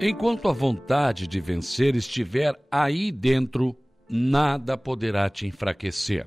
Enquanto a vontade de vencer estiver aí dentro, nada poderá te enfraquecer.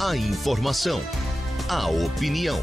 A informação, a opinião.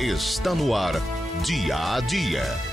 Está no ar, dia a dia.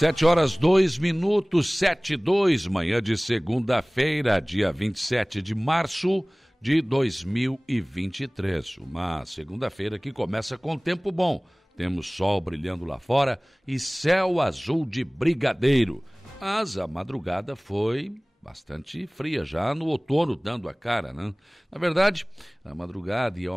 Sete horas, dois minutos, sete dois, manhã de segunda-feira, dia 27 de março de 2023. Uma segunda-feira que começa com tempo bom. Temos sol brilhando lá fora e céu azul de brigadeiro. Mas a madrugada foi bastante fria, já no outono dando a cara, né? Na verdade, a madrugada e ao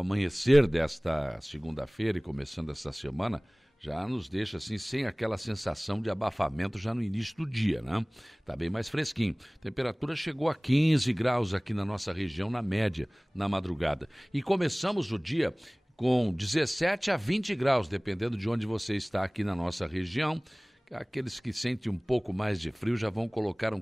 amanhecer desta segunda-feira e começando essa semana, já nos deixa assim sem aquela sensação de abafamento já no início do dia, né? Tá bem mais fresquinho. Temperatura chegou a 15 graus aqui na nossa região na média na madrugada. E começamos o dia com 17 a 20 graus, dependendo de onde você está aqui na nossa região. Aqueles que sentem um pouco mais de frio já vão colocar um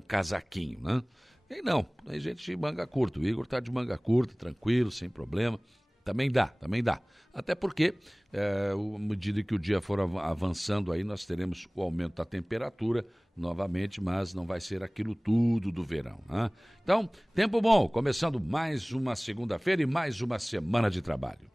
casaquinho, né? E não, tem gente de manga curta. O Igor está de manga curta, tranquilo, sem problema. Também dá, também dá. Até porque, é, à medida que o dia for avançando aí, nós teremos o aumento da temperatura novamente, mas não vai ser aquilo tudo do verão. Né? Então, tempo bom, começando mais uma segunda-feira e mais uma semana de trabalho.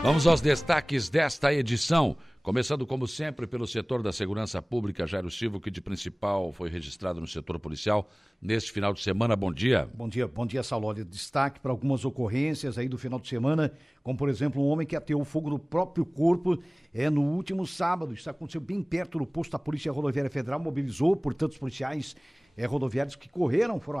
Vamos aos destaques desta edição. Começando, como sempre, pelo setor da segurança pública, Jairo Silva, que de principal foi registrado no setor policial neste final de semana. Bom dia. Bom dia, bom dia, Salório. Destaque para algumas ocorrências aí do final de semana, como por exemplo, um homem que ateou fogo no próprio corpo é, no último sábado. Isso aconteceu bem perto do posto da Polícia Rodoviária Federal, mobilizou, portanto, os policiais é, rodoviários que correram, foram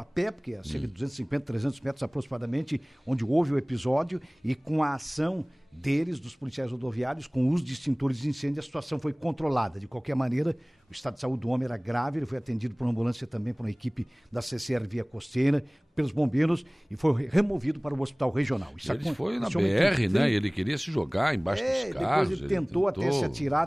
a pé, porque a cerca de 250, 300 metros aproximadamente, onde houve o episódio, e com a ação deles, dos policiais rodoviários, com uso de extintores de incêndio, a situação foi controlada. De qualquer maneira, o estado de saúde do homem era grave, ele foi atendido por uma ambulância também por uma equipe da CCR Via Costeira, pelos bombeiros e foi removido para o hospital regional. Isso ele foi na BR, né? Ele queria se jogar embaixo é, dos carros. Depois ele, ele tentou, tentou, até se atirar,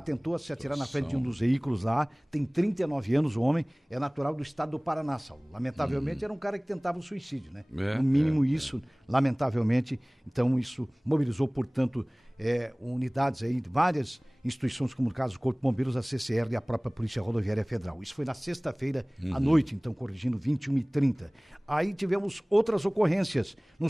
tentou se atirar na frente de um dos veículos lá. Tem 39 anos o homem, é natural do estado do Paraná, Saulo. Lamentavelmente hum. era um cara que tentava o suicídio, né? É, no mínimo é, isso, é. lamentavelmente. Então isso mobilizou, portanto, é, unidades aí, várias instituições, como no caso do Corpo de Bombeiros, a CCR e a própria Polícia Rodoviária Federal. Isso foi na sexta-feira uhum. à noite, então, corrigindo 21 e 30. Aí tivemos outras ocorrências. No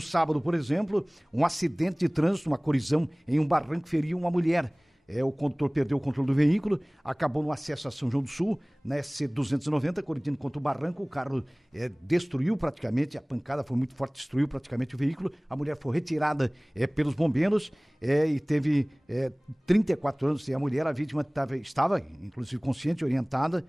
sábado, por exemplo, um acidente de trânsito, uma colisão em um barranco feriu uma mulher. É, o condutor perdeu o controle do veículo, acabou no acesso a São João do Sul, na SC-290, colidindo contra o barranco, o carro é, destruiu praticamente, a pancada foi muito forte, destruiu praticamente o veículo, a mulher foi retirada é, pelos bombeiros é, e teve é, 34 anos, e a mulher, a vítima tava, estava, inclusive, consciente, orientada,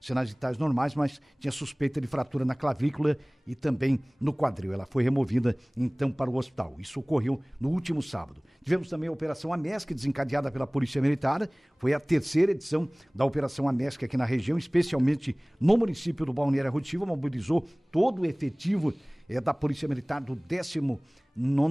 sinais vitais normais, mas tinha suspeita de fratura na clavícula e também no quadril. Ela foi removida, então, para o hospital. Isso ocorreu no último sábado. Tivemos também a Operação Amesc, desencadeada pela Polícia Militar. Foi a terceira edição da Operação Amesc aqui na região, especialmente no município do Balneário Rotiva, mobilizou todo o efetivo é, da Polícia Militar do 19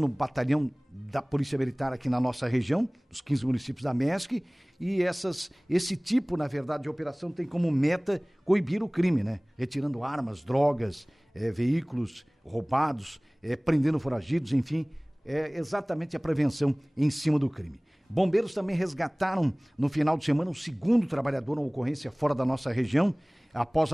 Batalhão da Polícia Militar aqui na nossa região, dos 15 municípios da MESC, e essas, esse tipo, na verdade, de operação tem como meta coibir o crime, né? Retirando armas, drogas, é, veículos roubados, é, prendendo foragidos, enfim, é exatamente a prevenção em cima do crime. Bombeiros também resgataram no final de semana um segundo trabalhador na ocorrência fora da nossa região, após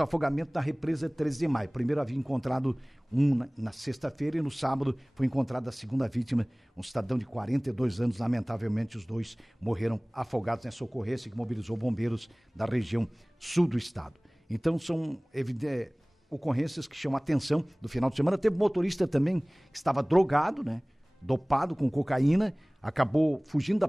afogamento da represa 13 de maio. Primeiro havia encontrado um na, na sexta-feira e no sábado foi encontrada a segunda vítima, um cidadão de 42 anos. Lamentavelmente, os dois morreram afogados nessa ocorrência que mobilizou bombeiros da região sul do estado. Então, são evidentes ocorrências que chamam a atenção do final de semana. Teve motorista também que estava drogado, né? Dopado com cocaína, acabou fugindo da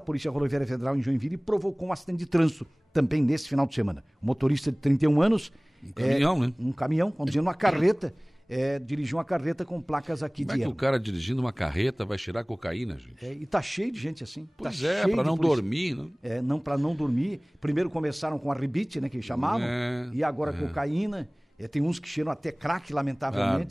Polícia Rodoviária Federal em Joinville e provocou um acidente de trânsito também nesse final de semana. Um motorista de 31 anos. Um caminhão, é, né? Um caminhão, conduzindo uma carreta. É, dirigiu uma carreta com placas aqui Como de é que o cara dirigindo uma carreta vai tirar cocaína, gente? É, e tá cheio de gente assim. Pois tá é, para não dormir, né? É, não para não dormir. Primeiro começaram com a ribite, né, que chamavam, é, e agora é. cocaína. É, tem uns que cheiram até craque, lamentavelmente.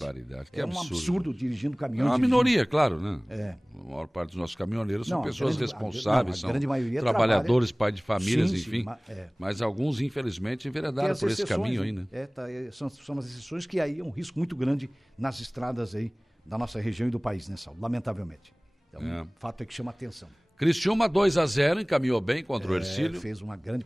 Barbaridade, que é absurdo. um absurdo dirigindo caminhão. É uma minoria, claro, né? É. A maior parte dos nossos caminhoneiros são Não, a pessoas grande- responsáveis, não, são trabalhadores, trabalha- pai de famílias, Sim, sim, enfim. ma- é. Mas alguns, infelizmente, enveredaram por esse caminho aí, né? né? É, tá, é, são, são as exceções que aí é um risco muito grande nas estradas aí da nossa região e do país, né, Saulo? Lamentavelmente. Então, É. um fato é que chama atenção. Cristiúma 2 a 0 encaminhou bem contra o É, Ercílio. fez uma grande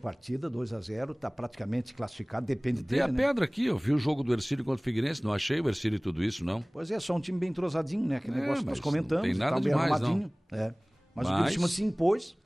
partida, 2 a 0 está praticamente classificado, depende Tem dele, a né? pedra aqui, eu vi o jogo do Ercílio contra o Figueirense, não achei o Ercílio tudo isso, não. Pois é, só um time bem entrosadinho, né? Aquele É, negócio que nós comentamos. não tem e nada bem demais, não. É. Mas, o Mas- Criciúma se impôs,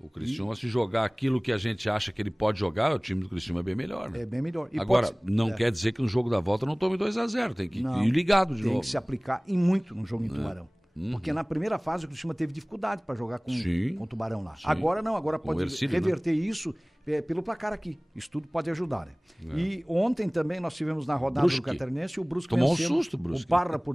O Cristiúma, se jogar aquilo que a gente acha que ele pode jogar, o time do Cristiúma é bem melhor, né? é bem melhor. E Agora, pode- não é, quer dizer que no jogo da volta não tome 2 a 0 tem que Não, ir ligado de tem novo. que se aplicar e muito no É. jogo em Tubarão. Uhum. Porque na primeira fase o Cristiúma teve dificuldade para jogar com, Sim. com o Tubarão lá. Sim. Agora não, agora pode Ercílio, né? reverter isso é, pelo placar aqui. Isso tudo pode ajudar, né? É. E ontem também nós tivemos na rodada Brusque. do Catarinense o Brusque Tomou um vencendo susto, Brusque. O Barra por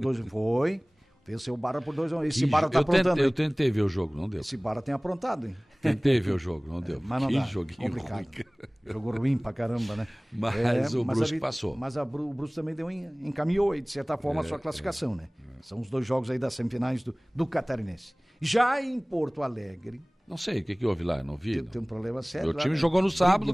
dois. Foi. Venceu o Barra por dois. Esse Que Barra jo- tá eu, tentei, aprontando. eu hein? tentei ver o jogo, não deu. Esse Barra tem aprontado, hein? Tentei ver o jogo, não deu. Mas não que dá. joguinho complicado. ruim. Jogo ruim pra caramba, né? Mas o a Brusque vi- passou. Mas a o Brusque também deu, encaminhou de certa forma, É, a sua classificação, né? São os dois jogos aí das semifinais do, do Catarinense. Já em Porto Alegre, Não sei, o que, que houve lá? Não vi. tem, não. tem um problema sério. Meu lá, time né? jogou no sábado,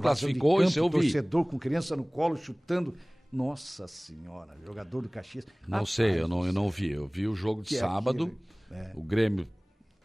classificou, isso eu vi. Torcedor com criança no colo, chutando. Nossa Senhora, jogador do Caxias. Não Rapaz, sei, eu não, eu não vi. Eu vi o jogo de Que é sábado. aquilo? É. O Grêmio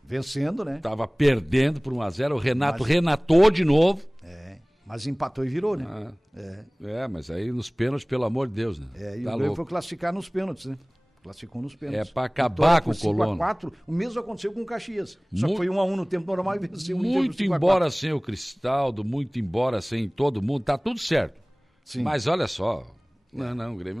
Vencendo, né? estava perdendo por 1x0. O Renato Mas- renatou de novo. É, mas empatou e virou, né? Ah, É. é, mas aí nos pênaltis, pelo amor de Deus, né? É, e tá o Grêmio louco. foi classificar nos pênaltis, né? Classificou nos pênaltis. É pra acabar com o 5 a Colono. 4. O mesmo aconteceu com o Caxias. Só que Mu- foi 1 a 1 no tempo normal e venceu Muito 5 a embora 4. sem o Cristaldo, muito embora sem todo mundo, tá tudo certo. Sim. Mas olha só, não, não, o Grêmio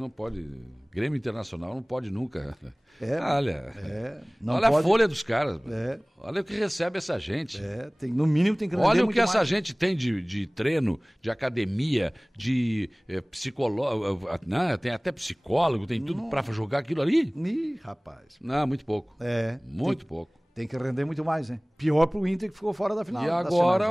não pode, Grêmio Internacional não pode nunca. É, olha, É, não olha a pode- folha dos caras, É. olha o que recebe essa gente. É, tem, no mínimo tem que Olha o que essa mais. gente tem de, de treino, de academia, de eh, psicólogo, né? tem até psicólogo, tem tudo pra jogar aquilo ali. Ih, rapaz. Não, muito pouco. É, Muito tem, pouco. tem que render muito mais, né? Pior pro Inter que ficou fora da final. E agora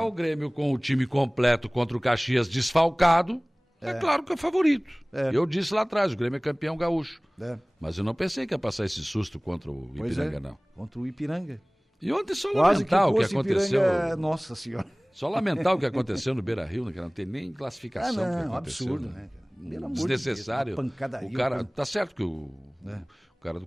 o Grêmio com o time completo contra o Caxias desfalcado, é, claro que é favorito. É. Eu disse lá atrás, o Grêmio é campeão gaúcho. né? É, Mas eu não pensei que ia passar esse susto contra o Ipiranga, é. não. Contra o Ipiranga. E ontem só Quase que lamentar o que aconteceu. Ipiranga. Nossa senhora. Só lamentar o que aconteceu no Beira Rio, né, que não tem nem Ah, classificação. não, que aconteceu, absurdo, né? Pelo amor de Desnecessário. Deus, o cara, tá certo que o, o cara do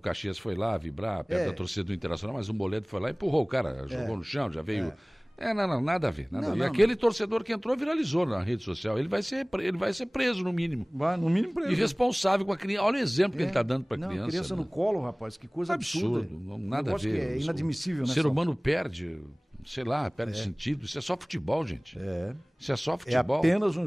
Caxias foi lá vibrar perto É. da torcida do Internacional, mas o Moledo foi lá e empurrou o cara, jogou no chão, já veio. É, não, não, nada a ver. Nada Não, a ver. não, Aquele torcedor que entrou viralizou na rede social. Ele vai ser, ele vai ser preso, no mínimo. Vai, no mínimo preso. Irresponsável com a criança. Olha o exemplo que É. ele está dando para a Não, criança. criança né? no colo, rapaz. Que coisa absurda. Absurdo, não- nada a ver. que é inadmissível, O né? ser Saulo? humano perde, sei lá, perde sentido. Isso é só futebol, gente. É. Isso é só É futebol. apenas um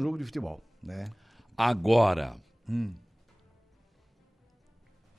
jogo de futebol, né? Agora. Hum.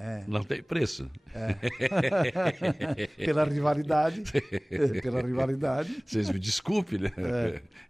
É. Não tem preço. Pela rivalidade. pela rivalidade. Vocês me desculpem, né?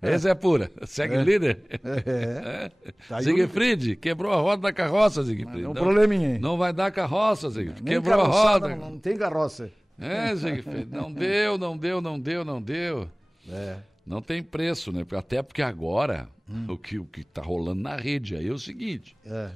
Essa é pura. Segue líder. É. Tá aí Siegfried, quebrou a roda da carroça, Siegfried. É um Não- probleminha aí. Não vai dar carroça, Siegfried. Quebrou a roda. Não, não tem carroça. É, Siegfried. Não deu, não deu, não deu, não deu. É. Não tem preço, né? Até porque agora, Hum. o que o que está rolando na rede aí é o seguinte: É.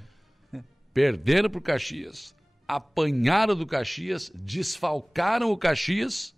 perderam para o Caxias, apanharam do Caxias, desfalcaram o Caxias,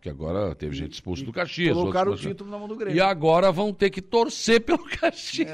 que agora teve gente expulso do Caxias. Colocaram o título na mão do E Grêmio. agora vão ter que torcer pelo Caxias.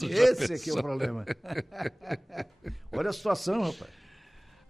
Já Esse aqui é o problema. Olha a situação, rapaz.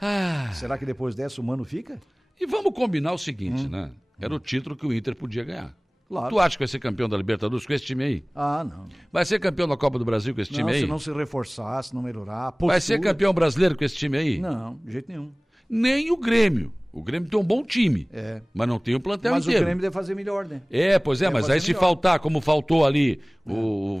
Ah, Será que depois dessa o Mano fica? e vamos combinar o seguinte, Hum. né? Era o título que o Inter podia ganhar. Claro. Tu acha que vai ser campeão da Libertadores com esse time aí? Ah, não. Vai ser campeão da Copa do Brasil com esse Não, time aí? se não se reforçar, se não melhorar. a Vai ser postura- campeão brasileiro com esse time aí? Não, de jeito nenhum. Nem o Grêmio. O Grêmio tem um bom time, É. mas não tem o plantel Mas o inteiro. Grêmio deve fazer melhor, né? É, pois é, Deve mas aí se melhor. faltar, como faltou ali o, o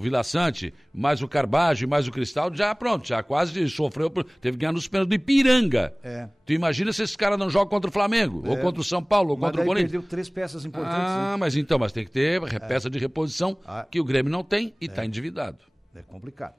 Vila Sante, mais o Carbajo, mais o Cristal, já pronto, já quase sofreu, teve que ganhar nos pênaltis do Ipiranga. É. Tu imagina se esses caras não jogam contra o Flamengo, ou contra o São Paulo, ou Mas contra o Corinthians. perdeu três peças importantes. Ah, né? mas então, mas tem que ter re- peça de reposição Ah. que o Grêmio não tem e está endividado. É complicado.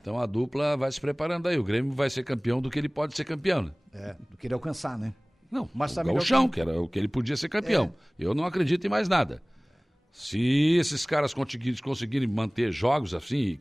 Então a dupla vai se preparando aí. O Grêmio vai ser campeão do que ele pode ser campeão. né? É, do que ele alcançar, né? Não, Mas o Gauchão, que- era o que ele podia ser campeão. Eu não acredito em mais nada. Se esses caras conseguirem, conseguirem manter jogos assim e,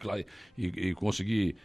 e- e conseguir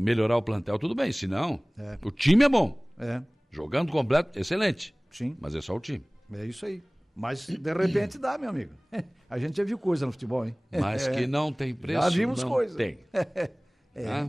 melhorar o plantel, tudo bem. Se não, é. o time é bom. É. Jogando completo, excelente. Sim. Mas é só o time. É isso aí. Mas de repente dá, meu amigo. A gente já viu coisa no futebol, hein? Mas é. que não tem preço. Já vimos coisa. Tem. É. Ah?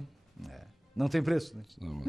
É. Não tem preço, né? Não,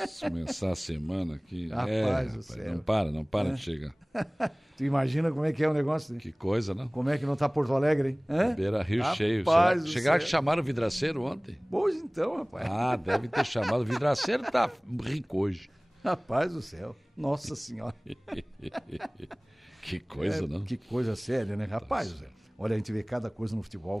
começar a semana aqui. Rapaz, é, rapaz não para, não para de chegar. tu imagina como é que é o negócio? Né? Que coisa, não? Como é que não tá Porto Alegre, hein? Hã? Beira Rio rapaz cheio. Chegaram, chegaram que chamaram o vidraceiro ontem? Pois então, rapaz. Ah, deve ter chamado. O vidraceiro tá rico hoje. Rapaz do céu. Nossa Senhora. que coisa, é, não? Que coisa séria, né? Rapaz céu. Olha, a gente vê cada coisa no futebol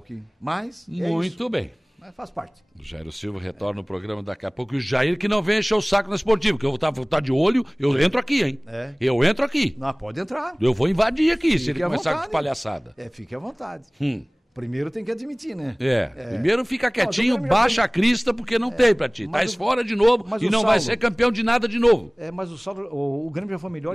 que. Mas. É Muito bem. Mas faz parte. O Jairo Silva retorna no programa daqui a pouco. E o Jair que não vem encher o saco na esportiva, que eu vou estar, vou estar de olho, eu entro aqui, hein? É. Eu entro aqui. Não, pode entrar. Eu vou invadir aqui, fique se ele começar vontade. com palhaçada. É, fique à vontade. Hum. Primeiro tem que admitir, né? É. é. Primeiro fica quietinho, não, baixa a crista, porque não é. tem pra ti. Tá fora de novo e não Saulo... vai ser campeão de nada de novo. É, mas o, Saulo, o, o Grêmio já foi melhor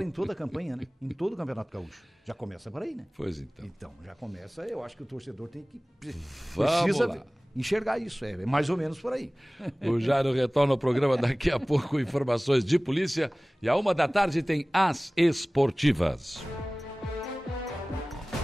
em toda a campanha, né? Em todo o Campeonato Gaúcho. Já começa por aí, né? Pois então. Então, já começa, eu acho que o torcedor tem que. Precisa lá. Enxergar isso. É, mais ou menos por aí. O Jairo retorna ao programa daqui a pouco, informações de polícia. E a uma da tarde tem as esportivas.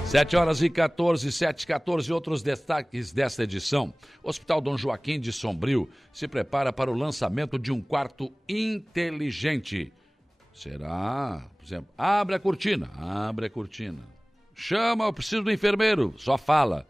7 horas e 14, 7 e 14, outros destaques desta edição. O Hospital Dom Joaquim de Sombrio se prepara para o lançamento de um quarto inteligente. Será, por exemplo, abre a cortina, abre a cortina. Chama, eu preciso do enfermeiro, só fala.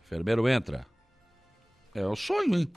O enfermeiro entra. É o sonho, hein?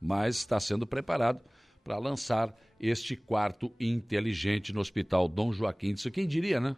Mas está sendo preparado para lançar este quarto inteligente no Hospital Dom Joaquim. Isso quem diria, né?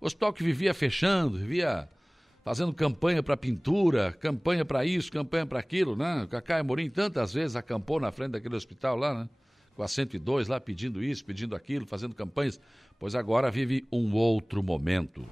Hospital que vivia fechando, vivia fazendo campanha para pintura, campanha para isso, campanha para aquilo, né? O Cacá Amorim tantas vezes acampou na frente daquele hospital lá, né? Com a 102 lá pedindo isso, pedindo aquilo, fazendo campanhas, pois agora vive um outro momento.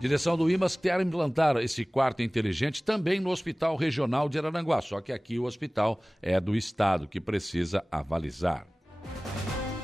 Direção do IMAS quer implantar esse quarto inteligente também no Hospital Regional de Araranguá, só que aqui o hospital é do Estado, que precisa avalizar.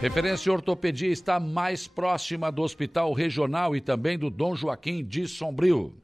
Referência Ortopedia está mais próxima do Hospital Regional e também do Dom Joaquim de Sombrio.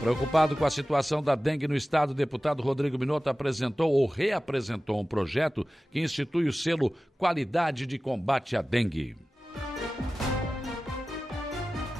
Preocupado com a situação da dengue no estado, o deputado Rodrigo Minotto apresentou ou reapresentou um projeto que institui o selo Qualidade de Combate à Dengue.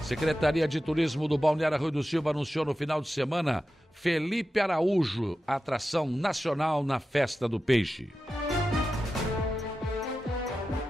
Secretaria de Turismo do Balneário Rui do Silva anunciou no final de semana Felipe Araújo, atração nacional na Festa do Peixe.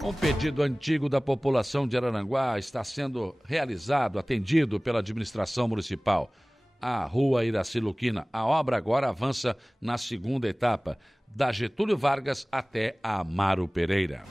Um pedido antigo da população de Araranguá está sendo realizado, atendido pela administração municipal. A Rua Iraci Luquina. A obra agora avança na segunda etapa, da Getúlio Vargas até Amaro Pereira.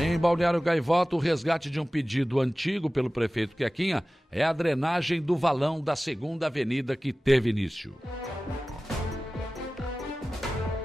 Em Balneário Gaivota, o resgate de um pedido antigo pelo prefeito Quequinha é a drenagem do valão da segunda avenida que teve início.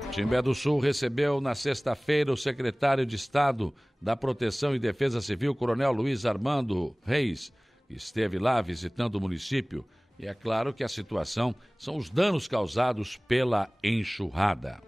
Timbé do Sul recebeu na sexta-feira o secretário de Estado da Proteção e Defesa Civil, Coronel Luiz Armando Reis, que esteve lá visitando o município. E é claro que a situação são os danos causados pela enxurrada.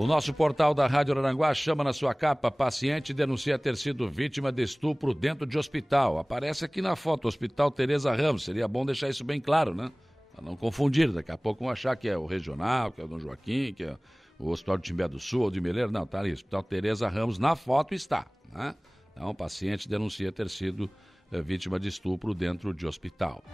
O nosso portal da Rádio Aranguá chama na sua capa paciente denuncia ter sido vítima de estupro dentro de hospital. Aparece aqui na foto, Hospital Tereza Ramos. Seria bom deixar isso bem claro, né? Para não confundir. Daqui a pouco vão achar que é o regional, que é o Dom Joaquim, que é o Hospital de Timbé do Sul ou de Meleiro. Não, tá ali. Hospital Tereza Ramos na foto está. Né? Então, o paciente denuncia ter sido é, vítima de estupro dentro de hospital.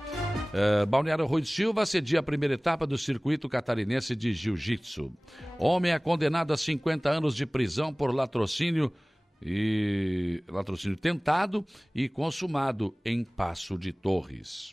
É, Balneário Rui de Silva cedia a primeira etapa do circuito catarinense de jiu-jitsu. Homem é condenado a 50 anos de prisão por latrocínio e latrocínio tentado e consumado em Passo de Torres.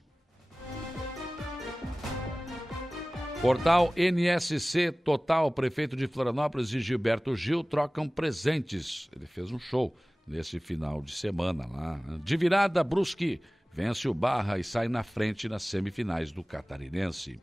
Portal NSC Total, prefeito de Florianópolis e Gilberto Gil trocam presentes. Ele fez um show nesse final de semana lá. De virada, Brusque vence o Barra e sai na frente nas semifinais do Catarinense.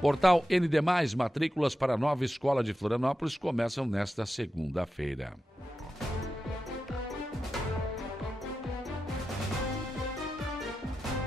Portal ND+, matrículas para a nova escola de Florianópolis começam nesta segunda-feira.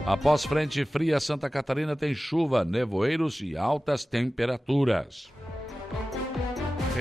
Após frente fria, Santa Catarina tem chuva, nevoeiros e altas temperaturas.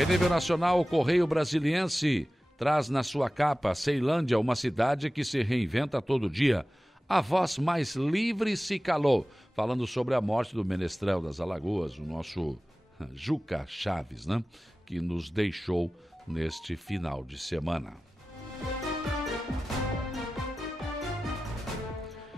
Em nível nacional, o Correio Brasiliense traz na sua capa Ceilândia, uma cidade que se reinventa todo dia. A voz mais livre se calou, falando sobre a morte do menestrel das Alagoas, o nosso Juca Chaves, né? que nos deixou neste final de semana.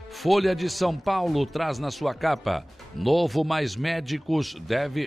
Folha de São Paulo traz na sua capa: Novo Mais Médicos deve,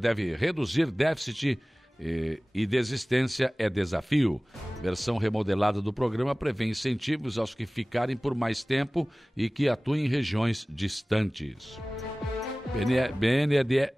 deve reduzir déficit e, e desistência é desafio. Versão remodelada do programa prevê incentivos aos que ficarem por mais tempo e que atuem em regiões distantes.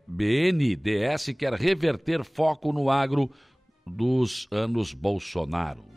BNDES quer reverter foco no agro dos anos Bolsonaro.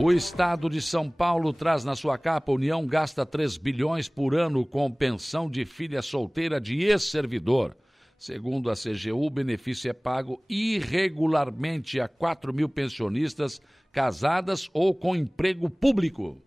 O Estado de São Paulo traz na sua capa: União gasta 3 bilhões por ano com pensão de filha solteira de ex-servidor. Segundo a CGU, o benefício é pago irregularmente a 4 mil pensionistas casadas ou com emprego público.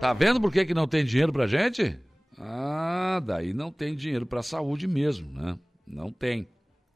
Tá vendo por que, que não tem dinheiro pra gente? Ah, daí não tem dinheiro para a saúde mesmo, né? Não tem.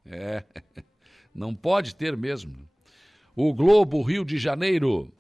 É. Não pode ter mesmo. O Globo Rio de Janeiro.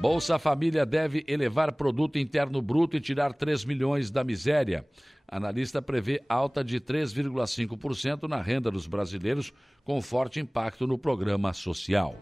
Bolsa Família deve elevar produto interno bruto e tirar 3 milhões da miséria. Analista prevê alta de 3,5% na renda dos brasileiros, com forte impacto no programa social.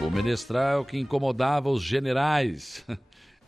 O menestral que incomodava os generais.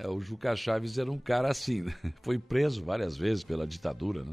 É, o Juca Chaves era um cara assim, né? foi preso várias vezes pela ditadura, né?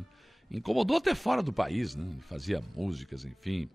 Incomodou até fora do país, né? Fazia músicas, enfim.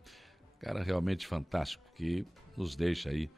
Cara realmente fantástico que nos deixa aí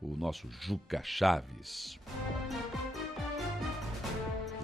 o nosso Juca Chaves.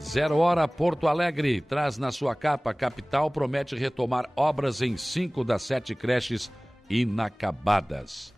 Zero Hora Porto Alegre traz na sua capa capital promete retomar obras em cinco das sete creches inacabadas.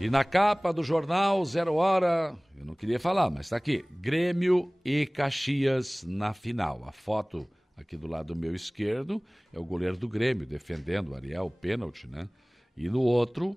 E na capa do jornal Zero Hora, eu não queria falar, mas está aqui: Grêmio e Caxias na final. A foto aqui do lado meu esquerdo é o goleiro do Grêmio defendendo o Ariel, pênalti, né? E no outro,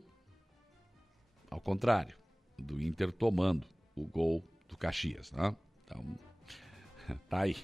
ao contrário, do Inter tomando o gol do Caxias, né? Então, tá aí.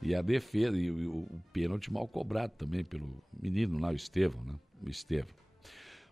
E a defesa, e o, o pênalti mal cobrado também pelo menino lá, o Estevão, né? O Estevão.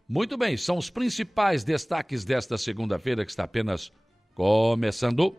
Muito bem, são os principais destaques desta segunda-feira que está apenas começando.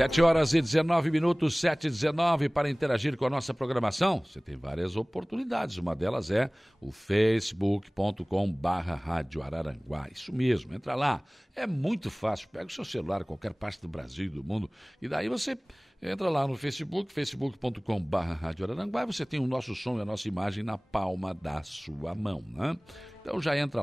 7 horas e 19 minutos, 7 e 19, para interagir com a nossa programação. Você tem várias oportunidades. Uma delas é o facebook.com barra Rádio Araranguá. Isso mesmo, entra lá. É muito fácil. Pega o seu celular, qualquer parte do Brasil e do mundo, e daí você Entra lá no Facebook, facebook.com.br Rádio Araranguá, você tem o nosso som e a nossa imagem na palma da sua mão, né? Então já entra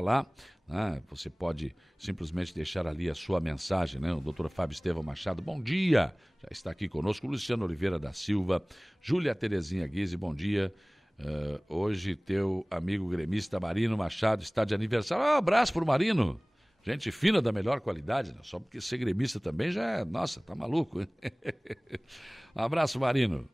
lá, né? você pode simplesmente deixar ali a sua mensagem, né? O doutor Fábio Estevam Machado, bom dia, já está aqui conosco, Luciano Oliveira da Silva, Júlia Terezinha Guise, bom dia. Uh, hoje teu amigo gremista Marino Machado está de aniversário. Um abraço para o Marino. Gente fina da melhor qualidade, né? só porque ser gremista também já é. Nossa, tá maluco. um abraço, Marino.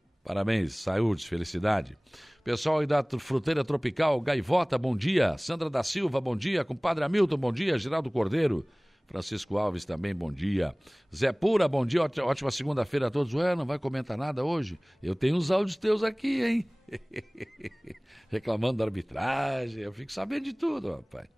Parabéns, saúde, felicidade. Pessoal aí da Fruteira Tropical, Gaivota, bom dia. Sandra da Silva, bom dia. Compadre Hamilton, bom dia. Geraldo Cordeiro. Francisco Alves também, bom dia. Zé Pura, bom dia, ótima segunda-feira a todos. Ué, não vai comentar nada hoje? Eu tenho os áudios teus aqui, hein? Reclamando da arbitragem, eu fico sabendo de tudo, rapaz.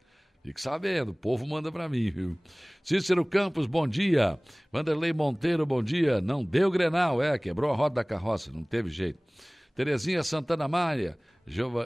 Fique sabendo, o povo manda para mim, viu? Cícero Campos, bom dia. Vanderlei Monteiro, bom dia. Não deu Grenal, é, quebrou a roda da carroça, não teve jeito. Terezinha Santana Maia,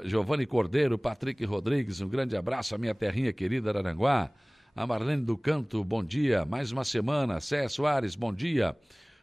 Giovanni Cordeiro, Patrick Rodrigues, um grande abraço à minha terrinha querida Aranguá. A Marlene do Canto, bom dia. Mais uma semana. Cé Soares, bom dia.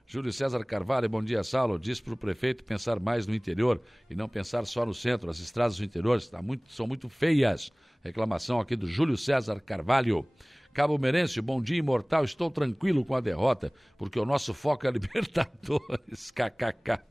Júlio César Carvalho, bom dia, Saulo. Diz para o prefeito pensar mais no interior e não pensar só no centro. As estradas do interior muito, são muito feias. Reclamação aqui do Júlio César Carvalho. Cabo Merense, bom dia, imortal. Estou tranquilo com a derrota, porque o nosso foco é Libertadores. KKK.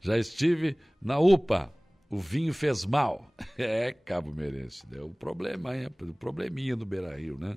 Já estive na UPA. O vinho fez mal. É, Cabo Merense. Deu um problema, hein? Um probleminha no Beira Rio, né?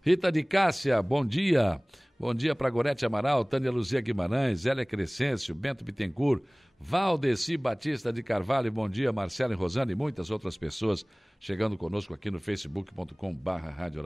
Rita de Cássia, bom dia. Bom dia para Gorete Amaral, Tânia Luzia Guimarães, Zélia Crescêncio, Bento Bittencourt, Valdeci Batista de Carvalho, bom dia, Marcelo e Rosana e muitas outras pessoas chegando conosco aqui no facebook.com barra Rádio.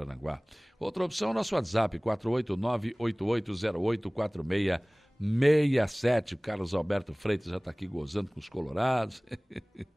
Outra opção, nosso WhatsApp, 489-8808-4667. O Carlos Alberto Freitas já está aqui gozando com os colorados.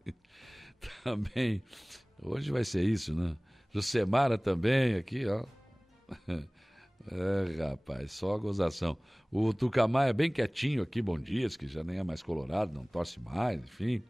também, hoje vai ser isso, né? Jucemara também aqui, ó. É, rapaz, só gozação. O Tucamai é bem quietinho aqui, bom dias, que já nem é mais colorado, não torce mais, enfim.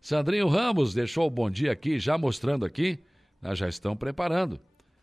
Sandrinho Ramos deixou o bom dia aqui, já mostrando aqui, né, já estão preparando.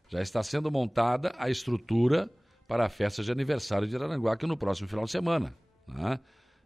Já está sendo montada a estrutura para a festa de aniversário de Aranguá, que no próximo final de semana. Né?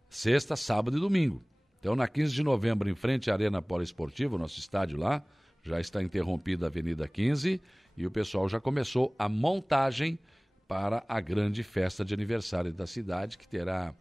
Sexta, sábado e domingo. Então, na 15 de novembro, em frente à Arena Poliesportiva, nosso estádio lá, já está interrompida a Avenida 15 e o pessoal já começou a montagem para a grande festa de aniversário da cidade, que terá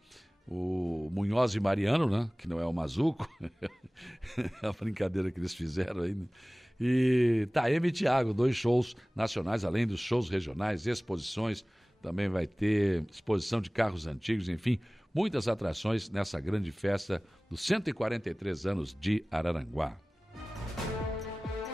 o Munhoz e Mariano, né? que não é o Mazuco, a brincadeira que eles fizeram aí. Né? E Taeme e Thiago, dois shows nacionais, além dos shows regionais, exposições, também vai ter exposição de carros antigos, enfim, muitas atrações nessa grande festa dos 143 anos de Araranguá.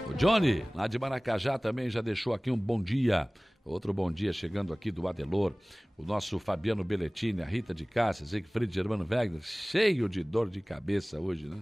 O Johnny, lá de Maracajá, também já deixou aqui um bom dia. Outro bom dia chegando aqui do Adelor. O nosso Fabiano Belletini, a Rita de Cássia, Siegfried Germano Wegner, cheio de dor de cabeça hoje, né?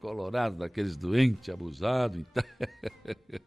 Colorado daqueles doentes, abusado. Então...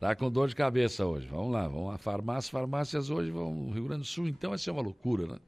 tá com dor de cabeça hoje. Vamos lá, vamos à farmácia. Farmácias hoje vão Rio Grande do Sul, então vai ser uma loucura, né?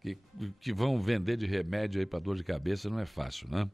Que, que vão vender de remédio aí para dor de cabeça não é fácil, né?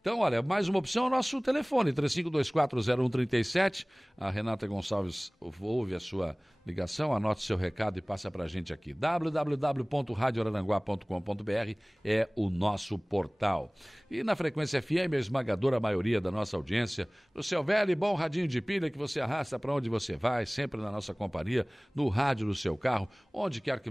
Então, olha, mais uma opção é o nosso telefone, 35240137. A Renata Gonçalves ouve a sua ligação, anote seu recado e passa para a gente aqui. www.radioraranguá.com.br é o nosso portal. E na frequência FM, a esmagadora maioria da nossa audiência, no seu velho e bom radinho de pilha que você arrasta para onde você vai, sempre na nossa companhia, no rádio do seu carro, onde quer que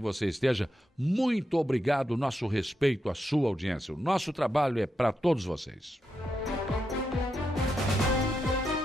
você esteja. Muito obrigado, nosso respeito à sua audiência. O nosso trabalho é para todos vocês.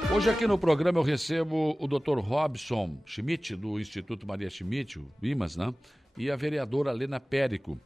Hoje aqui no programa eu recebo o Dr. Robson Schmidt, do Instituto Maria Schmidt, o IMAS, né? E a vereadora Lena Périco.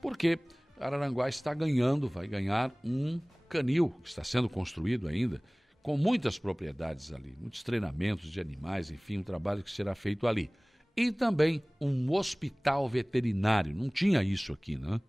Porque Araranguá está ganhando, vai ganhar um canil, que está sendo construído ainda, com muitas propriedades ali, muitos treinamentos de animais, enfim, um trabalho que será feito ali. E também um hospital veterinário. Não tinha isso aqui, né?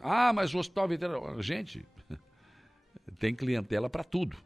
Ah, mas o hospital veterinário. Gente, tem clientela para tudo.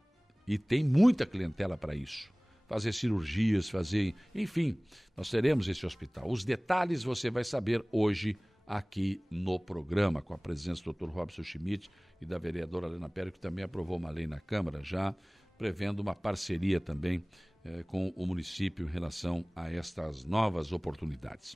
E tem muita clientela para isso. Fazer cirurgias, fazer. Enfim, nós teremos esse hospital. Os detalhes você vai saber hoje aqui no programa, com a presença do Dr. Robson Schmidt e da vereadora Helena Pérez, que também aprovou uma lei na Câmara já, prevendo uma parceria também eh, com o município em relação a estas novas oportunidades.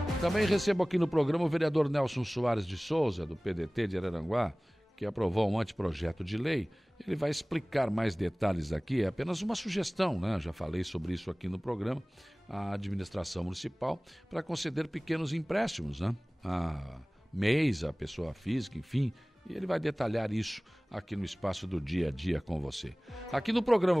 Também recebo aqui no programa o vereador Nelson Soares de Souza, do PDT de Araranguá, que aprovou um anteprojeto de lei ele vai explicar mais detalhes aqui, é apenas uma sugestão, né? Já falei sobre isso aqui no programa, a administração municipal para conceder pequenos empréstimos, né? A mês, a pessoa física, enfim, e ele vai detalhar isso aqui no espaço do dia a dia com você. Aqui no programa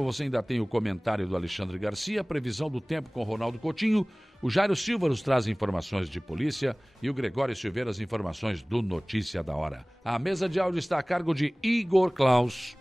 você ainda tem o comentário do Alexandre Garcia, a previsão do tempo com Ronaldo Coutinho, o Jairo Silva nos traz informações de polícia e o Gregório Silveira as informações do Notícia da Hora. A mesa de áudio está a cargo de Igor Klaus.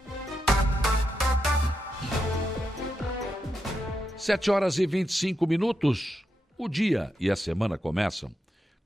Sete horas e 25 minutos. O dia e a semana começam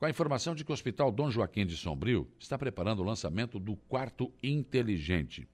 com a informação de que o Hospital Dom Joaquim de Sombrio está preparando o lançamento do quarto inteligente.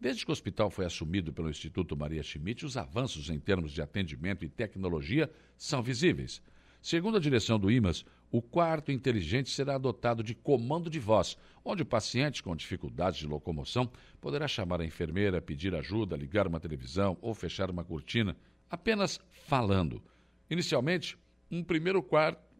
Desde que o hospital foi assumido pelo Instituto Maria Schmidt, os avanços em termos de atendimento e tecnologia são visíveis. Segundo a direção do IMAS, o quarto inteligente será adotado de comando de voz, onde o paciente com dificuldades de locomoção poderá chamar a enfermeira, pedir ajuda, ligar uma televisão ou fechar uma cortina, apenas falando. Inicialmente, um primeiro quarto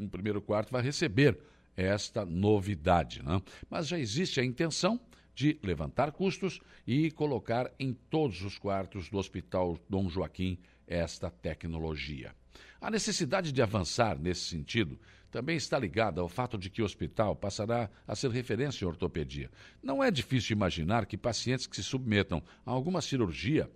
um primeiro quarto vai receber esta novidade. Né? Mas já existe a intenção de levantar custos e colocar em todos os quartos do Hospital Dom Joaquim esta tecnologia. A necessidade de avançar nesse sentido também está ligada ao fato de que o hospital passará a ser referência em ortopedia. Não é difícil imaginar que pacientes que se submetam a alguma cirurgia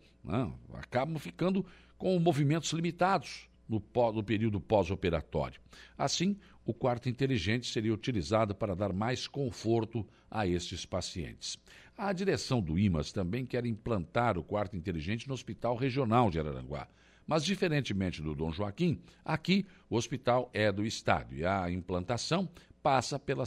não, acabam ficando com movimentos limitados no, no período pós-operatório. Assim, o quarto inteligente seria utilizado para dar mais conforto a estes pacientes. A direção do IMAS também quer implantar o quarto inteligente no Hospital Regional de Araranguá. Mas, diferentemente do Dom Joaquim, aqui o hospital é do Estado e a implantação passa pela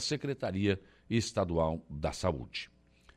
Secretaria Estadual da Saúde.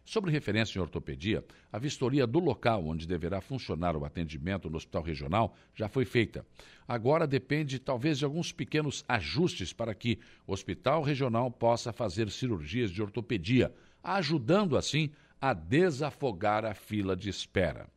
Sobre referência em ortopedia, a vistoria do local onde deverá funcionar o atendimento no hospital regional já foi feita. Agora depende talvez de alguns pequenos ajustes para que o hospital regional possa fazer cirurgias de ortopedia, ajudando assim a desafogar a fila de espera.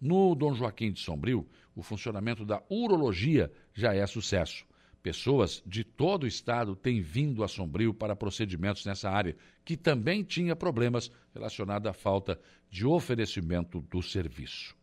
No Dom Joaquim de Sombrio, o funcionamento da urologia já é sucesso. Pessoas de todo o estado têm vindo a Sombrio para procedimentos nessa área, que também tinha problemas relacionados à falta de oferecimento do serviço.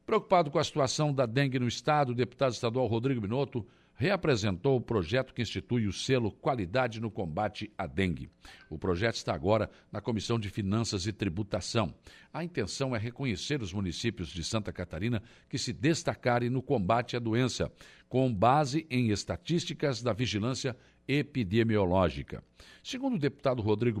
Preocupado com a situação da dengue no estado, o deputado estadual Rodrigo Minotto reapresentou o projeto que institui o selo Qualidade no Combate à Dengue. O projeto está agora na Comissão de Finanças e Tributação. A intenção é reconhecer os municípios de Santa Catarina que se destacarem no combate à doença, com base em estatísticas da vigilância epidemiológica. Segundo o deputado Rodrigo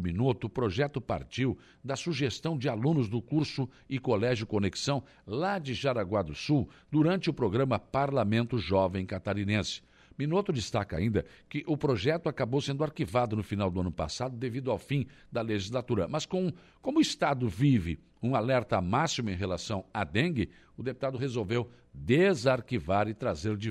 Minotto, o projeto partiu da sugestão de alunos do curso e Colégio Conexão, lá de Jaraguá do Sul, durante o programa Parlamento Jovem Catarinense. Minotto destaca ainda que o projeto acabou sendo arquivado no final do ano passado devido ao fim da legislatura. Mas com, como o Estado vive um alerta máximo em relação à dengue, o deputado resolveu desarquivar e trazer de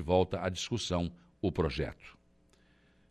volta à discussão o projeto.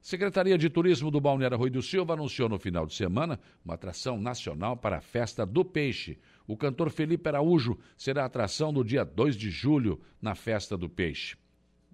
Secretaria de Turismo do Balneário Rui do Silva anunciou no final de semana uma atração nacional para a Festa do Peixe. O cantor Felipe Araújo será a atração no dia 2 de julho na Festa do Peixe.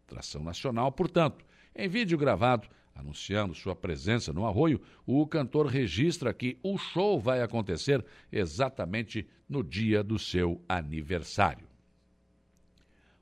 Atração nacional, portanto. Em vídeo gravado, anunciando sua presença no arroio, o cantor registra que o show vai acontecer exatamente no dia do seu aniversário.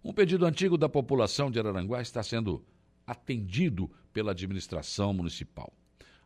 Um pedido antigo da população de Araranguá está sendo atendido pela administração municipal.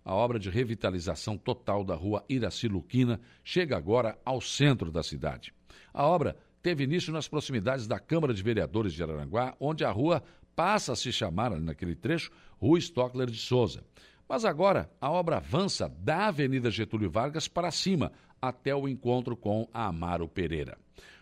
A obra de revitalização total da rua Iraci Luquina chega agora ao centro da cidade. A obra teve início nas proximidades da Câmara de Vereadores de Araranguá, onde a rua passa a se chamar, naquele trecho, Rua Stockler de Souza. Mas agora a obra avança da Avenida Getúlio Vargas para cima, até o encontro com a Amaro Pereira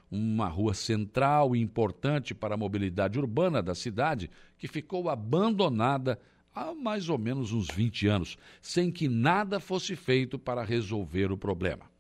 uma rua central e importante para a mobilidade urbana da cidade, que ficou abandonada há mais ou menos uns 20 anos, sem que nada fosse feito para resolver o problema.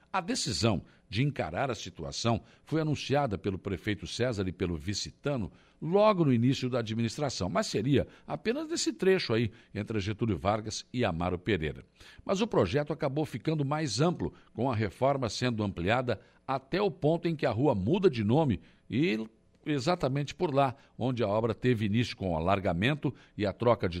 A decisão de encarar a situação foi anunciada pelo prefeito César e pelo vice-tano logo no início da administração, mas seria apenas nesse trecho aí entre Getúlio Vargas e Amaro Pereira. Mas o projeto acabou ficando mais amplo, com a reforma sendo ampliada até o ponto em que a rua muda de nome e exatamente por lá, onde a obra teve início com o alargamento e a troca de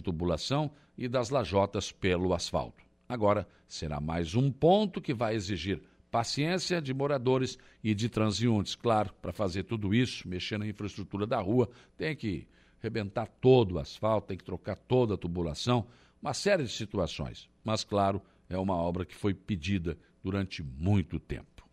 tubulação e das lajotas pelo asfalto. Agora será mais um ponto que vai exigir paciência de moradores e de transeuntes. Claro, para fazer tudo isso, mexer na infraestrutura da rua, tem que rebentar todo o asfalto, tem que trocar toda a tubulação, uma série de situações. Mas, claro, é uma obra que foi pedida durante muito tempo.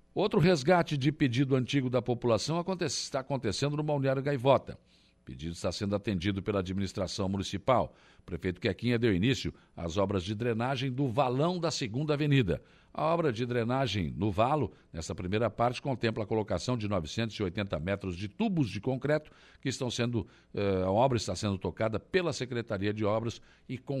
Outro resgate de pedido antigo da população acontece, está acontecendo no Balneário Gaivota. O pedido está sendo atendido pela administração municipal. O prefeito Quequinha deu início às obras de drenagem do valão da Segunda Avenida. A obra de drenagem no valo, nessa primeira parte, contempla a colocação de 980 metros de tubos de concreto que estão sendo. Eh, a obra está sendo tocada pela Secretaria de Obras e com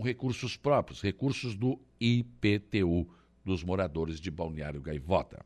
recursos próprios, recursos do IPTU, dos moradores de Balneário Gaivota.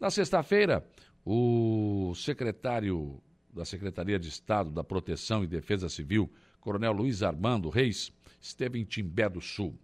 Na sexta-feira, o secretário da Secretaria de Estado da Proteção e Defesa Civil, Coronel Luiz Armando Reis, esteve em Timbé do Sul.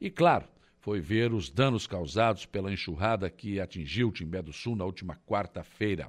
E, claro, foi ver os danos causados pela enxurrada que atingiu Timbé do Sul na última quarta-feira.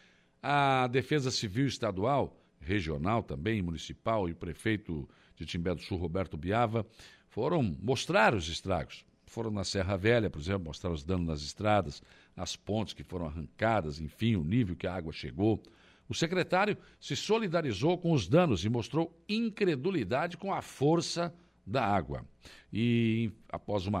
A Defesa Civil Estadual, regional também, municipal e o prefeito de Timbé do Sul, Roberto Biava, foram mostrar os estragos. Foram na Serra Velha, por exemplo, mostrar os danos nas estradas, as pontes que foram arrancadas, enfim, o nível que a água chegou. O secretário se solidarizou com os danos e mostrou incredulidade com a força da água. E, após uma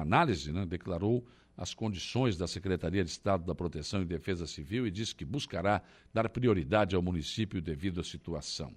análise, né, declarou as condições da Secretaria de Estado da Proteção e Defesa Civil e disse que buscará dar prioridade ao município devido à situação.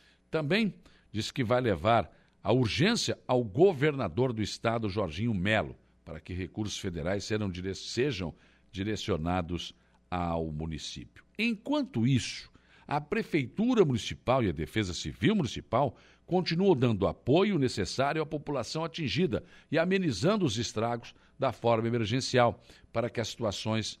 Também disse que vai levar a urgência ao governador do estado, Jorginho Melo, para que recursos federais dire sejam direcionados ao município. Enquanto isso, a Prefeitura Municipal e a Defesa Civil Municipal continuam dando apoio necessário à população atingida e amenizando os estragos da forma emergencial, para que as situações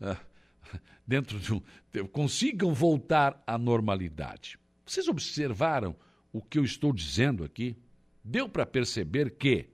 ah, dentro de um, consigam voltar à normalidade. Vocês observaram o que eu estou dizendo aqui? Deu para perceber que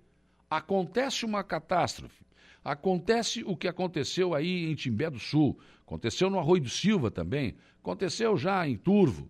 acontece uma catástrofe, acontece o que aconteceu aí em Timbé do Sul, aconteceu no Arroio do Silva também, aconteceu já em Turvo.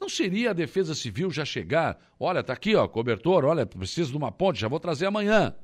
Não seria a Defesa Civil já chegar, olha, tá aqui, ó, cobertor, olha, preciso de uma ponte, já vou trazer amanhã.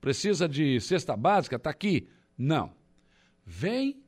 Precisa de cesta básica, tá aqui. Não. Vem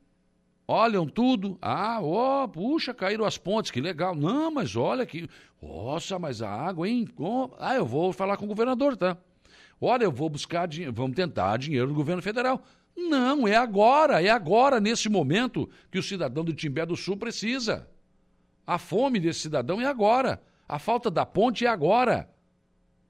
olham tudo. Ah, ó, oh, puxa, caíram as pontes, que legal. Não, mas olha que. Nossa, mas a água, hein? Oh, ah, eu vou falar com o governador, tá? Olha, eu vou buscar, vamos tentar dinheiro do governo federal. Não, é agora, é agora, nesse momento, que o cidadão do Timbé do Sul precisa. A fome desse cidadão é agora. A falta da ponte é agora.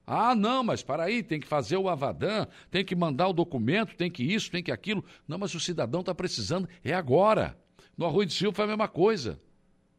Ah, não, mas para aí, tem que fazer o Avadã, tem que mandar o documento, tem que isso, tem que aquilo. Não, mas o cidadão está precisando, é agora. No Arroio de Silva foi a mesma coisa.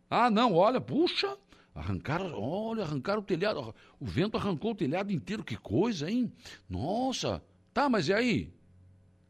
Ah, não, olha, puxa, arrancaram, olha, arrancaram o telhado, o vento arrancou o telhado inteiro, que coisa, hein? Nossa, tá, mas e aí?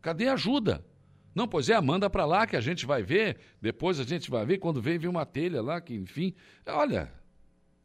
Cadê a ajuda? Não, pois é, manda para lá que a gente vai ver, depois a gente vai ver, quando vem, vem uma telha lá, que enfim. Olha,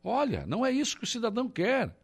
olha, não é isso que o cidadão quer.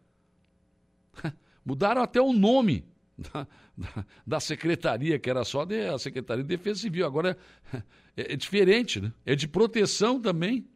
Mudaram até o nome da, da, da, secretaria, que era só de, a Secretaria de Defesa Civil. Agora é, é diferente, né? É de proteção também.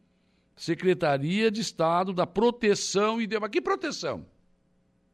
Secretaria de Estado da Proteção e... De... Mas que proteção?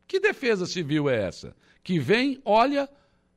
Que defesa civil é essa? Que vem, olha,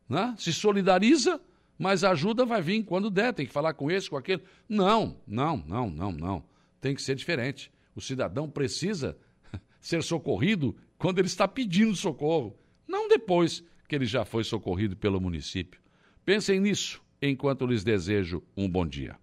né? se solidariza, mas a ajuda vai vir quando der, tem que falar com esse, com aquele. Não, não, não, não, não. Tem que ser diferente. O cidadão precisa ser socorrido quando ele está pedindo socorro, não depois que ele já foi socorrido pelo município. Pensem nisso enquanto lhes desejo um bom dia.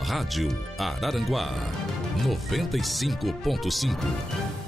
Rádio Araranguá 95.5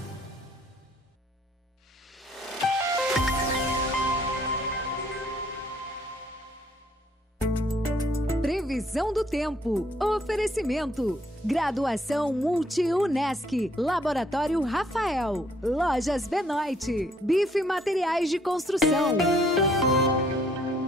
do tempo. Oferecimento. Graduação Multi-UNESC. Laboratório Rafael. Lojas Benoit. Bife Materiais de Construção.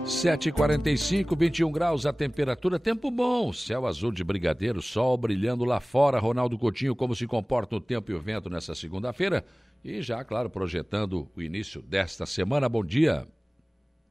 7h45, 21 graus a temperatura, tempo bom, céu azul de brigadeiro, sol brilhando lá fora. Ronaldo Coutinho, como se comporta o tempo e o vento nessa segunda-feira? E já, claro, projetando o início desta semana. Bom dia.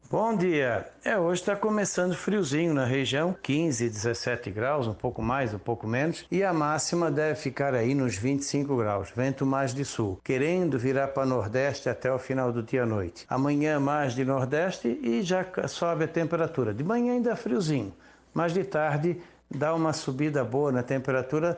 Bom dia! É, hoje está começando friozinho na região, 15, 17 graus, um pouco mais, um pouco menos, e a máxima deve ficar aí nos 25 graus, vento mais de sul, querendo virar para nordeste até o final do dia à noite. Amanhã mais de nordeste e já sobe a temperatura. De manhã ainda é friozinho, mas de tarde dá uma subida boa na temperatura,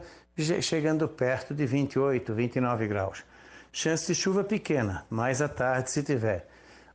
chegando perto de 28, 29 graus. Chance de chuva pequena, mais à tarde se tiver.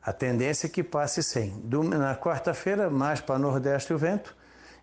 A tendência é que passe sem. Na quarta-feira, mais para nordeste o vento,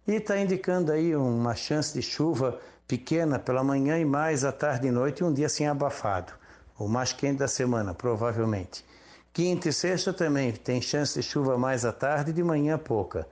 e está indicando aí uma chance de chuva pequena pela manhã e mais à tarde e noite, um dia assim abafado. O mais quente da semana, provavelmente. Quinta e sexta também tem chance de chuva mais à tarde e de manhã pouca.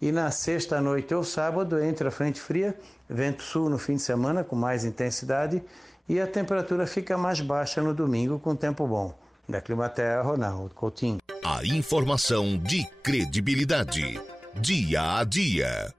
E na sexta noite ou sábado entra a frente fria, vento sul no fim de semana com mais intensidade e a temperatura fica mais baixa no domingo com tempo bom. Da Climaterra, Ronaldo Coutinho. A informação de credibilidade. Dia a dia.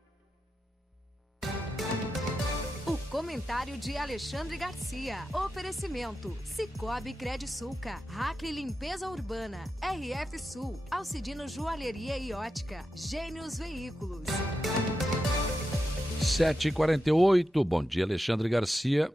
O comentário de Alexandre Garcia. Oferecimento: Cicobi Credisulca, Hackley Limpeza Urbana, RF Sul, Alcidino Joalheria e Ótica, Gênios Veículos. 7h48. Bom dia, Alexandre Garcia.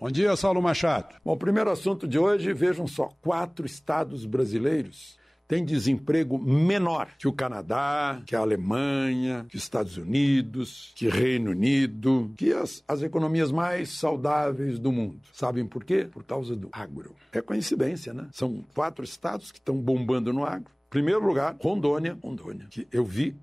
Bom dia, Saulo Machado. Bom, primeiro assunto de hoje, vejam só, quatro estados brasileiros tem desemprego menor que o Canadá, que a Alemanha, que os Estados Unidos, que Reino Unido, que as, as economias mais saudáveis do mundo. Sabem por quê? Por causa do agro. É coincidência, né? São quatro estados que estão bombando no agro. Primeiro lugar, Rondônia. Rondônia. Que eu vi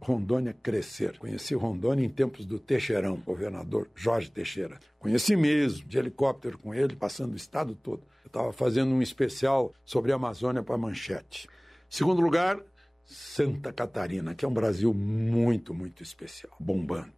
Rondônia crescer. Conheci Rondônia em tempos do Teixeirão, governador Jorge Teixeira. Conheci mesmo, de helicóptero com ele, passando o estado todo. Eu estava fazendo um especial sobre a Amazônia para Manchete. Segundo lugar, Santa Catarina, que é um Brasil muito, muito especial, bombando.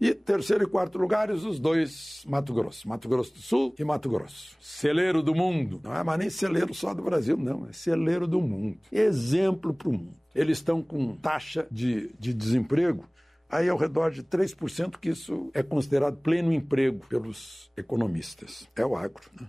E terceiro e quarto lugares, os dois Mato Grosso. Mato Grosso do Sul e Mato Grosso. Celeiro do mundo. Não é mais nem celeiro só do Brasil, não. É celeiro do mundo. Exemplo para o mundo. Eles estão com taxa de, de desemprego aí ao redor de 3%, que isso é considerado pleno emprego pelos economistas. É o agro. Né?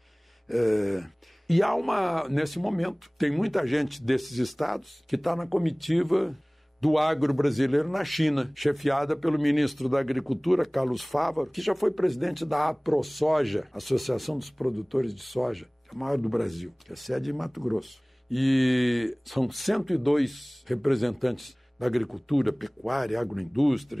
É... E há uma, nesse momento, tem muita gente desses estados que está na comitiva do agro brasileiro na China, chefiada pelo ministro da Agricultura, Carlos Fávaro, que já foi presidente da AproSoja, Associação dos Produtores de Soja, é a maior do Brasil, que é sede em Mato Grosso. E são 102 representantes da agricultura, pecuária, agroindústria,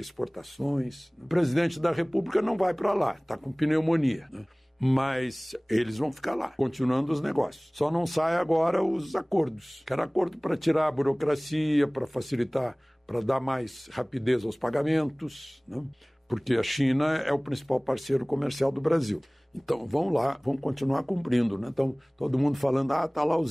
exportações. O presidente da República não vai para lá, está com pneumonia. Né? Mas eles vão ficar lá, continuando os negócios. Só não sai agora os acordos. Quero acordo para tirar a burocracia, para facilitar, para dar mais rapidez aos pagamentos, né? porque a China é o principal parceiro comercial do Brasil. Então, vão lá, vão continuar cumprindo. Né? Então, todo mundo falando, ah, tá lá os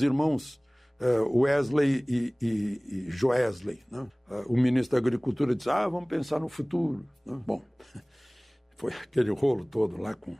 irmãos uh, Wesley e, e, e Joesley. Né? Uh, o ministro da Agricultura disse, ah, vamos pensar no futuro. Né? Bom, foi aquele rolo todo lá com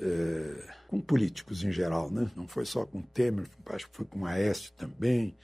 é, com políticos em geral, né? Não foi só com Temer, acho que foi com Aécio também,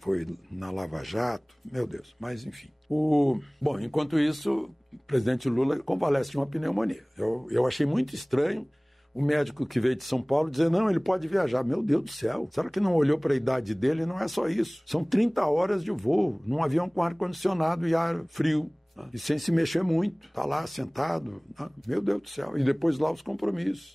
foi na Lava Jato, meu Deus, mas enfim. O, bom, enquanto isso, o presidente Lula convalesce de uma pneumonia. Eu, eu achei muito estranho o médico que veio de São Paulo dizer, não, ele pode viajar. Meu Deus do céu, será que não olhou para a idade dele? Não é só isso. São 30 horas de voo num avião com ar-condicionado e ar frio. E sem se mexer muito. Está lá sentado. Né? Meu Deus do céu. E depois lá os compromissos.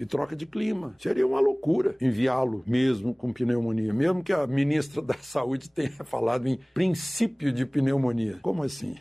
E troca de clima. Seria uma loucura enviá-lo mesmo com pneumonia. Mesmo que a ministra da Saúde tenha falado em princípio de pneumonia. Como assim?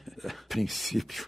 princípio.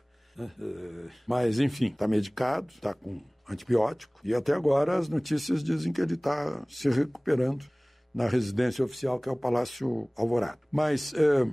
Mas, enfim, está medicado, está com antibiótico. E até agora as notícias dizem que ele está se recuperando na residência oficial, que é o Palácio Alvorada. Mas. Eh,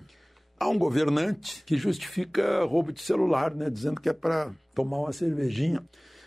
Há um governante que justifica roubo de celular, né, dizendo que é para tomar uma cervejinha.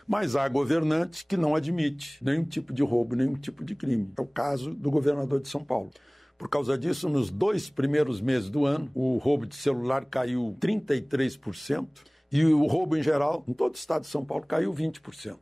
Mas há governante que não admite nenhum tipo de roubo, nenhum tipo de crime. É o caso do governador de São Paulo. Por causa disso, nos dois primeiros meses do ano, o roubo de celular caiu 33% e o roubo em geral, em todo o estado de São Paulo, caiu 20%.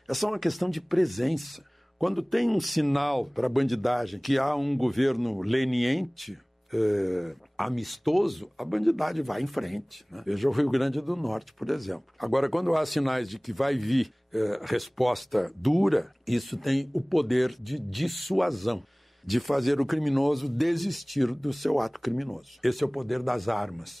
Essa é uma questão de presença. Quando tem um sinal para a bandidagem que há um governo leniente, é, amistoso, a bandidade vai em frente. Né? Veja o Rio Grande do Norte, por exemplo. Agora, quando há sinais de que vai vir é, resposta dura, isso tem o poder de dissuasão de fazer o criminoso desistir do seu ato criminoso. Esse é o poder das armas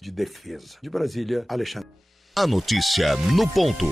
de defesa. De Brasília, Alexandre. A notícia no ponto.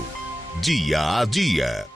Dia a dia.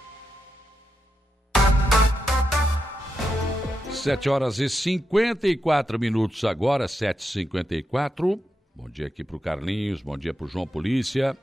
7 horas e 54 minutos agora, 7h54. Bom dia aqui para o Carlinhos, bom dia para o João Polícia.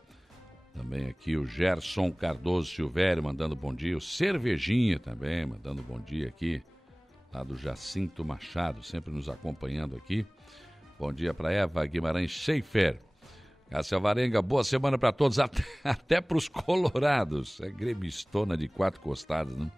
Também aqui o Gerson Cardoso Silvério mandando bom dia. O Cervejinha também mandando bom dia aqui. Lá do Jacinto Machado, sempre nos acompanhando aqui. Bom dia para Eva Guimarães Schaefer. Cássia Varenga, boa semana para todos, até, até para os colorados. É gremistona de quatro costadas, né?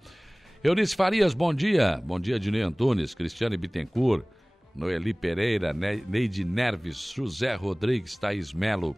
Eunice Farias, bom dia. Bom dia, Dinei Antunes, Cristiane Bittencourt, Noeli Pereira, Neide Nerves, José Rodrigues, Thaís Melo.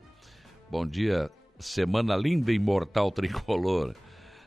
Bom dia, semana linda e imortal tricolor.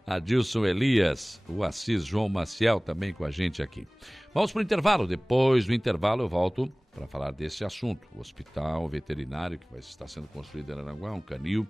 Adilson Elias, o Assis João Maciel também com a gente aqui. Vamos para o intervalo. Depois do intervalo eu volto para falar desse assunto. O hospital veterinário que vai estar sendo construído em Aranaguá, um canil,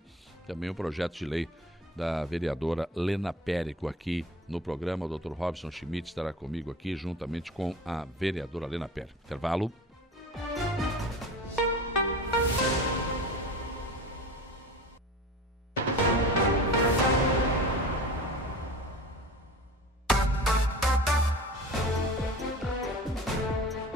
também um projeto de lei da vereadora Lena Périco aqui no programa. O Dr. Robson Schmidt estará comigo aqui juntamente com a vereadora Lena Périco. Intervalo.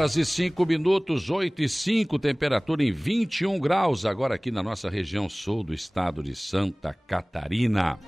Horas e 5 minutos, 8 e 5, temperatura em 21 graus, agora aqui na nossa região sul do estado de Santa Catarina.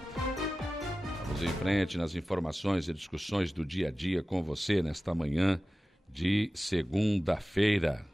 Vamos em frente nas informações e discussões do dia a dia com você nesta manhã de segunda-feira.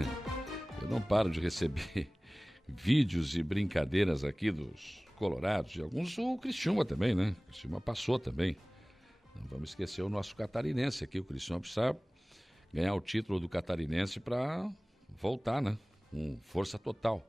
Eu não paro de receber vídeos e brincadeiras aqui dos colorados, e alguns o Cristiúma também, né? O Cristiúma passou também. Não vamos esquecer o nosso catarinense aqui, o Cristiúma precisa ganhar o título do catarinense para voltar, né? Com força total.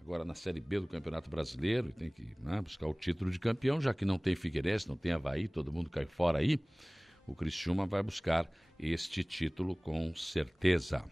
Agora na Série B do Campeonato Brasileiro e tem que né, buscar o título de campeão, já que não tem Figueirense, não tem Havaí, todo mundo cai fora aí. O Criciúma vai buscar este título com certeza.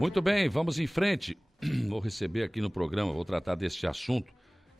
Muito bem, vamos em frente. Vou receber aqui no programa, vou tratar deste assunto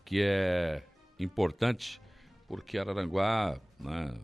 que é importante, porque Araranguá né,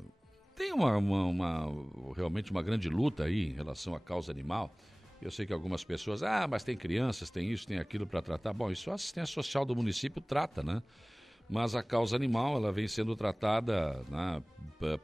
tem uma, uma, uma, realmente uma grande luta aí em relação à causa animal. Eu sei que algumas pessoas, ah, mas tem crianças, tem isso, tem aquilo para tratar. Bom, isso a assistência social do município trata, né? Mas a causa animal, ela vem sendo tratada né,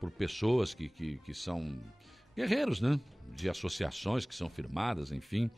por pessoas que, que, que são guerreiros, né? De associações que são firmadas, enfim.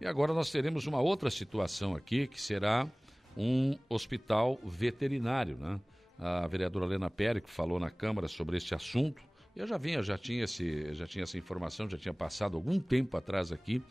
E agora nós teremos uma outra situação aqui, que será um hospital veterinário. Né? A vereadora Helena Périco falou na Câmara sobre este assunto. Eu já vinha, já tinha, esse, já tinha essa informação, já tinha passado algum tempo atrás aqui.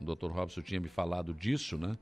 O doutor Robson tinha me falado disso, né?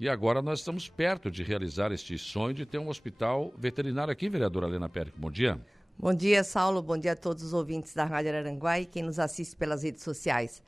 E agora nós estamos perto de realizar este sonho de ter um hospital veterinário aqui, vereadora Helena Périco. Bom dia. Bom dia, Saulo. Bom dia a todos os ouvintes da Rádio Aranguai e quem nos assiste pelas redes sociais.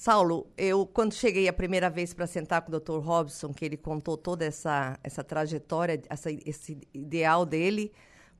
Saulo, eu quando cheguei a primeira vez para sentar com o Dr. Robson, que ele contou toda essa, essa trajetória, essa, esse ideal dele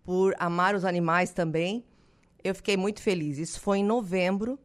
por amar os animais também, eu fiquei muito feliz. Isso foi em novembro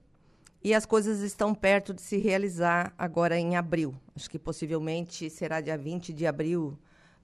e as coisas estão perto de se realizar agora em abril. Acho que possivelmente será dia 20 de abril,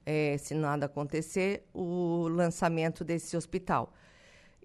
é, se nada acontecer, o lançamento desse hospital.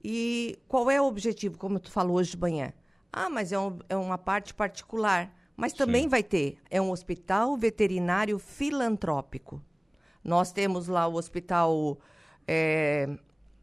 E qual é o objetivo, como tu falou hoje de manhã? Ah, mas é, um, é uma parte particular. Mas também Sim. vai ter. É um hospital veterinário filantrópico. Nós temos lá o hospital é,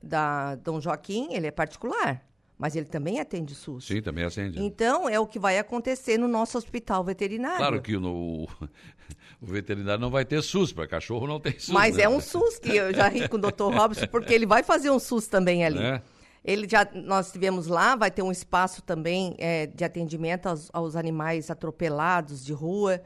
da Dom Joaquim, ele é particular, mas ele também atende SUS. Sim, também atende. Então, é o que vai acontecer no nosso hospital veterinário. Claro que no, o veterinário não vai ter SUS, para cachorro não tem SUS. Mas né? é um SUS que eu já ri com o doutor Robson, porque ele vai fazer um SUS também ali. É. Ele já, nós estivemos lá, vai ter um espaço também é, de atendimento aos, aos, animais atropelados de rua.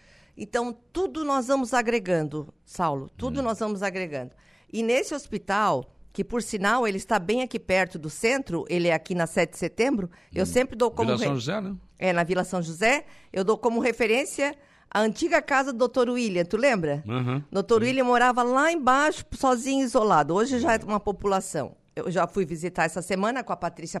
Então, tudo nós vamos agregando, Saulo, tudo hum. nós vamos agregando. E nesse hospital, que por sinal ele está bem aqui perto do centro, ele é aqui na 7 de setembro, hum. eu sempre dou como. Vila São José, né? É, na Vila São José, eu dou como referência a antiga casa do Dr. William, tu lembra? Uhum. Dr. William morava lá embaixo, sozinho, isolado. Hoje já é uma população eu já fui visitar essa semana com a Patrícia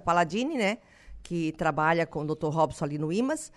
Paladini, né? Que trabalha com o Dr. Robson ali no IMAS.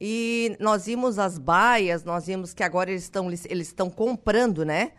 E nós vimos as baias, nós vimos que agora eles estão eles estão comprando, né?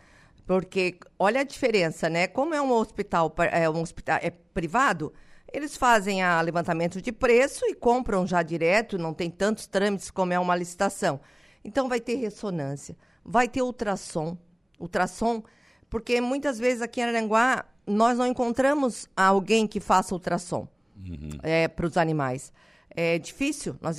Porque olha a diferença, né? Como é um hospital é um hospital é privado, eles fazem a levantamento de preço e compram já direto, não tem tantos trâmites como é uma licitação. Então vai ter ressonância, vai ter ultrassom, ultrassom, porque muitas vezes aqui em Aranguá nós não encontramos alguém que faça ultrassom uhum. é, para os animais. É difícil nós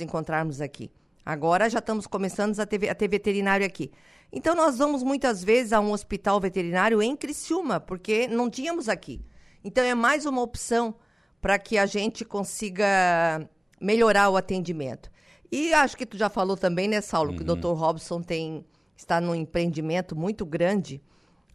encontrarmos aqui. Agora já estamos começando a ter, a ter veterinário aqui. Então nós vamos muitas vezes a um hospital veterinário em Criciúma, porque não tínhamos aqui. Então é mais uma opção para que a gente consiga melhorar o atendimento. E acho que tu já falou também, né, Saulo, uhum. que o Dr. Robson tem está num empreendimento muito grande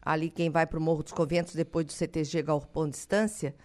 ali quem vai para o Morro dos Coventos depois do CTG Galpão Distância.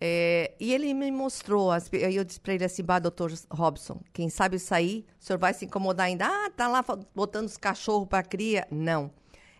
É, e ele me mostrou, aí eu disse para ele assim, bah, doutor Robson, quem sabe sair, o senhor vai se incomodar ainda? Ah, tá lá botando os cachorros para cria. Não.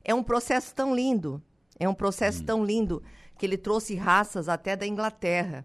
É um processo tão lindo, é um processo hum. tão lindo, que ele trouxe raças até da Inglaterra.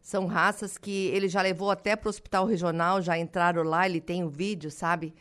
São raças que ele já levou até para o hospital regional, já entraram lá, ele tem o vídeo, sabe?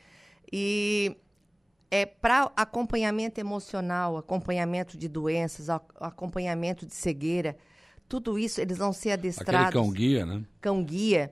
E é, para acompanhamento emocional, acompanhamento de doenças, acompanhamento de cegueira, tudo isso eles vão ser adestrados. Aquele cão-guia, né? Cão-guia.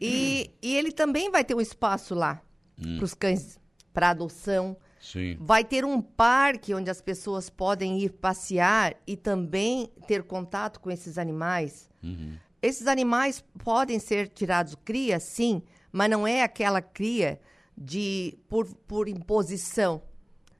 E, e ele também vai ter um espaço lá hum. para os cães, para adoção. Sim. Vai ter um parque onde as pessoas podem ir passear e também ter contato com esses animais. Uhum. Esses animais podem ser tirados cria, sim, mas não é aquela cria de por, por imposição.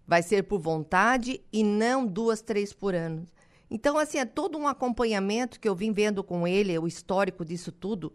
Vai ser por vontade e não duas, três por ano. Então, assim, é todo um acompanhamento que eu vim vendo com ele, o histórico disso tudo,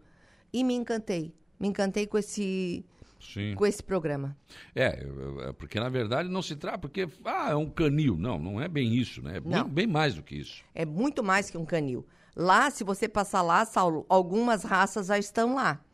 e me encantei. Me encantei com esse, Sim. com esse programa. É, é, porque na verdade não se trata, porque ah, é um canil. Não, não é bem isso, né? É não. Bem, bem mais do que isso. É muito mais que um canil. Lá, se você passar lá, Saulo, algumas raças já estão lá.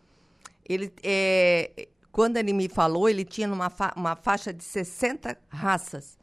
Ele, é, quando ele me falou, ele tinha uma, fa uma faixa de 60 raças.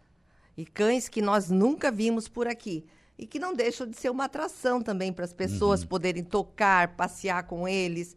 E cães que nós nunca vimos por aqui. E que não deixam de ser uma atração também para as pessoas uhum. poderem tocar, passear com eles.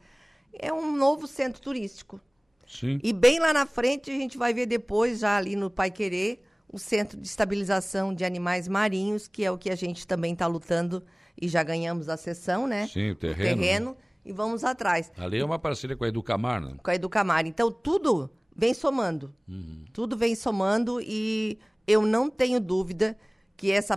É um novo centro turístico. Sim. E bem lá na frente, a gente vai ver depois, já ali no Pai Querer, o Centro de Estabilização de Animais Marinhos, que é o que a gente também está lutando e já ganhamos a sessão, né? Sim, o terreno. O terreno e vamos atrás. Ali é uma parceria com a Educamar, né? Com a Educamar. Então, tudo vem somando. Uhum. Tudo vem somando e eu não tenho dúvida que essa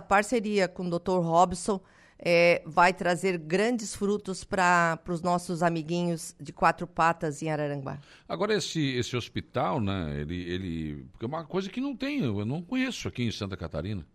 parceria com o Dr. Robson é, vai trazer grandes frutos para os nossos amiguinhos de quatro patas em Araranguá. Agora, esse, esse hospital, né, ele, ele. Porque é uma coisa que não tem, eu não conheço aqui em Santa Catarina.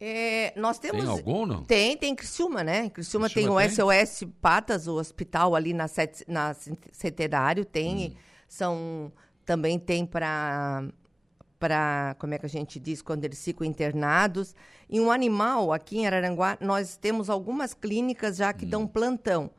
É, nós temos. Tem algum, não? Tem, tem Criciúma, né? Criciúma, Criciúma tem, tem o SOS Patas, o hospital ali na, set, na Centenário, tem. Hum. São. Também tem para para, como é que a gente diz, quando eles ficam internados. E um animal, aqui em Araranguá, nós temos algumas clínicas já que hum. dão plantão.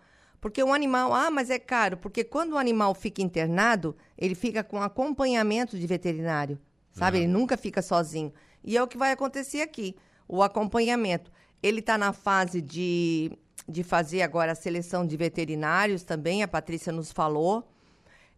Porque um animal, ah, mas é caro, porque quando o animal fica internado, ele fica com acompanhamento de veterinário, sabe? Ele nunca fica sozinho. E é o que vai acontecer aqui, o acompanhamento. Ele está na fase de, de fazer agora a seleção de veterinários também, a Patrícia nos falou.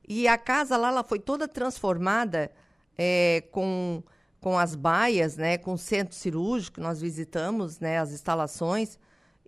E a casa lá, ela foi toda transformada é, com, com as baias, né, com o centro cirúrgico, nós visitamos né, as instalações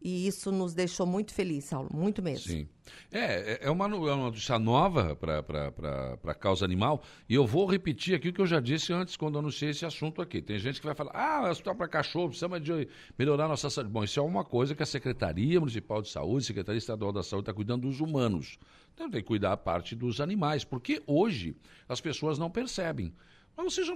e isso nos deixou muito felizes, Saulo, muito mesmo. Sim. É, é, é uma, é uma notícia nova para a causa animal e eu vou repetir aqui o que eu já disse antes quando anunciei esse assunto aqui. Tem gente que vai falar, ah, hospital para cachorro, precisamos de melhorar nossa saúde. Bom, isso é uma coisa que a Secretaria Municipal de Saúde, Secretaria Estadual da Saúde está cuidando dos humanos. Então tem que cuidar a parte dos animais, porque hoje as pessoas não percebem. Mas você já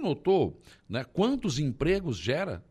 notou né, quantos empregos gera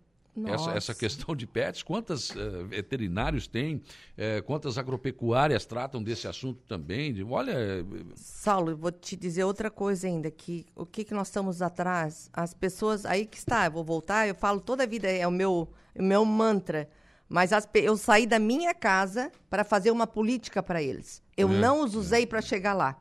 essa, essa, questão de pets, quantos uh, veterinários tem, uh, quantas agropecuárias tratam desse assunto também. De, olha. Saulo, eu vou te dizer outra coisa ainda, que o que, que nós estamos atrás, as pessoas, aí que está, eu vou voltar, eu falo toda a vida, é o meu, o meu mantra, mas as, eu saí da minha casa para fazer uma política para eles. Eu é, não os usei é. para chegar lá,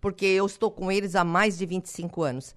porque eu estou com eles há mais de 25 anos.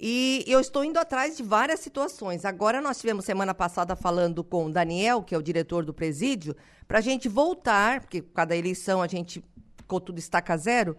E eu estou indo atrás de várias situações. Agora nós tivemos semana passada falando com o Daniel, que é o diretor do presídio, para a gente voltar, porque cada eleição a gente ficou tudo estaca zero,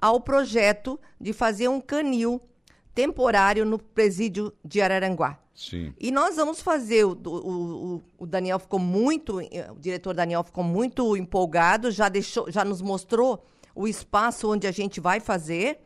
ao projeto de fazer um canil temporário no presídio de Araranguá. Sim. E nós vamos fazer, o, o, o, Daniel ficou muito, o diretor Daniel ficou muito empolgado, já, deixou, já nos mostrou o espaço onde a gente vai fazer.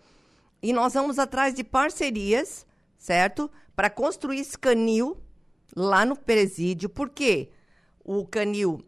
E nós vamos atrás de parcerias, certo? Para construir esse canil lá no presídio. Por quê? O canil.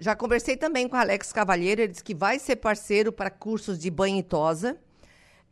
Já conversei também com o Alex Cavalheiro, ele disse que vai ser parceiro para cursos de banho e tosa.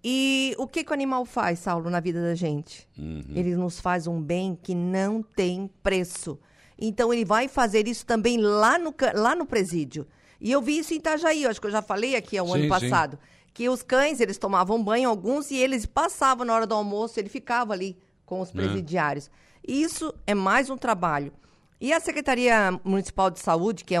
E o que, que o animal faz, Saulo, na vida da gente? Uhum. Ele nos faz um bem que não tem preço. Então, ele vai fazer isso também lá no, lá no presídio. E eu vi isso em Itajaí, acho que eu já falei aqui o ano passado. Sim que os cães, eles tomavam banho, alguns, e eles passavam na hora do almoço, ele ficava ali com os é. presidiários. É. Isso é mais um trabalho. E a Secretaria Municipal de Saúde, que é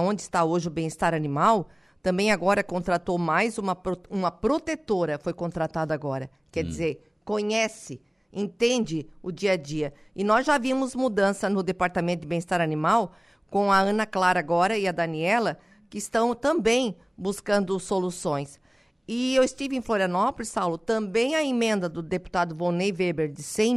onde está hoje o bem-estar animal, também agora contratou mais uma, uma protetora, foi contratada agora. Quer hum. dizer, conhece, entende o dia a dia. E nós já vimos mudança no Departamento de Bem-Estar Animal, com a Ana Clara agora e a Daniela, que estão também buscando soluções. E eu estive em Florianópolis, Saulo, também a emenda do deputado Volney Weber de 100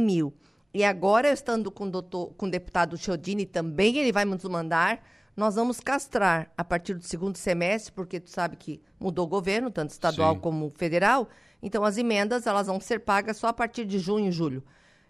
mil. E agora, estando com o, doutor, com o deputado Chiodini, também ele vai nos mandar. Nós vamos castrar a partir do segundo semestre, porque tu sabe que mudou o governo, tanto estadual Sim. como federal. Então, as emendas elas vão ser pagas só a partir de junho e julho.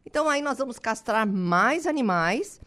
Então aí nós vamos castrar mais animais.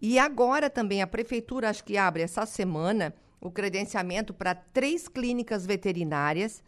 E agora também a prefeitura acho que abre essa semana o credenciamento para três clínicas veterinárias,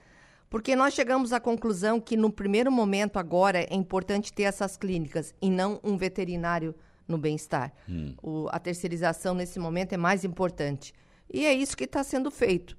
porque nós chegamos à conclusão que no primeiro momento agora é importante ter essas clínicas e não um veterinário no bem-estar. Hum. a terceirização nesse momento é mais importante. E é isso que está sendo feito.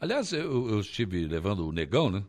Aliás, eu, eu estive levando o negão, né?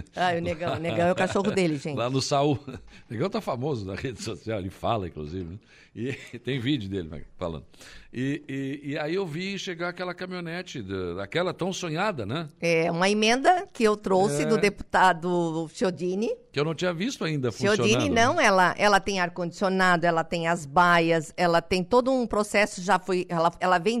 Ah, o Negão. O Negão é o cachorro dele, gente. Lá no Saúl. O Negão tá famoso na rede social, ele fala, inclusive. Né? E tem vídeo dele né, falando. E, e, e, aí eu vi chegar aquela caminhonete, aquela tão sonhada, né? É, uma emenda que eu trouxe é... do deputado Chiodini. Que eu não tinha visto ainda funcionando. Chiodini não, ela, ela tem ar-condicionado, ela tem as baias, ela tem todo um processo, já foi, ela, ela vem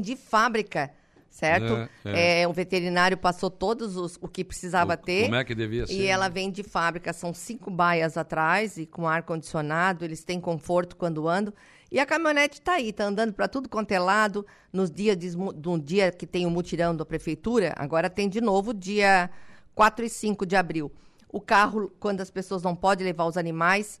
de fábrica certo? É, é. é, o veterinário passou todos os o que precisava o, ter. Como é que devia ser? E ela vem de fábrica, são cinco baias atrás e com ar condicionado, eles têm conforto quando andam. E a caminhonete está aí, está andando para tudo quanto é lado. Nos dias de, um dia que tem o mutirão da prefeitura, agora tem de novo dia 4 e 5 de abril. O carro, quando as pessoas não podem levar os animais,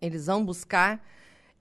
eles vão buscar.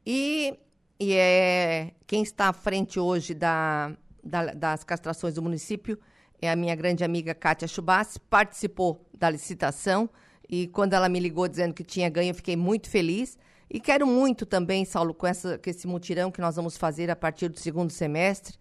E, e é quem está à frente hoje da, da, das castrações do município é a minha grande amiga Kátia Chubassi, participou da licitação e quando ela me ligou dizendo que tinha ganho, eu fiquei muito feliz. E quero muito também, Saulo, com, essa, com esse mutirão que nós vamos fazer a partir do segundo semestre,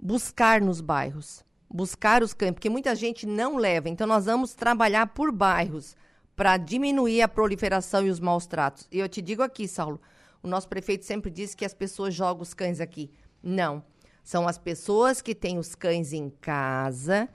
buscar nos bairros, buscar os campos, porque muita gente não leva. Então, nós vamos trabalhar por bairros para diminuir a proliferação e os maus tratos. E eu te digo aqui, Saulo, o nosso prefeito sempre disse que as pessoas jogam os cães aqui. Não. São as pessoas que têm os cães em casa,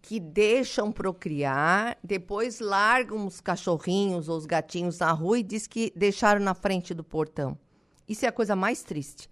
que deixam procriar, depois largam os cachorrinhos ou os gatinhos na rua e diz que deixaram na frente do portão. Isso é a coisa mais triste.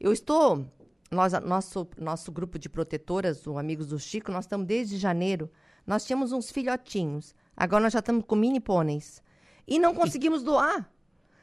Eu estou, nós, nosso, nosso grupo de protetoras, o Amigos do Chico, nós estamos desde janeiro. Nós tínhamos uns filhotinhos. Agora nós já estamos com mini pôneis. E não conseguimos doar.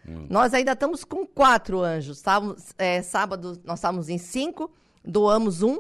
Hum. Nós ainda estamos com quatro anjos. Estávamos, é, sábado nós estávamos em cinco Doamos um.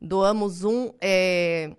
Doamos um. É...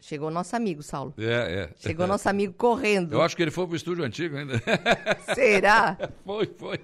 Chegou nosso amigo, Saulo. É, é. Chegou nosso amigo correndo. Eu acho que ele foi pro estúdio antigo ainda. Será? Foi, foi.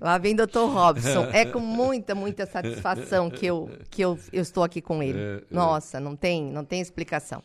Lá vem Dr. Robson. É com muita, muita satisfação que eu, que eu, eu estou aqui com ele. É, é. Nossa, não tem, não tem explicação.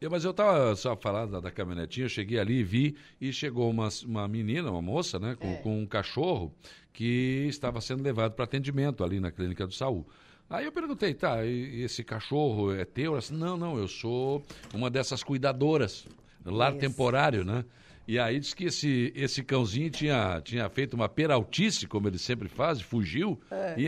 Eu, mas eu estava só falando da, da, caminhonetinha, eu cheguei ali, vi, e chegou uma, uma menina, uma moça, né, com, é. com um cachorro que estava sendo levado para atendimento ali na clínica do Saúl. Aí eu perguntei, tá, esse cachorro é teu? Ela disse, não, não, eu sou uma dessas cuidadoras, lar Isso. temporário, né? E aí disse que esse, esse cãozinho tinha, tinha feito uma peraltice, como ele sempre faz, fugiu é. e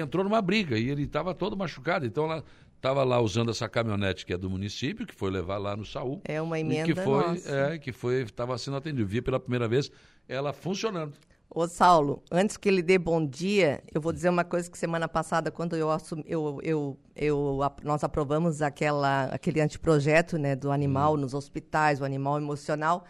entrou numa briga. E ele estava todo machucado. Então ela estava lá usando essa caminhonete que é do município, que foi levar lá no Saúl. É uma emenda que foi, nossa. É, que foi, estava sendo atendido. Vi pela primeira vez ela funcionando. Ô, Saulo, antes que ele dê bom dia, eu vou dizer uma coisa que semana passada, quando eu, assumi, eu, eu, eu, nós aprovamos aquela, aquele anteprojeto né, do animal hum. nos hospitais, o animal emocional,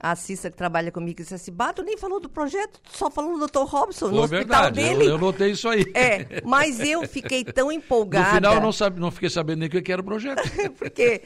a Cissa, que trabalha comigo, disse assim: Bato nem falou do projeto, só falou do Dr. Robson, Foi no hospital verdade, dele. Eu, eu notei isso aí. É, mas eu fiquei tão empolgada. No final, eu não, sabe, não fiquei sabendo nem o que era o projeto. Porque,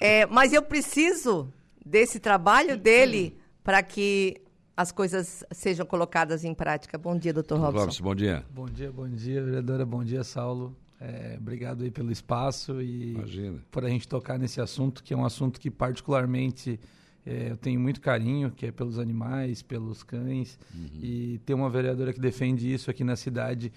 é, mas eu preciso desse trabalho dele para que as coisas sejam colocadas em prática. Bom dia, doutor Robson. Robson, bom dia. Bom dia, bom dia, vereadora. Bom dia, Saulo. É, obrigado aí pelo espaço e Imagina. por a gente tocar nesse assunto, que é um assunto que particularmente é, eu tenho muito carinho, que é pelos animais, pelos cães. Uhum. E ter uma vereadora que defende isso aqui na cidade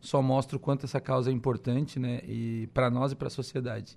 só mostra o quanto essa causa é importante, né? E para nós e para a sociedade.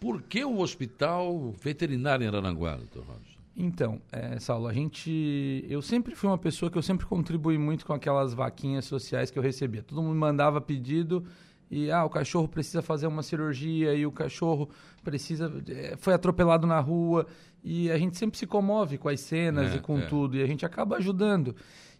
Por que um hospital veterinário em Aranguá, doutor Robson? Então, é, Saulo, a gente. Eu sempre fui uma pessoa que eu sempre contribuí muito com aquelas vaquinhas sociais que eu recebia. Todo mundo mandava pedido e ah, o cachorro precisa fazer uma cirurgia e o cachorro precisa é, foi atropelado na rua e a gente sempre se comove com as cenas é, e com é. tudo e a gente acaba ajudando.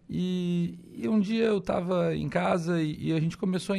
E, e um dia eu estava em casa e, e, a gente começou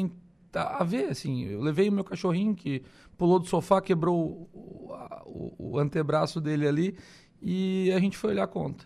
a, a, ver assim, eu levei o meu cachorrinho que pulou do sofá, quebrou o, o, o antebraço dele ali e a gente foi olhar a conta.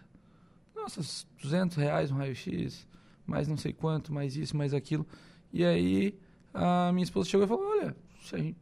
Nossa, 200 reais um raio-x, mais não sei quanto, mais isso, mais aquilo. E aí a minha esposa chegou e falou: Olha, gente,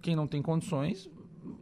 quem não tem condições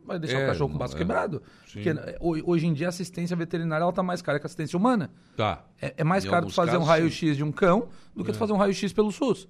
vai deixar é, o cachorro com o braço é, quebrado. Sim. Porque eh, hoje em dia a assistência veterinária ela tá mais cara que a assistência humana. Tá. É, é mais em caro tu fazer casos, um raio-x de um cão do que é. tu fazer um raio-x pelo SUS.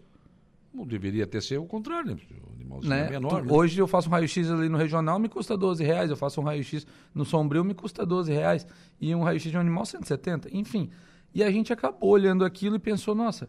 Não deveria ter ser o contrário, né? O animalzinho né? é menor. Tu, né? Hoje eu faço um raio-x ali no regional, me custa 12 reais. Eu faço um raio-x no sombrio, me custa 12 reais. E um raio-x de um animal, 170. Enfim. E a gente acabou olhando aquilo e pensou, nossa.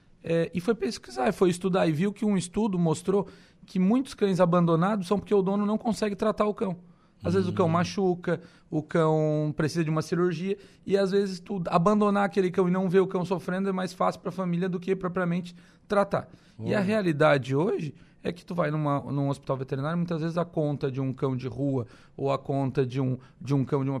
É, e foi pesquisar, foi estudar e viu que um estudo mostrou que muitos cães abandonados são porque o dono não consegue tratar o cão. Às vezes o cão hum. machuca, o cão precisa de uma cirurgia e às vezes tu abandonar aquele cão e não ver o cão sofrendo é mais fácil para a família do que propriamente tratar. E a realidade hoje é que tu vai numa, num hospital veterinário, muitas vezes a conta de um cão de rua ou a conta de um, de um cão de uma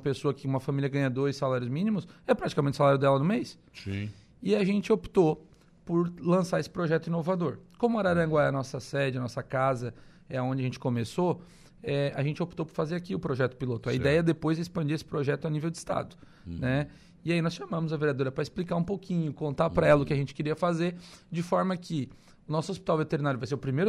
pessoa que uma família ganha dois salários mínimos é praticamente o salário dela no mês. Sim. E a gente optou por lançar esse projeto inovador. Como Araranguá é a nossa sede, a nossa casa, é onde a gente começou, é, a gente optou por fazer aqui o projeto piloto. A certo. ideia é depois expandir esse projeto a nível de Estado. Uhum. Né? E aí nós chamamos a vereadora para explicar um pouquinho, contar para uhum. ela o que a gente queria fazer, de forma que o nosso hospital veterinário vai ser o primeiro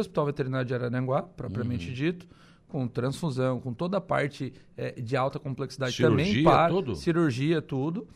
hospital veterinário de Araranguá, propriamente uhum. dito, com transfusão, com toda a parte é, de alta complexidade cirurgia, também. Para, tudo? Cirurgia, tudo.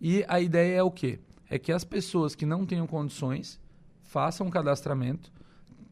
E a ideia é o quê? É que as pessoas que não tenham condições façam um cadastramento,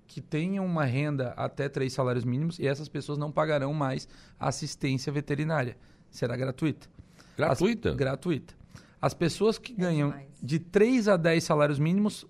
que tenham uma renda até três salários mínimos e essas pessoas não pagarão mais assistência veterinária. Será gratuita. Gratuita? As, gratuita. As pessoas que ganham de 3 a 10 salários mínimos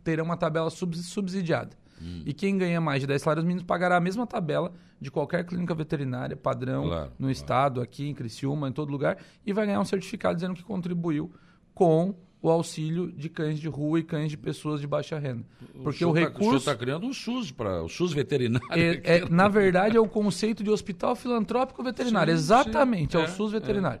terão uma tabela subsidiada. Hum. E quem ganha mais de 10 salários mínimos pagará a mesma tabela de qualquer clínica veterinária padrão claro, no claro. estado, aqui em Criciúma, em todo lugar, e vai ganhar um certificado dizendo que contribuiu com o auxílio de cães de rua e cães de pessoas de baixa renda. Porque o, o recurso... Tá, o senhor está criando um SUS, para o SUS veterinário. É, é, na verdade, é o conceito de hospital filantrópico veterinário. Sim, Exatamente, sim. é, o é, SUS veterinário.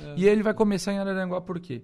É, é, e ele vai começar em Araranguá por quê?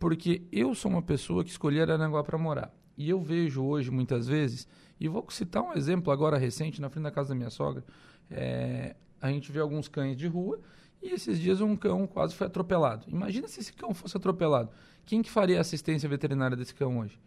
Porque eu sou uma pessoa que escolhi Araranguá para morar. E eu vejo hoje, muitas vezes, e vou citar um exemplo agora recente, na frente da casa da minha sogra, é, a gente vê alguns cães de rua e esses dias um cão quase foi atropelado. Imagina se esse cão fosse atropelado. Quem que faria a assistência veterinária desse cão hoje?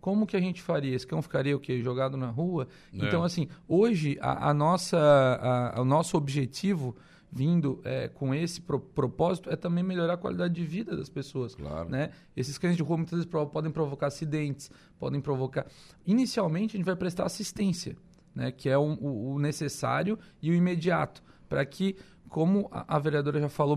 Como que a gente faria? Esse cão ficaria o quê? Jogado na rua? É. Então, assim, hoje a, a nossa, a, o nosso objetivo vindo é, com esse pro, propósito é também melhorar a qualidade de vida das pessoas. Claro. Né? Esses cães de rua muitas vezes podem provocar acidentes, podem provocar. Inicialmente, a gente vai prestar assistência, né? que é o, o necessário e o imediato, para que como a, vereadora já falou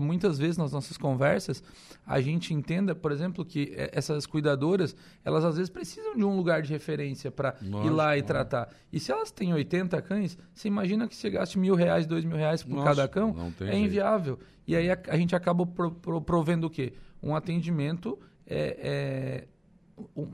muitas vezes nas nossas conversas, a gente entenda, por exemplo, que essas cuidadoras, elas às vezes precisam de um lugar de referência para ir lá e tratar. E se elas têm 80 cães, você imagina que você gaste mil reais, dois mil reais por Nossa, cada cão? É inviável. E aí a, a gente acaba pro, pro, provendo o quê? Um atendimento é, é,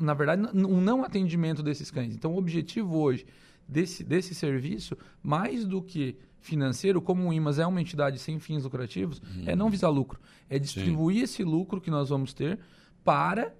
na verdade, um não atendimento desses cães. Então, o objetivo hoje desse, desse serviço, mais do que financeiro, como o IMAS é uma entidade sem fins lucrativos, é uhum. não visar lucro. É distribuir Sim. esse lucro que nós vamos ter para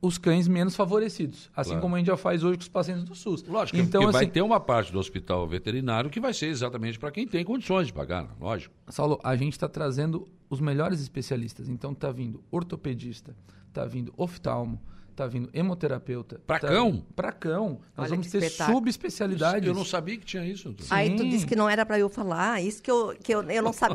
os cães menos favorecidos. Assim claro. como a gente já faz hoje com os pacientes do SUS. Lógico, então, assim, vai ter uma parte do hospital veterinário que vai ser exatamente para quem tem condições de pagar, lógico. Saulo, a gente está trazendo os melhores especialistas. Então está vindo ortopedista, está vindo oftalmo, tá vindo hemoterapeuta. Pra tá cão? Pra cão. Nós Olha vamos ter subespecialidades. Eu não sabia que tinha isso. Sim. Aí tu disse que não era para eu falar. Isso que eu, que eu, eu não, sabe,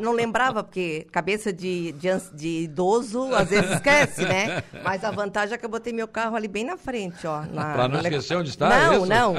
não lembrava, porque cabeça de, de, de, idoso às vezes esquece, né? Mas a vantagem é que eu botei meu carro ali bem na frente, ó. Na, pra não esquecer onde está? Não, é não.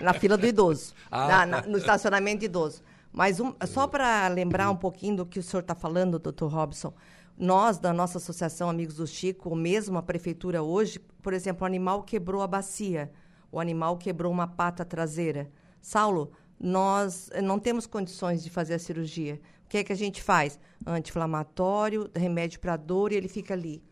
Na fila do idoso. Ah, na, na, no estacionamento de idoso. Mas um, só para lembrar um pouquinho do que o senhor está falando, doutor Robson, nós, da nossa associação Amigos do Chico, ou mesmo a prefeitura hoje, por exemplo, o animal quebrou a bacia, o animal quebrou uma pata traseira. Saulo, nós não temos condições de fazer a cirurgia. O que é que a gente faz? Anti-inflamatório, remédio para dor e ele fica ali.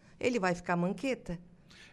Ele vai ficar manqueta.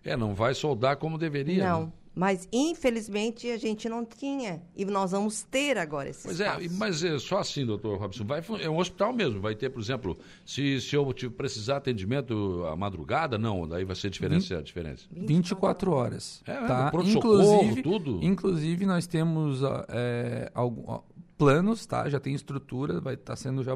É, não vai soldar como deveria. Não. Né? Mas, infelizmente, a gente não tinha. E nós vamos ter agora esse Pois é, mas é só assim, doutor Robson. Vai, é um hospital mesmo. Vai ter, por exemplo, se, se eu precisar atendimento à madrugada, não. Daí vai ser diferença. 20, diferença. 24 horas. É, tá? inclusive, tudo. Inclusive, nós temos é, algum, planos, tá? Já tem estrutura, vai estar tá sendo já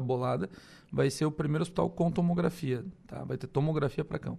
bolada. Vai ser o primeiro hospital com tomografia, tá? Vai ter tomografia para cão.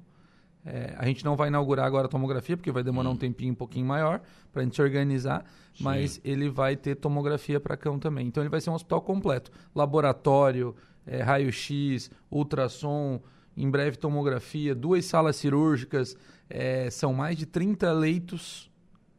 É, a gente não vai inaugurar agora a tomografia, porque vai demorar hum. um tempinho um pouquinho maior para a gente se organizar, Sim. mas ele vai ter tomografia para cão também. Então ele vai ser um hospital completo. Laboratório, é, raio-x, ultrassom, em breve tomografia, duas salas cirúrgicas, é, são mais de 30 leitos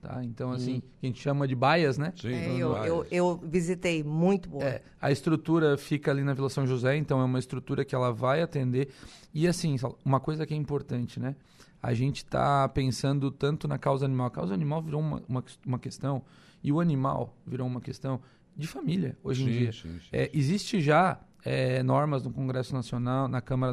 Tá? Então, assim, hum. a gente chama de baias, né? Sim, é, eu, eu, eu, visitei, muito boa. É, a estrutura fica ali na Vila São José, então é uma estrutura que ela vai atender. E, assim, uma coisa que é importante, né? A gente está pensando tanto na causa animal. A causa animal virou uma, uma, uma, questão, e o animal virou uma questão de família, hoje sim, em dia. Sim, sim, é, existe já é, normas no Congresso Nacional, na Câmara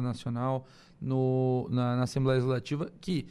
Nacional, no, na, na Assembleia Legislativa, que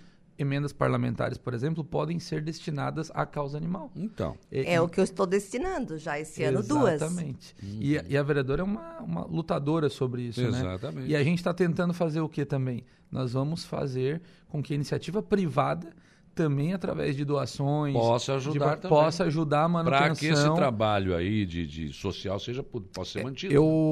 emendas parlamentares, por exemplo, podem ser destinadas à causa animal. Então. É, é o que eu estou destinando já esse ano, duas. Exatamente. Uhum. E, e, a vereadora é uma, uma lutadora sobre isso, exatamente. né? Exatamente. E a gente está tentando fazer o que também? Nós vamos fazer com que a iniciativa privada também através de doações possa ajudar de, também. possa ajudar a manutenção para que esse trabalho aí de, de social seja possa ser é, mantido eu,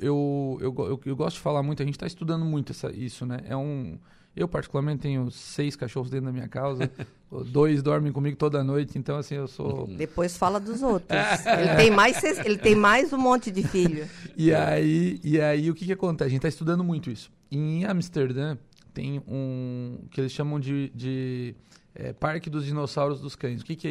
né? eu, eu, eu, eu, gosto de falar muito a gente está estudando muito essa, isso né é um eu, particularmente, tenho seis cachorros dentro da minha casa. dois dormem comigo toda noite, então, assim, eu sou... Depois fala dos outros. ele, tem mais, ele tem mais um monte de filho. E aí, e aí o que, que acontece? A gente está estudando muito isso. Em Amsterdã, tem um... que eles chamam de... de é, Parque dos Dinossauros dos Cães. O que, que é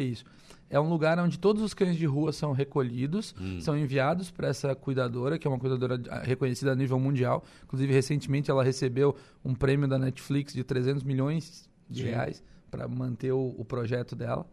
isso? É um lugar onde todos os cães de rua são recolhidos, hum. são enviados para essa cuidadora, que é uma cuidadora ah, reconhecida a nível mundial. Inclusive, recentemente ela recebeu um prêmio da Netflix de 300 milhões de Sim. reais para manter o, o, projeto dela.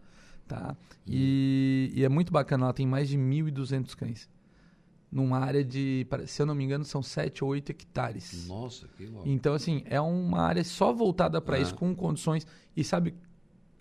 Tá? Hum. E, e, é muito bacana, ela tem mais de 1.200 cães. Numa área de, se eu não me engano, são 7 ou 8 hectares. Nossa, que louco. Então, assim, é uma área só voltada para ah. isso, com condições. E sabe,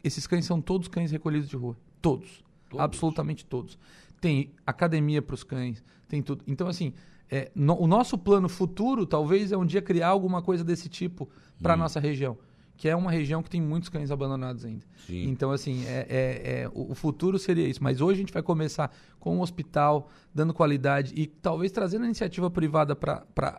esses cães são todos cães recolhidos de rua. Todos. todos. Absolutamente todos. Tem academia para os cães, tem tudo. Então, assim, é, no, o nosso plano futuro talvez é um dia criar alguma coisa desse tipo para a hum. nossa região. Que é uma região que tem muitos cães abandonados ainda. Sim. Então, assim, é, é, é o, o, futuro seria isso. Mas hoje a gente vai começar com um hospital, dando qualidade e talvez trazendo a iniciativa privada para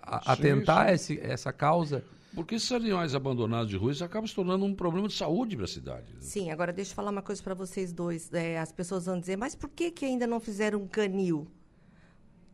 atentar sim. Esse, essa causa porque esses animais abandonados de rua isso acaba se tornando um problema de saúde para a cidade. Né? Sim, agora deixa eu falar uma coisa para vocês dois. É, as pessoas vão dizer, mas por que, que ainda não fizeram um canil?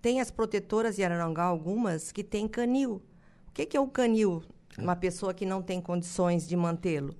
Tem as protetoras de Aranangá, algumas, que têm canil. O que, que é o canil? Uma pessoa que não tem condições de mantê-lo.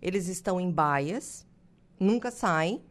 Eles estão em baias, nunca saem,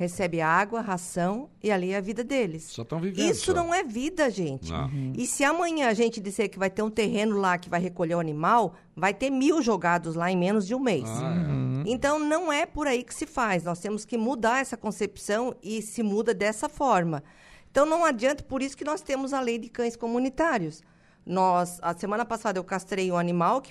recebe água, ração e ali é a vida deles. Só estão vivendo. Isso só. não é vida, gente. Uhum. E se amanhã a gente disser que vai ter um terreno lá que vai recolher o animal, vai ter mil jogados lá em menos de um mês. Ah, é. uhum. Então não é por aí que se faz. Nós temos que mudar essa concepção e se muda dessa forma. Então não adianta, por isso que nós temos a lei de cães comunitários. Nós, a semana passada eu castrei um animal que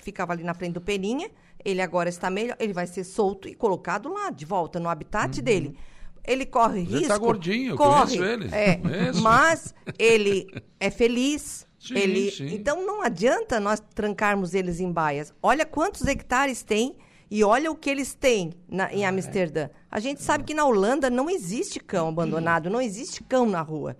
ficava ali na frente do Peninha. Ele agora está melhor, ele vai ser solto e colocado lá, de volta no habitat uhum. dele ele corre risco. Ele tá gordinho, corre, conheço ele. É, conheço. Mas ele é feliz. Sim, ele, sim. Então não adianta nós trancarmos eles em baias. Olha quantos hectares tem e olha o que eles têm na, em ah, é. Amsterdã. É. A gente sabe que na Holanda não existe cão abandonado, não existe cão na rua.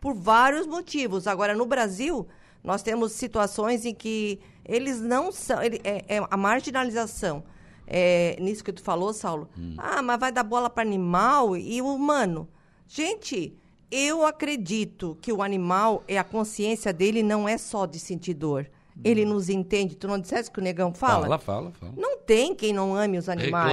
Por vários motivos. Agora, no Brasil, nós temos situações em que eles não são. Ele, é, é a marginalização é, nisso que tu falou, Saulo. Hum. Ah, mas vai dar bola para animal e o humano. Gente, eu acredito que o animal, é a consciência dele não é só de sentir dor. Ele hum. nos entende. Tu não disseste que o negão fala? Fala, fala, fala. Não tem quem não ame os animais.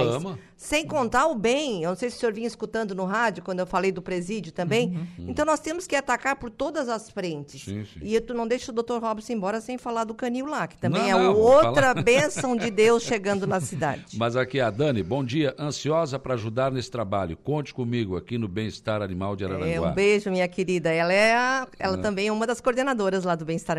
Reclama. Sem contar o bem. Eu não sei se o senhor vinha escutando no rádio quando eu falei do presídio também. Uhum, uhum. Então nós temos que atacar por todas as frentes. Sim, sim. E tu não deixa o doutor Robson embora sem falar do canil lá, que também não, é não, outra bênção de Deus chegando na cidade. Mas aqui a Dani, bom dia. Ansiosa para ajudar nesse trabalho. Conte comigo aqui no Bem-Estar Animal de Araranguá. É, um beijo, minha querida. Ela é a, ela ah. também é uma das coordenadoras lá do Bem-Estar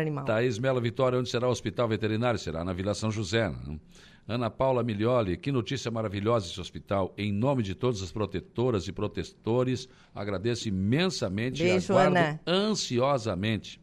Animal. Thaís Melo Vitória, onde será o Hospital Veterinário? Será na Vila São José. Né? Ana Paula Milioli, que notícia maravilhosa esse hospital. Em nome de todas as protetoras e protetores, agradeço imensamente Beijo, e aguardo Ana. ansiosamente.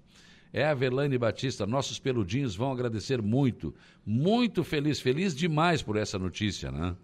É a Verlaine Batista, nossos peludinhos vão agradecer muito. Muito feliz, feliz demais por essa notícia, né?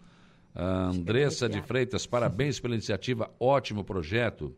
A Andressa de Freitas, parabéns pela iniciativa, ótimo projeto.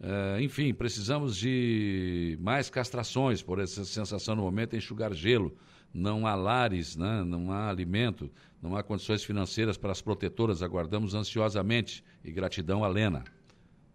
Uh, enfim, precisamos de mais castrações, por essa sensação no momento, enxugar gelo não há lares, né? não há alimento. Não há condições financeiras para as protetoras, aguardamos ansiosamente. E gratidão a Lena.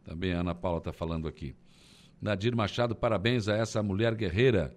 Também a Ana Paula está falando aqui. Nadir Machado, parabéns a essa mulher guerreira.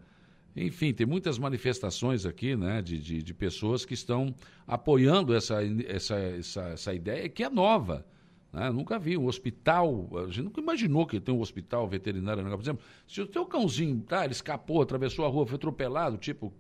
Enfim, tem muitas manifestações aqui, né, de, de, de pessoas que estão apoiando essa, essa, essa, essa ideia que é nova. Né? Nunca vi um hospital, a gente nunca imaginou que tem um hospital veterinário. Por exemplo, se o teu cãozinho, tá, ele escapou, atravessou a rua, foi atropelado, tipo,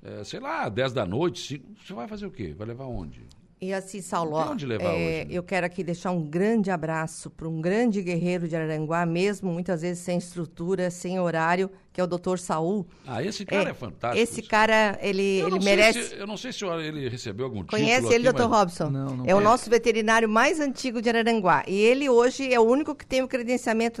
é, sei lá, 10 da noite, 5, você vai fazer o quê? Vai levar onde? E assim, Saulo, é, hoje, né? eu quero aqui deixar um grande abraço para um grande guerreiro de Araranguá, mesmo muitas vezes sem estrutura, sem horário, que é o doutor Saul. Ah, esse cara é, é fantástico. Esse cara, ele, ele merece... Se, eu não sei se ele recebeu algum Conhece ele, aqui, doutor mas... Robson? Não, não é o nosso veterinário mais antigo de Araranguá. E ele hoje é o único que tem o credenciamento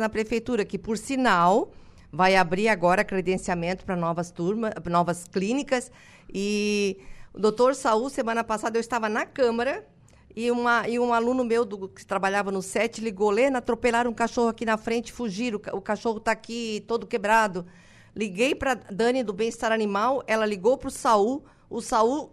na prefeitura, que por sinal vai abrir agora credenciamento para novas turmas, novas clínicas e o doutor Saul, semana passada, eu estava na Câmara e, uma, e um aluno meu do, que trabalhava no SET ligou, Lena, atropelaram um cachorro aqui na frente, fugiram, o cachorro está aqui todo quebrado. Liguei para Dani do Bem-Estar Animal, ela ligou para o Saul, o Saul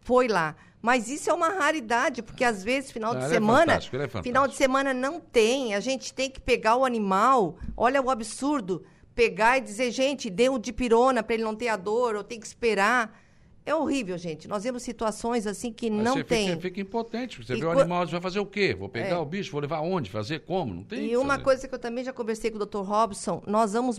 foi lá. Mas isso é uma raridade, porque às vezes final de é semana, é final de semana não tem. A gente tem que pegar o animal. Olha o absurdo, pegar e dizer, gente, dê um dipirona para ele não ter a dor, ou tem que esperar. É horrível, gente. Nós vemos situações assim que Mas não você tem. Fica, fica impotente. Você e vê o animal, você vai fazer o quê? Vou pegar é. o bicho, vou levar onde? Fazer como? Não tem. E uma fazer. coisa que eu também já conversei com o Dr. Robson, nós vamos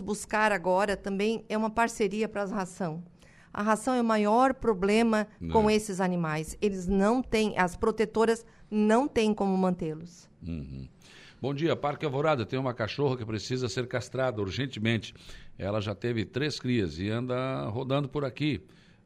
buscar agora também é uma parceria para as ração. A ração é o maior problema não. com esses animais. Eles não têm, as protetoras não têm como mantê-los. Uhum. Bom dia, Parque Alvorada. Tem uma cachorra que precisa ser castrada urgentemente. Ela já teve três crias e anda rodando por aqui.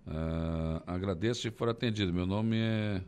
Uh, agradeço se for atendido. Meu nome é.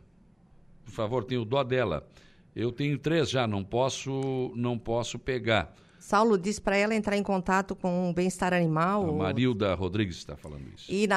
Por favor, tenho dó dela. Eu tenho três já, não posso, não posso pegar. Saulo disse para ela entrar em contato com o bem-estar animal. A Marilda Rodrigues está falando isso. E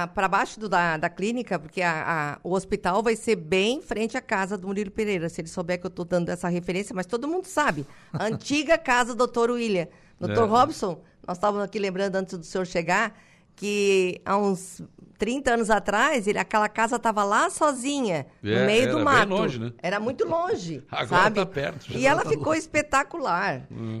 para baixo do, da, da clínica, porque a, a, o hospital vai ser bem em frente à casa do Murilo Pereira, se ele souber que eu estou dando essa referência, mas todo mundo sabe. Antiga casa do doutor William. Doutor é. Robson, nós estávamos aqui lembrando antes do senhor chegar que há uns 30 anos atrás, ele, aquela casa estava lá sozinha, é, no meio do mato. Longe, né? Era muito longe. Agora sabe? Tá perto. E ela tá ficou longe. espetacular. Uhum.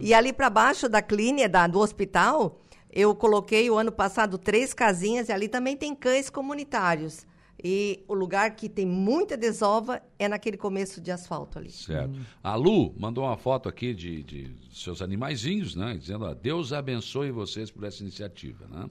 E ali para baixo da clínica, da, do hospital, eu coloquei o ano passado três casinhas e ali também tem cães comunitários. E o lugar que tem muita desova é naquele começo de asfalto ali. Certo. A Lu mandou uma foto aqui de, de seus animaizinhos, né? Dizendo, ó, Deus abençoe vocês por essa iniciativa, né?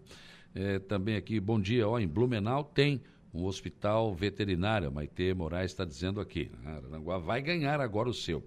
É, também aqui, bom dia, ó, em Blumenau tem um hospital veterinário, a Maite Moraes está dizendo aqui. Né? Aranguá vai ganhar agora o seu.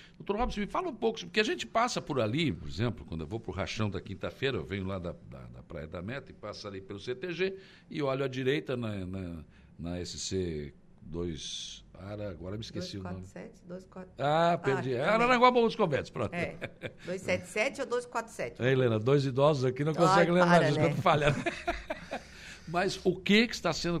Doutor Robson, me fala um pouco, porque a gente passa por ali, por exemplo, quando eu vou para o Rachão da quinta-feira, eu venho lá da, da, da, Praia da Meta e passo ali pelo CTG e olho à direita na, na, na SC 2 Ara, agora me esqueci 247, o nome. 247, Ah, perdi. Ah, Araranguá Bom dos Conventos, pronto. É. 277 ou 247? É, Helena, dois idosos aqui não conseguem lembrar disso né? quando falha. Né? Mas o que, que está sendo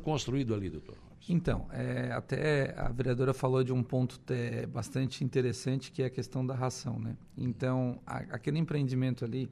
construído ali, doutor? Então, é, até a vereadora falou de um ponto é, bastante interessante, que é a questão da ração, né? Então, a, aquele empreendimento ali,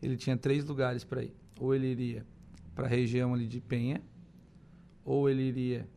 ele tinha três lugares para ir. Ou ele iria para a região ali de Penha, ou ele iria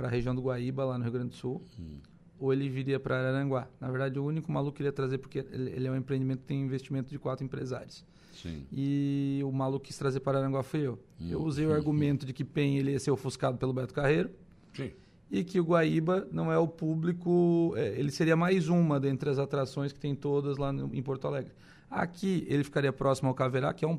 para a região do Guaíba, lá no Rio Grande do Sul, hum. ou ele viria para Araranguá. Na verdade, o único maluco que ele ia trazer, porque ele, ele, é um empreendimento que tem investimento de quatro empresários. Sim. E o maluco quis trazer para Araranguá foi eu. Hum. Eu usei o argumento de que PEN ele ia ser ofuscado pelo Beto Carreiro. Sim. E que o Guaíba não é o público, é, ele seria mais uma dentre as atrações que tem todas lá no, em Porto Alegre. Aqui ele ficaria próximo ao Caverá, que é um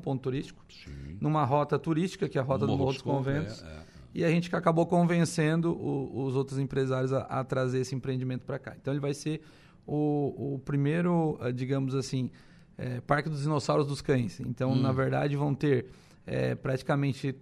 ponto turístico, Sim. numa rota turística, que é a rota do Morro dos Conventos. É, é e a gente acabou convencendo o, os outros empresários a, a trazer esse empreendimento para cá. Então ele vai ser o, o primeiro, eh, digamos assim, é, Parque dos Dinossauros dos Cães. Então, hum. na verdade, vão ter é, praticamente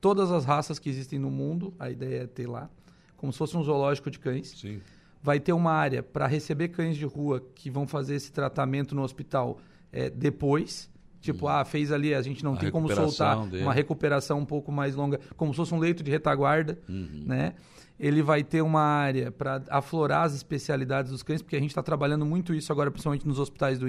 todas as raças que existem no mundo, a ideia é ter lá, como se fosse um zoológico de cães. Sim. Vai ter uma área para receber cães de rua que vão fazer esse tratamento no hospital é, depois. Tipo, ah, fez ali, a gente não a tem como soltar dele. uma recuperação um pouco mais longa, como se fosse um leito de retaguarda, uhum. né? Ele vai ter uma área para aflorar as especialidades dos cães, porque a gente está trabalhando muito isso agora, principalmente nos hospitais do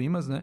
IMAS, né?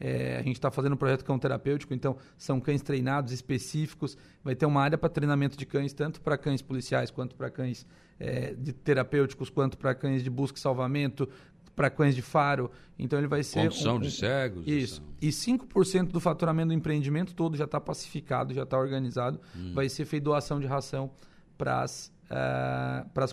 É, a gente está fazendo um projeto cão terapêutico, então são cães treinados específicos. Vai ter uma área para treinamento de cães, tanto para cães policiais quanto para cães é, de terapêuticos, quanto para cães de busca e salvamento, para cães de faro. Então ele vai ser. Condução um, um, de cegos. Isso. E 5% do faturamento do empreendimento todo já está pacificado, já está organizado. Hum. Vai ser feita doação de ração para as uh, as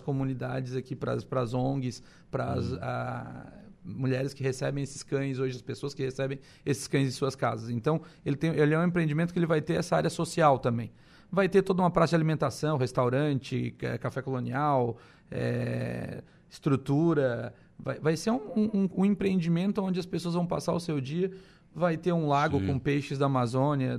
comunidades aqui, para as ONGs, para as. Hum. Uh, mulheres que recebem esses cães, hoje as pessoas que recebem esses cães em suas casas. Então, ele, tem, ele é um empreendimento que ele vai ter essa área social também. Vai ter toda uma praça de alimentação, restaurante, café colonial, é, estrutura. Vai, vai ser um, um, um, empreendimento onde as pessoas vão passar o seu dia. Vai ter um lago Sim. com peixes da Amazônia,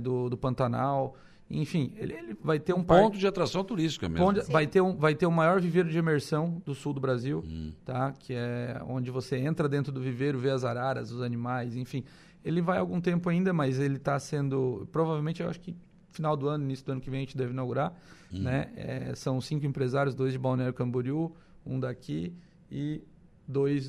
do, do Pantanal. Enfim, ele, ele vai ter um, um ponto de atração turística mesmo. Ponto, vai ter um vai ter o maior viveiro de imersão do sul do Brasil, hum. tá? Que é onde você entra dentro do viveiro, vê as araras, os animais, enfim. Ele vai algum tempo ainda, mas ele está sendo provavelmente eu acho que final do ano, início do ano que vem a gente deve inaugurar, hum. né? É, são cinco empresários, dois de Balneário Camboriú, um daqui e dois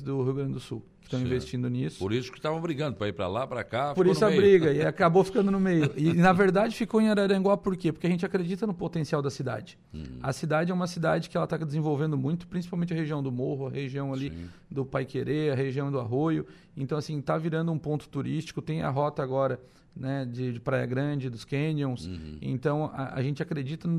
do Rio Grande do Sul que estão investindo nisso. Por isso que estavam brigando para ir para lá, para cá. Por isso a meio. briga e acabou ficando no meio. E na verdade ficou em Araranguá por quê? Porque a gente acredita no potencial da cidade. Hum. A cidade é uma cidade que ela está desenvolvendo muito, principalmente a região do Morro, a região ali Sim. do Paiquerê, a região do Arroio. Então assim está virando um ponto turístico. Tem a rota agora né, de, de, Praia Grande, dos canyons. Uhum. Então, a, a, gente acredita no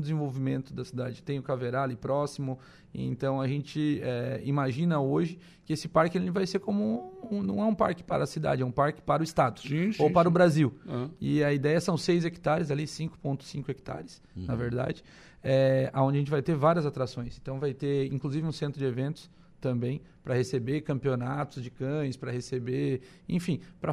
desenvolvimento da cidade. Tem o Caverá ali próximo. Então, a gente é, imagina hoje que esse parque ele vai ser como um, não é um parque para a cidade, é um parque para o estado sim, sim, ou para sim. o Brasil. Uhum. E a ideia são 6 hectares ali, 5,5 hectares, uhum. na verdade, é, onde a gente vai ter várias atrações. Então, vai ter inclusive um centro de eventos também para receber campeonatos de cães, para receber, enfim, para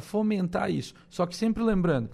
fomentar isso. Só que sempre lembrando,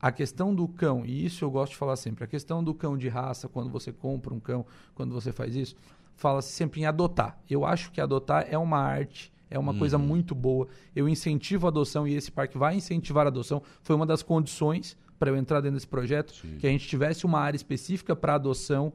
a questão do cão, e isso eu gosto de falar sempre, a questão do cão de raça, quando você compra um cão, quando você faz isso, fala-se sempre em adotar. Eu acho que adotar é uma arte, é uma uhum. coisa muito boa. Eu incentivo a adoção e esse parque vai incentivar a adoção. Foi uma das condições para eu entrar dentro desse projeto, Sim. que a gente tivesse uma área específica para adoção.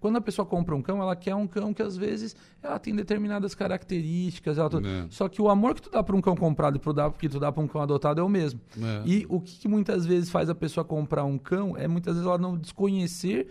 Quando a pessoa compra um cão, ela quer um cão que às vezes ela tem determinadas características. Ela... É. Só que o amor que tu dá para um cão comprado e pro que tu dá para um cão adotado é o mesmo. É. E o que, que muitas vezes faz a pessoa comprar um cão é muitas vezes ela não desconhecer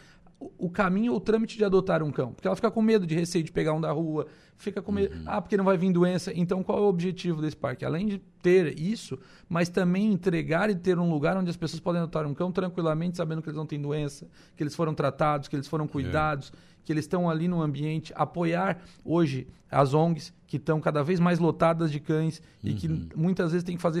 o caminho ou o trâmite de adotar um cão. Porque ela fica com medo de receio de pegar um da rua, fica com medo, uhum. ah, porque não vai vir doença. Então, qual é o objetivo desse parque? Além de ter isso, mas também entregar e ter um lugar onde as pessoas podem adotar um cão tranquilamente, sabendo que eles não têm doença, que eles foram tratados, que eles foram é. cuidados, é que eles estão ali no ambiente, apoiar hoje as ONGs que estão cada vez mais lotadas de cães uhum. e que uhum. muitas vezes tem que fazer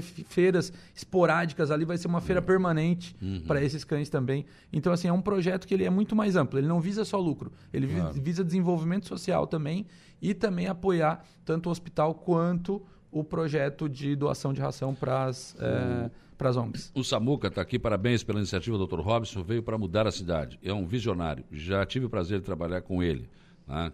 feiras esporádicas ali, vai ser uma feira uhum. permanente uhum. para esses cães também. Então, assim, é um projeto que ele é muito mais amplo, ele não visa só lucro, ele visa desenvolvimento social também e também apoiar tanto o hospital quanto o projeto de doação de ração para as... É, para as ONGs. O Samuca está aqui, parabéns pela iniciativa do Dr. Robson, veio para mudar a cidade. É um visionário. Já tive o prazer de trabalhar com ele. Né?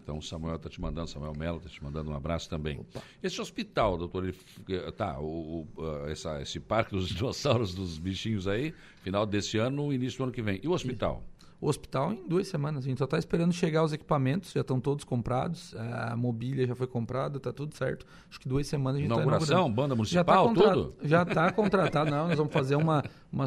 Então, o Samuel está te mandando, Samuel Mello está te mandando um abraço também. Opa. Esse hospital, doutor, ele, eh, tá, o, o, uh, essa, esse parque dos dinossauros, dos bichinhos aí, final desse ano, início do ano que vem. E o hospital? O hospital em duas semanas. A gente só está esperando chegar os equipamentos, já estão todos comprados. A mobília já foi comprada, está tudo certo. Acho que duas semanas a gente está Inauguração, banda tá municipal, já tá tudo? Já está contratado. Não, nós vamos fazer uma, uma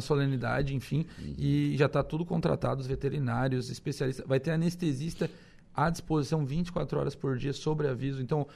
solenidade, enfim. Uhum. E já está tudo contratado, os veterinários, especialistas. Vai ter anestesista à disposição 24 horas por dia sobre aviso. Então,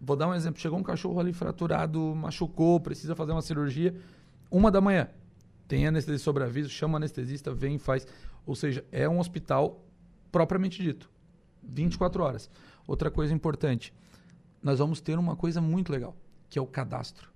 vou dar um exemplo. Chegou um cachorro ali fraturado, machucou, precisa fazer uma cirurgia. Uma da manhã. Tem anestesia sobre aviso, chama o anestesista, vem e faz. Ou seja, é um hospital propriamente dito. 24 horas. Outra coisa importante, nós vamos ter uma coisa muito legal, que é o cadastro.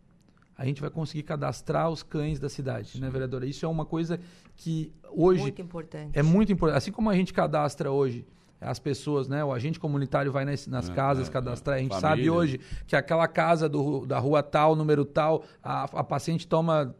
A gente vai conseguir cadastrar os cães da cidade, Sim. né, vereadora? Isso é uma coisa que hoje muito importante. é muito importante. Assim como a gente cadastra hoje as pessoas, né? O agente comunitário vai nas, nas é, casas é, cadastrar. A gente família. sabe hoje que aquela casa do, da rua tal, número tal, a, a paciente toma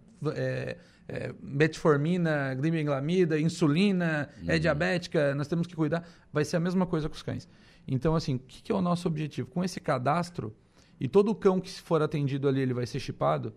é, metformina, glimiglamida, insulina, é uhum. é diabética, nós temos que cuidar. Vai ser a mesma coisa com os cães. Então, assim, o que, que é o nosso objetivo? Com esse cadastro, e todo cão que for atendido ali, ele vai ser chipado,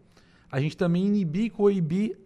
a gente também inibir e coibir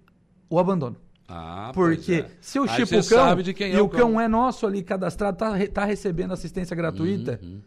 o abandono. Ah, Porque é. se eu chipo o cão e é o cão. cão. é nosso ali cadastrado, tá, tá recebendo assistência gratuita, uhum.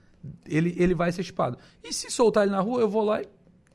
ele, ele vai ser chipado. E se soltar ele na rua, eu vou lá e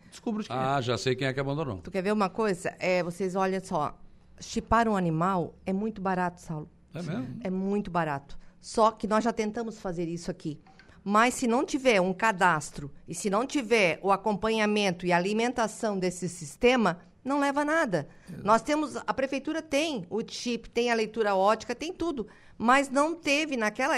descubro de quem Ah, já sei quem é que abandonou. Tu quer ver uma coisa? É, vocês olham só, chipar um animal é muito barato, Saulo. É mesmo? É muito barato. Só que nós já tentamos fazer isso aqui. Mas se não tiver um cadastro e se não tiver o acompanhamento e alimentação desse sistema, não leva a nada. Nós temos, a prefeitura tem o chip, tem a leitura ótica, tem tudo. Mas não teve naquela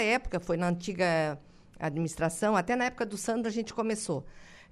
época, foi na antiga administração, até na época do Sandro a gente começou.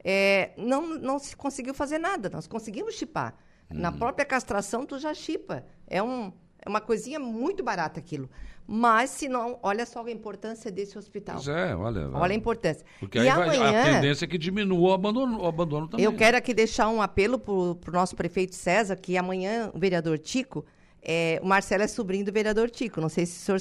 É, não, não se conseguiu fazer nada, nós conseguimos chipar. Na própria castração, tu já chipa. É, um, é uma coisinha muito barata aquilo. Mas, se não, olha só a importância desse hospital. Pois é, olha. Olha a importância. Porque e aí vai- amanhã, a tendência é que diminua o abandono, o abandono também. eu quero aqui deixar um apelo para o nosso prefeito César, que amanhã o vereador Tico, é, o Marcelo é sobrinho do vereador Tico, não sei se o senhor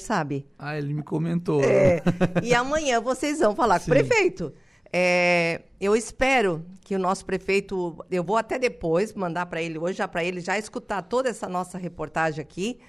sabe. Ah, ele me comentou. É, e amanhã vocês vão falar com o Sim. prefeito. É, eu espero que o nosso prefeito, eu vou até depois mandar para ele hoje, já para ele já escutar toda essa nossa reportagem aqui,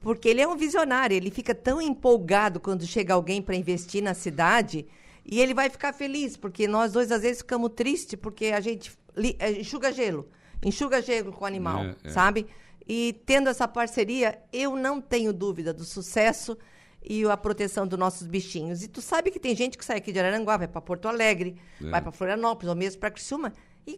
porque ele é um visionário, ele fica tão empolgado quando chega alguém para investir na cidade e ele vai ficar feliz, porque nós dois às vezes ficamos tristes porque a gente li- eh, enxuga gelo, enxuga gelo com o animal, É, é. sabe? E tendo essa parceria, eu não tenho dúvida do sucesso e a proteção dos nossos bichinhos. E tu sabe que tem gente que sai aqui de Araranguá, vai para Porto Alegre, É. vai para Florianópolis, ou mesmo para Criciúma, e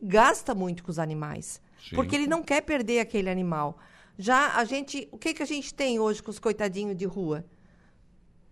gasta muito com os animais. Sim. Porque ele não quer perder aquele animal. Já a gente, o que que a gente tem hoje com os coitadinhos de rua?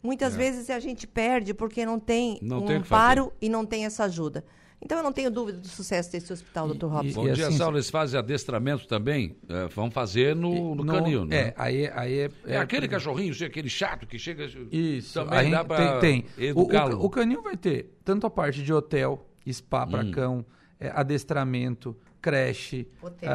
Muitas vezes a gente perde porque não tem Não um amparo e não tem essa ajuda. Então eu não tenho dúvida do sucesso desse hospital, Dr. Robson. Bom E dia, assim, Saulo. Eles fazem adestramento também? É, vão fazer no, no, canil, né? É, aí, aí é, É, aquele cachorrinho, sei, aquele chato que chega. Isso. Também a dá pra tem, tem. O, o, o canil vai ter tanto a parte de hotel, spa para Hum. cão, é, adestramento, creche, Hotel.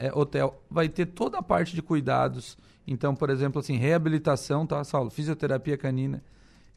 é, hotel. Vai ter toda a parte de cuidados. Então, por exemplo, assim, reabilitação, tá, Saulo? Fisioterapia canina.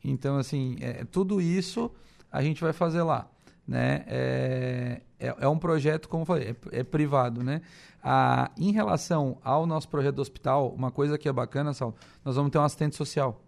Então, assim, é, tudo isso a gente vai fazer lá. Né? É, é, é um projeto, como eu falei, é, é privado. Né? Ah, em relação ao nosso projeto do hospital, uma coisa que é bacana, Saulo, nós vamos ter um assistente social.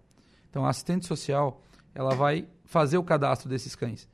Então, a assistente social, ela vai fazer o cadastro desses cães.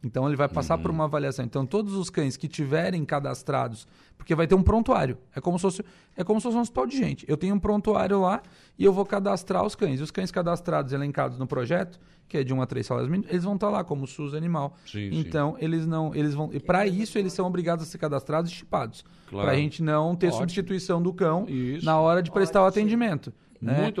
Então, ele vai passar por uma avaliação. Então, todos os cães que tiverem cadastrados, porque vai ter um prontuário. É como se fosse, é como se fosse um hospital de gente. Eu tenho um prontuário lá e eu vou cadastrar os cães. E os cães cadastrados, elencados no projeto, que é de 1 a 3 salários mínimos, eles vão estar lá como SUS animal. Sim, sim. então, eles não, eles vão, e para isso eles são obrigados a ser cadastrados e chipados, Claro. para a gente não ter Ótimo. substituição do cão Isso. na hora de prestar o atendimento. Né? Muito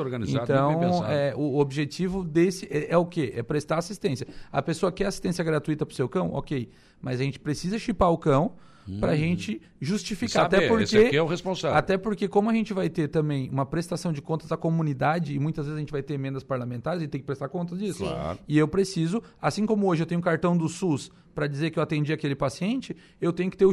organizado, Então, muito bem pensado. é, o objetivo desse é, é o quê? É prestar assistência. A pessoa quer assistência gratuita para o seu cão? Ok. Mas a gente precisa chipar o cão para a gente justificar. Saber, até porque, esse aqui é o responsável. Até porque, como a gente vai ter também uma prestação de contas à comunidade, e muitas vezes a gente vai ter emendas parlamentares, gente tem que prestar contas disso. Claro. E eu preciso, assim como hoje eu tenho um cartão do SUS para dizer que eu atendi aquele paciente, eu tenho que ter o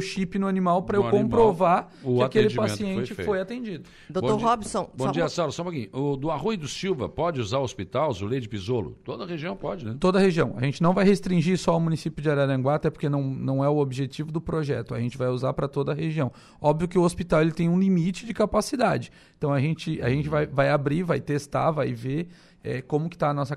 chip no animal para eu animal, comprovar o que aquele paciente foi foi atendido. Doutor Robson, Bom só dia, Saulo. Só um pouquinho. O do Arroio do Silva, pode usar o hospital, Zulei de Pisolo? Toda a região pode, né? Toda a região. A gente não vai restringir só ao município de Araranguá, até porque não, não é o objetivo do projeto. A gente vai usar para toda a região. Óbvio que o hospital ele tem um limite de capacidade. Então a gente, a gente vai, vai abrir, vai testar, vai ver eh, como que está a nossa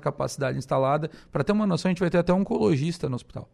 capacidade instalada. Para ter uma noção, a gente vai ter até um oncologista no hospital.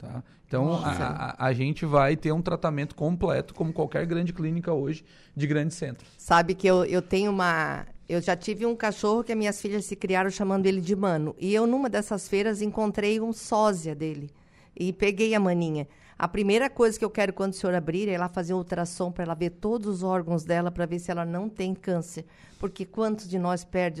Tá? Então a, a- a gente vai ter um tratamento completo, como qualquer grande clínica hoje de grandes centros. Sabe que eu, eu tenho uma. Eu já tive um cachorro que as minhas filhas se criaram chamando ele de mano. E eu, numa dessas feiras, encontrei um sósia dele. E peguei a maninha. A primeira coisa que eu quero quando o senhor abrir é lá fazer um ultrassom para ela ver todos os órgãos dela para ver se ela não tem câncer. Porque quantos de nós perde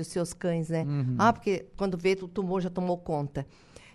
os seus cães, né? Ah, porque quando vê o tumor já tomou conta.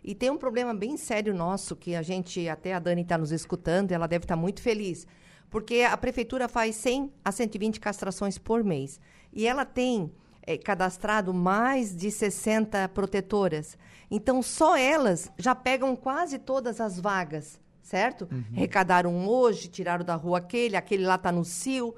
E tem um problema bem sério nosso, que a gente, até a Dani está nos escutando, ela deve estar muito feliz. Porque a prefeitura faz 100 a 120 castrações por mês. E ela tem eh, cadastrado mais de 60 protetoras. Então, só elas já pegam quase todas as vagas, certo? Recadaram hoje, tiraram da rua aquele, aquele lá está no CIO.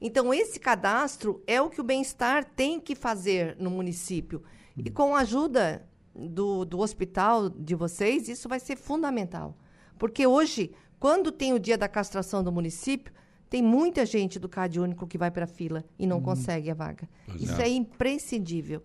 Então, esse cadastro é o que o bem-estar tem que fazer no município. E com a ajuda do, do hospital de vocês, isso vai ser fundamental. Porque hoje, quando tem o dia da castração do município, tem muita gente do CAD único que vai para a fila e não consegue a vaga. Pois Isso é. é imprescindível.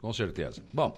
Com certeza. Bom,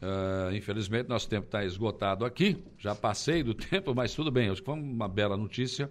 Uh, infelizmente, nosso tempo está esgotado aqui. Já passei do tempo, mas tudo bem. Acho que foi uma bela notícia.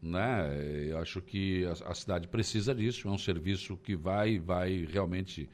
Né? Eu acho que a, a cidade precisa disso. É um serviço que vai, vai realmente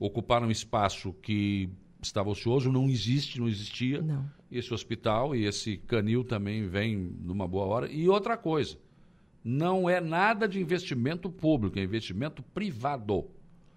ocupar um espaço que estava ocioso, não existe, não existia. Não. Esse hospital e esse canil também vem numa boa hora. E outra coisa, não é nada de investimento público, é investimento privado.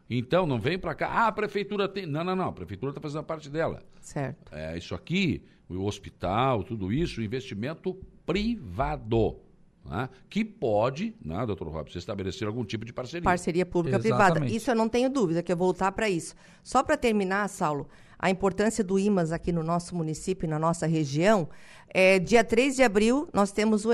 Então, não vem para cá, ah, a prefeitura tem. Não, não, não, a prefeitura está fazendo a parte dela. Certo. É, isso aqui, o hospital, tudo isso, investimento privado. Né? Que pode, né, doutor Robson, estabelecer algum tipo de parceria. Parceria pública-privada. Isso eu não tenho dúvida, que eu vou voltar para isso. Só para terminar, Saulo, a importância do IMAS aqui no nosso município, na nossa região, é, dia 3 de abril, nós temos o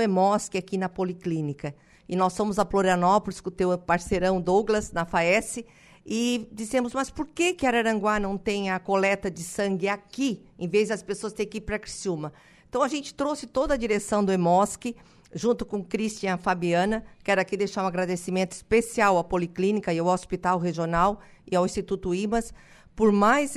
EMOSC aqui na Policlínica. E nós somos a Florianópolis com o teu parceirão Douglas, na FAES, e dissemos, mas por que, que Araranguá não tem a coleta de sangue aqui, em vez das pessoas terem que ir para Criciúma? Então, a gente trouxe toda a direção do EMOSC, junto com Cristian Fabiana. Quero aqui deixar um agradecimento especial à Policlínica e ao Hospital Regional e ao Instituto IMAS por mais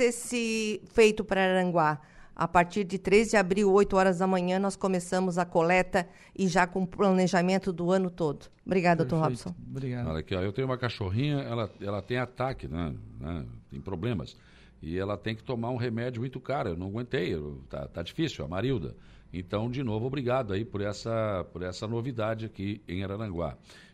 esse feito para Aranguá. A partir de 13 de abril, 8 horas da manhã, nós começamos a coleta e já com planejamento do ano todo. Obrigada, doutor Robson. Obrigado. Olha aqui, ó, eu tenho uma cachorrinha, ela, ela tem ataque, né, né, tem problemas. E ela tem que tomar um remédio muito caro. Eu não aguentei, eu, tá, tá difícil, a Marilda. Então, de novo, obrigado aí por essa, por essa novidade aqui em Araranguá.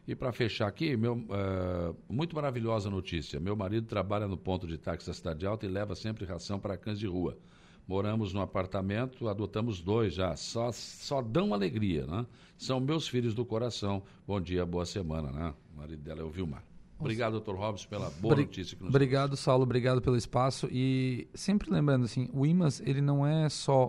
E para fechar aqui, meu, uh, muito maravilhosa notícia. Meu marido trabalha no ponto de táxi da Cidade Alta e leva sempre ração para cães de rua. Moramos num apartamento, adotamos dois já. Só, só dão alegria, né? São meus filhos do coração. Bom dia, boa semana, né? O marido dela é o Vilmar. Obrigado, doutor Robson, pela boa notícia que nos Obrigado, Saulo, obrigado pelo espaço. E sempre lembrando, assim, o IMAS, ele não é só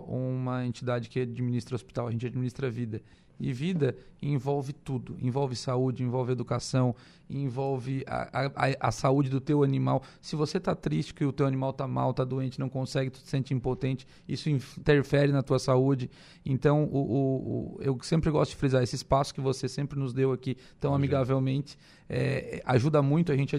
uma entidade que administra o hospital, a gente administra a vida. E vida envolve tudo. Envolve saúde, envolve educação, envolve a, a, a saúde do teu animal. Se você está triste que o teu animal está mal, está doente, não consegue, tu te sente impotente, isso interfere na tua saúde. Então, o, o, o, eu sempre gosto de frisar, esse espaço que você sempre nos deu aqui tão amigavelmente, é, ajuda muito a gente a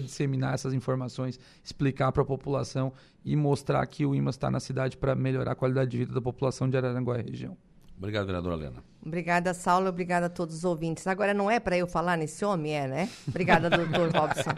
disseminar essas informações, explicar para a população e mostrar que o IMAS está na cidade para melhorar a qualidade de vida da população de Araranguá e região. Obrigado, vereadora Helena. Obrigada, Saulo. Obrigada a todos os ouvintes. Agora, não é para eu falar nesse homem, é, né? Obrigada, doutor Robson.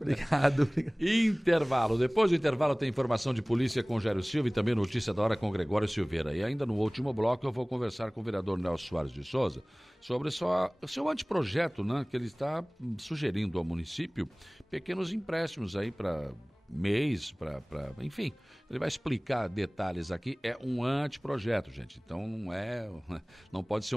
obrigado, Intervalo. Depois do intervalo tem informação de polícia com Jairo Silva e também notícia da hora com Gregório Silveira. E ainda no último bloco eu vou conversar com o vereador Nelson Soares de Souza sobre o seu anteprojeto, né? Que ele está sugerindo ao município pequenos empréstimos aí para mês, para, enfim, ele vai explicar detalhes aqui. É um anteprojeto, gente. Então não é, não pode ser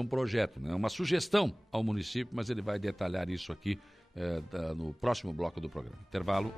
um projeto, né? é uma sugestão ao município, mas ele vai detalhar isso aqui é, da, no próximo bloco do programa. Intervalo.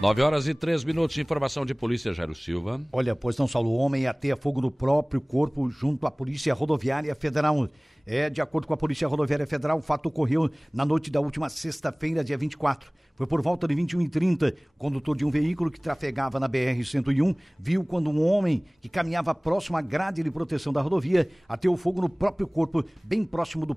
9 horas e 3 minutos, informação de polícia, Jairo Silva. Olha, pois não, Saulo, o homem ateia fogo no próprio corpo junto à Polícia Rodoviária Federal. É, de acordo com a Polícia Rodoviária Federal, o fato ocorreu na noite da última sexta-feira, dia 24. Foi por volta de 21h30. O condutor de um veículo que trafegava na BR-101 viu quando um homem que caminhava próximo à grade de proteção da rodovia ateou fogo no próprio corpo, bem próximo do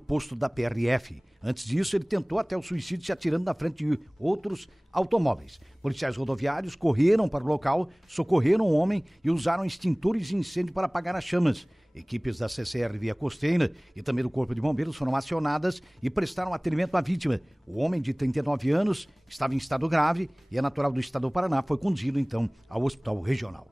posto da PRF. Antes disso, ele tentou até o suicídio se atirando na frente de outros automóveis. Policiais rodoviários correram para o local, socorreram o homem e usaram extintores de incêndio para apagar as chamas. Equipes da CCR Via Costeira e também do Corpo de Bombeiros foram acionadas e prestaram atendimento à vítima. O homem de 39 anos estava em estado grave e é natural do estado do Paraná, foi conduzido então ao hospital regional.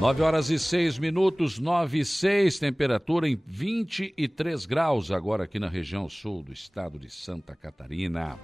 9 horas e 6 minutos, 9 e 6, temperatura em 23 graus agora aqui na região sul do estado de Santa Catarina.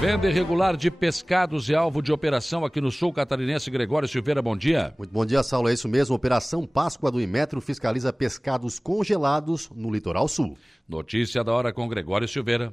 Venda irregular de pescados e alvo de operação aqui no sul catarinense. Gregório Silveira, bom dia. Muito bom dia, Saulo. É isso mesmo. Operação Páscoa do Imetro fiscaliza pescados congelados no litoral sul. Notícia da hora com Gregório Silveira.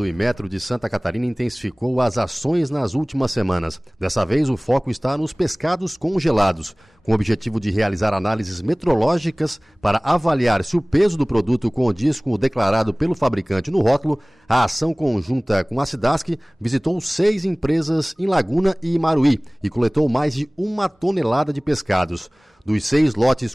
Do Imetro de Santa Catarina intensificou as ações nas últimas semanas. Dessa vez, o foco está nos pescados congelados, com o objetivo de realizar análises metrológicas para avaliar se o peso do produto condiz com o declarado pelo fabricante no rótulo. A ação conjunta com a Cidasc visitou seis empresas em Laguna e Maruí e coletou mais de uma tonelada de pescados. Dos seis lotes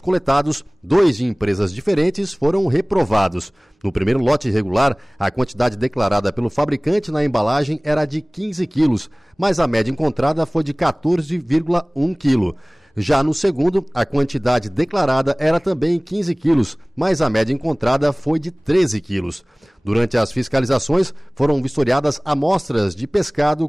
coletados, dois de empresas diferentes foram reprovados. No primeiro lote regular, a quantidade declarada pelo fabricante na embalagem era de 15 quilos, mas a média encontrada foi de 14,1 quilo. Já no segundo, a quantidade declarada era também 15 quilos, mas a média encontrada foi de 13 quilos. Durante as fiscalizações, foram vistoriadas amostras de pescado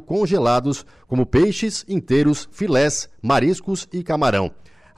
congelados, como peixes inteiros, filés, mariscos e camarão.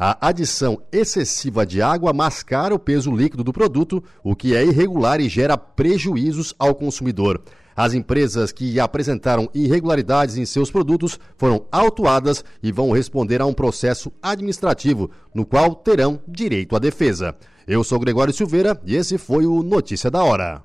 A adição excessiva de água mascara o peso líquido do produto, o que é irregular e gera prejuízos ao consumidor. As empresas que apresentaram irregularidades em seus produtos foram autuadas e vão responder a um processo administrativo, no qual terão direito à defesa. Eu sou Gregório Silveira e esse foi o Notícia da Hora.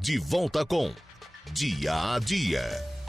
De volta com Dia a Dia.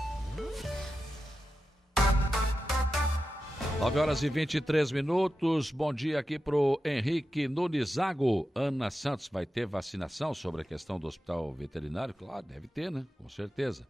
9 horas e 23 minutos. Bom dia aqui para o Henrique Nunes-Zago. Ana Santos vai ter vacinação sobre a questão do hospital veterinário? Claro, deve ter, né? Com certeza.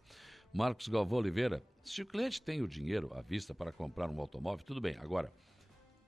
Marcos Galvão Oliveira. Se o cliente tem o dinheiro à vista para comprar um automóvel, tudo bem. Agora,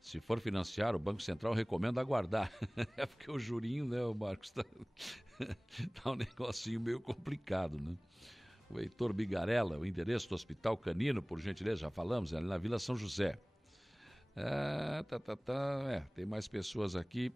se for financiar, o Banco Central recomenda aguardar. é porque o jurinho, né, o Marcos, tá, tá um negocinho meio complicado, né? O Heitor Bigarella, o endereço do Hospital Canino, por gentileza, já falamos, é ali na Vila São José. É, tá, tá, tá, é, tem mais pessoas aqui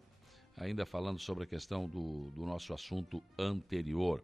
ainda falando sobre a questão do, do nosso assunto anterior.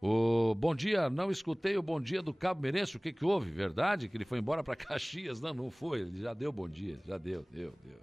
O bom dia, não escutei o bom dia do Cabo Meirense. O que, que houve? Verdade que ele foi embora para Caxias? Não, não foi. Ele já deu bom dia, já deu, deu, deu.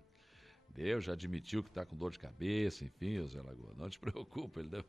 Deu, já admitiu que está com dor de cabeça, enfim, o Zé Lagoa. Não te preocupa, ele, deu,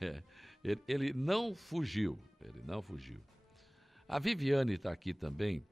é, ele, ele não fugiu. Ele não fugiu. A Viviane está aqui também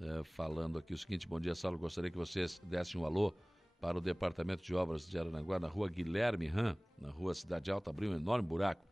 é, falando aqui o seguinte: bom dia, Saulo. Gostaria que vocês dessem um alô para o Departamento de Obras de Aranaguá, na rua Guilherme Ram, na rua Cidade Alta, abriu um enorme buraco,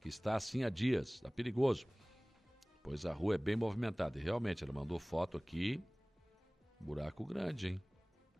que está assim há dias, está perigoso, pois a rua é bem movimentada. E realmente, ela mandou foto aqui, buraco grande, hein?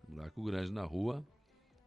Buraco grande na rua.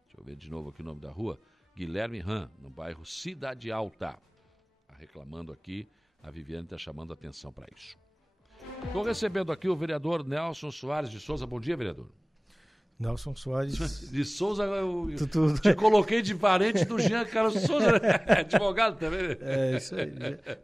Deixa eu ver de novo aqui o nome da rua. Guilherme Ram, no bairro Cidade Alta. Tá reclamando aqui, a Viviane está chamando atenção para isso. Estou recebendo aqui o vereador Nelson Soares de Souza. Bom dia, vereador. Nelson Soares. De Souza, eu, te coloquei de parente do Jean Carlos Souza, né? advogado também. Né? É, isso aí.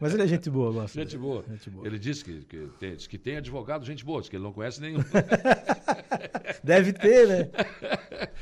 Mas ele é gente boa, gosta. Gente boa. Gente boa. Ele disse que, que, tem, que tem advogado, gente boa, diz que ele não conhece nenhum. Deve ter, né?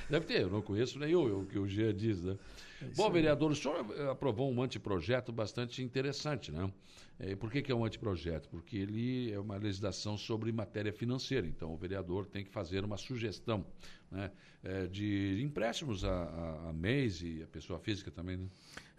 Deve ter, eu não conheço nenhum, o que o Jean diz, né? É Bom, vereador, o senhor aprovou um anteprojeto bastante interessante, né? É, por que, que é um anteprojeto? Porque ele é uma legislação sobre matéria financeira. Então, o vereador tem que fazer uma sugestão né, é, de empréstimos a, a, a, mês e a pessoa física também. Né?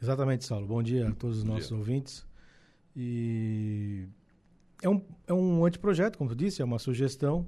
Exatamente, Saulo. Bom dia a todos os Bom nossos dia. ouvintes. E é um, é um anteprojeto, como tu disse, é uma sugestão.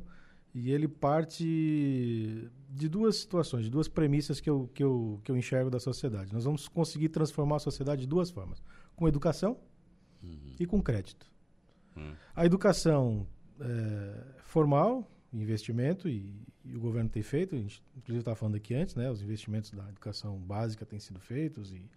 E ele parte de duas situações, de duas premissas que eu, que, eu, que eu enxergo da sociedade. Nós vamos conseguir transformar a sociedade de duas formas: com educação uhum. e com crédito. Uhum. A educação é, formal, investimento, e, e, o governo tem feito, a gente inclusive estava falando aqui antes, né, os investimentos da educação básica têm sido feitos, e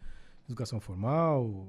educação formal.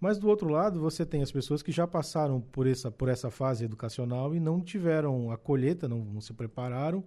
Mas do outro lado, você tem as pessoas que já passaram por essa, por essa fase educacional e não tiveram a colheita, não, não se prepararam.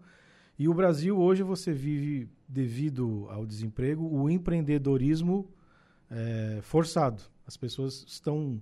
E o Brasil, hoje, você vive, devido ao desemprego, o empreendedorismo é, forçado. As pessoas estão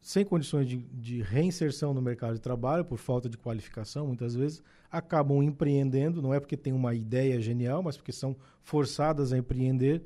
sem condições de, de, reinserção no mercado de trabalho, por falta de qualificação, muitas vezes, acabam empreendendo, não é porque tem uma ideia genial, mas porque são forçadas a empreender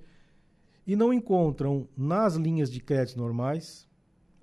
e não encontram nas linhas de crédito normais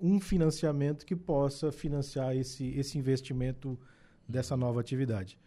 um financiamento que possa financiar esse, esse investimento dessa nova atividade.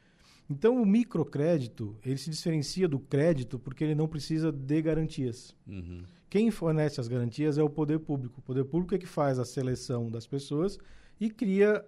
Então, o microcrédito, ele se diferencia do crédito porque ele não precisa de garantias. Uhum. Quem fornece as garantias é o poder público. O poder público é que faz a seleção das pessoas e cria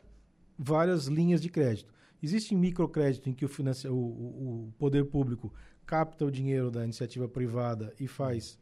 várias linhas de crédito. Existe microcrédito em que o, o, o, poder público capta o dinheiro da iniciativa privada e faz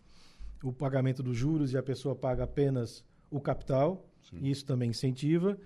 o pagamento dos juros e a pessoa paga apenas o capital. Sim. Isso também incentiva.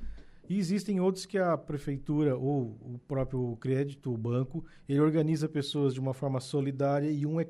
E existem outros que a prefeitura ou o próprio crédito, o banco, ele organiza pessoas de uma forma solidária e um é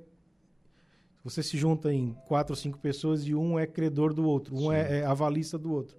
você se junta em quatro ou cinco pessoas e um é credor do outro, um é, é, avalista do outro.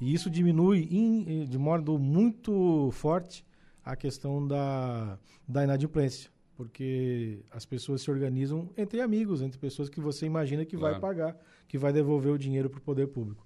E isso diminui in, de modo muito forte a questão da, da inadimplência, porque as pessoas se organizam entre amigos, entre pessoas que você imagina que claro. vai pagar, que vai devolver o dinheiro para o poder público.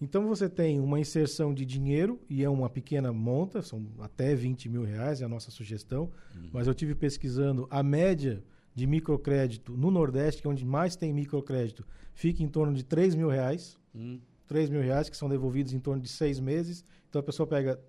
Então você tem uma inserção de dinheiro, e é uma pequena monta, são até 20 mil reais, é a nossa sugestão, uhum. mas eu tive pesquisando a média de microcrédito no Nordeste, que é onde mais tem microcrédito, fica em torno de 3 mil reais. Uhum. 3 mil reais, que são devolvidos em torno de seis meses. Então a pessoa pega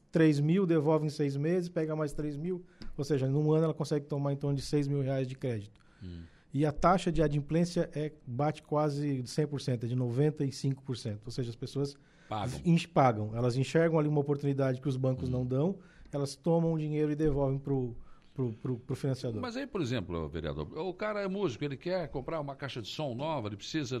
3 mil, devolve em seis meses, pega mais 3 mil, ou seja, num ano ela consegue tomar em torno de 6 mil reais de crédito. Uhum. E a taxa de adimplência é, bate quase 100%, é de 95%. Ou seja, as pessoas pagam. pagam. Elas enxergam ali uma oportunidade que os bancos uhum. não dão, elas tomam o dinheiro e devolvem para o pro, pro, pro financiador. Mas aí, por exemplo, vereador, o cara é músico, ele quer comprar uma caixa de som nova, ele precisa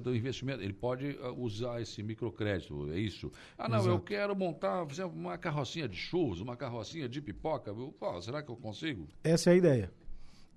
do investimento, ele pode uh, usar esse microcrédito, é isso? Ah, não, Exato. eu quero montar, fazer uma carrocinha de churros, uma carrocinha de pipoca, Pô, será que eu consigo? Essa é a ideia.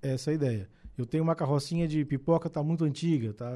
Essa é a ideia. Eu tenho uma carrocinha de pipoca, tá muito antiga, tá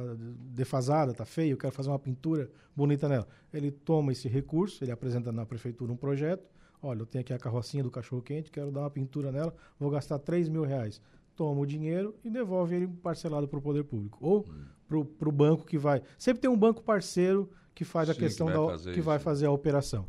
defasada, tá feia, eu quero fazer uma pintura bonita nela. Ele toma esse recurso, ele apresenta na prefeitura um projeto, olha, eu tenho aqui a carrocinha do cachorro-quente, quero dar uma pintura nela, vou gastar 3 mil reais. Toma o dinheiro e devolve ele parcelado para o poder público. Ou hum. para o banco que vai... Sempre tem um banco parceiro que faz Sim, a questão que vai, da, que vai fazer a operação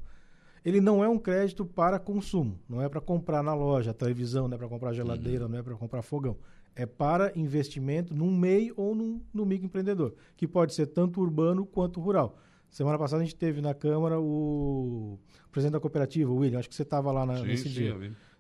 ele não é um crédito para consumo, não é para comprar na loja televisão, não é para comprar geladeira, uhum. não é para comprar fogão é para investimento num MEI ou num, no microempreendedor, que pode ser tanto urbano quanto rural. Semana passada a gente teve na Câmara o presidente da cooperativa, o William, acho que você estava lá na, sim, nesse sim, dia.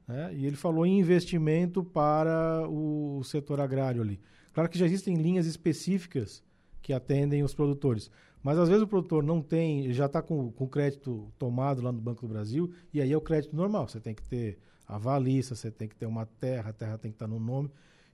Né? E ele falou em investimento para o setor agrário ali. Claro que já existem linhas específicas que atendem os produtores. Mas às vezes o produtor não tem, já está com, com crédito tomado lá no Banco do Brasil, e aí é o crédito normal. Você tem que ter a valista, você tem que ter uma terra, a terra tem que estar no nome.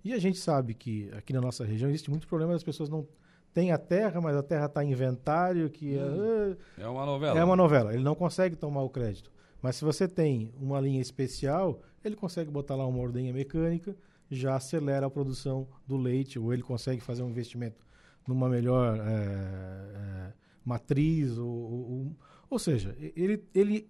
E a gente sabe que aqui na nossa região existe muito problema das pessoas não têm a terra, mas a terra está em inventário, que hum, é, é uma novela. É uma novela. Ele não consegue tomar o crédito. Mas se você tem uma linha especial, ele consegue botar lá uma ordenha mecânica, já acelera a produção do leite, ou ele consegue fazer um investimento numa melhor é, é, matriz, ou, ou, ou seja, ele, ele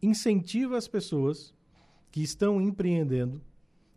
incentiva as pessoas que estão empreendendo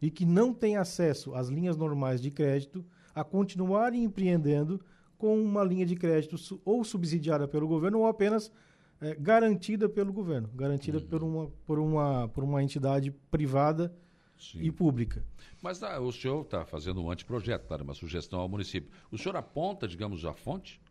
e que não têm acesso às linhas normais de crédito a continuarem empreendendo com uma linha de crédito su ou subsidiada pelo governo ou apenas é, garantida pelo governo, garantida uhum. por, uma, por, uma, por uma entidade privada Sim. e pública. Mas ah, o senhor está fazendo um anteprojeto, tá, uma sugestão ao município. O senhor aponta, digamos, a fonte?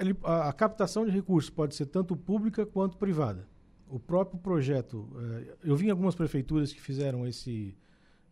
Ele, a, a, captação de recursos pode ser tanto pública quanto privada. O próprio projeto, é, eu vi em algumas prefeituras que fizeram esse,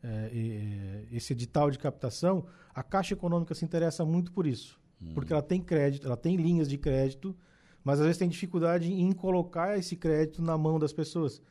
é, esse edital de captação, a Caixa Econômica se interessa muito por isso. Hum. Porque ela tem crédito, ela tem linhas de crédito, mas às vezes tem dificuldade em colocar esse crédito na mão das pessoas.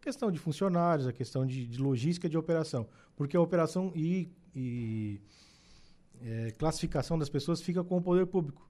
A questão de funcionários, a questão de, de logística de operação. Porque a operação e, e é, classificação das pessoas fica com o poder público.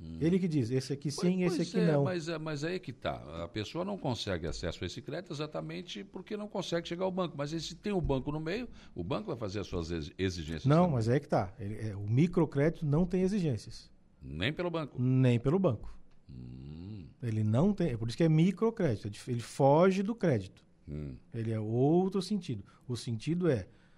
Hum. Ele que diz, esse aqui sim, pois, esse aqui é, não. Mas, é, mas aí que está. A pessoa não consegue acesso a esse crédito exatamente porque não consegue chegar ao banco. Mas se tem o um banco no meio, o banco vai fazer as suas exigências. Não, também. mas aí que está. É, o microcrédito não tem exigências. Nem pelo banco? Nem pelo banco. Hum. Ele não tem. É por isso que é microcrédito. Ele foge do crédito. Hum. Ele é outro sentido. O sentido é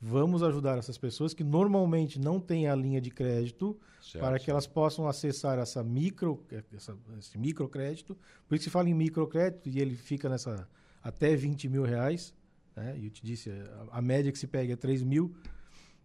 vamos ajudar essas pessoas que normalmente não têm a linha de crédito certo, para que certo. elas possam acessar essa micro, essa, esse microcrédito. Por isso se fala em microcrédito e ele fica nessa até 20 mil reais. Né? E eu te disse, a, a, média que se pega é 3 mil,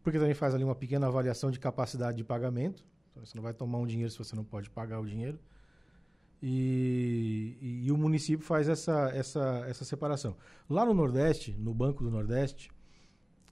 porque também faz ali uma pequena avaliação de capacidade de pagamento. Então, você não vai tomar um dinheiro se você não pode pagar o dinheiro. E, e, e o município faz essa, essa, essa separação. Lá no Nordeste, no Banco do Nordeste,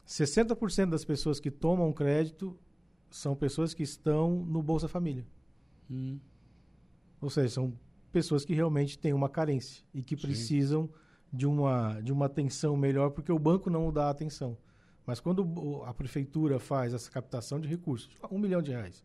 60% das pessoas que tomam crédito são pessoas que estão no Bolsa Família. Hum. Ou seja, são pessoas que realmente têm uma carência e que Sim. precisam de uma, de uma atenção melhor, porque o banco não dá atenção. Mas quando a prefeitura faz essa captação de recursos, um milhão de reais,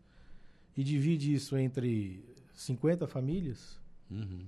e divide isso entre 50 famílias, uhum.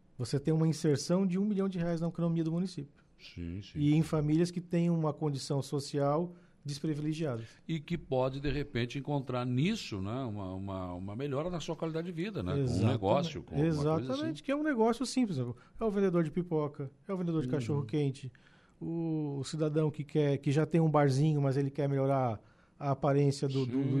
você tem uma inserção de um milhão de reais na economia do município. Sim, sim. E em famílias que têm uma condição social desprivilegiada. E que pode, de repente, encontrar nisso né, uma, uma, uma melhora na sua qualidade de vida, né? Exatamente. com um negócio. Com Exatamente, assim. que é um negócio simples. É o vendedor de pipoca, é o vendedor de uhum. cachorro-quente, o, o, cidadão que, quer, que já tem um barzinho, mas ele quer melhorar a aparência do, sim, do, do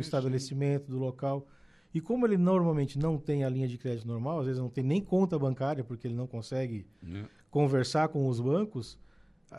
estabelecimento, sim. do local. E como ele normalmente não tem a linha de crédito normal, às vezes não tem nem conta bancária, porque ele não consegue é. conversar com os bancos,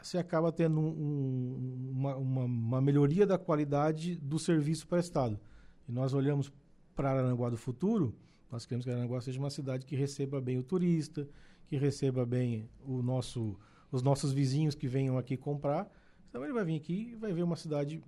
você acaba tendo um, um, uma, uma, uma, melhoria da qualidade do serviço prestado. E nós olhamos para Aranguá do futuro, nós queremos que Aranguá seja uma cidade que receba bem o turista, que receba bem o nosso, os nossos vizinhos que venham aqui comprar. Então ele vai vir aqui e vai ver uma cidade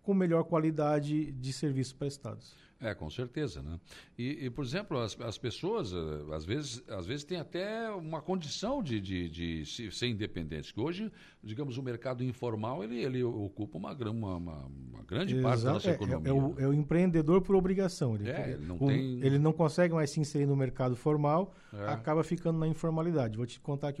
com melhor qualidade de serviços prestados. É, com certeza, né? E, e por exemplo, as, as pessoas, eh, às vezes, às vezes têm até uma condição de, de, de ser independentes, que hoje, digamos, o mercado informal, ele, ele ocupa uma, uma, uma, grande Exato. parte da nossa é, economia. É, é, o, é, o, empreendedor por obrigação. Ele, é, ele, não o, tem... ele não consegue mais se inserir no mercado formal, é. acaba ficando na informalidade. Vou te contar aqui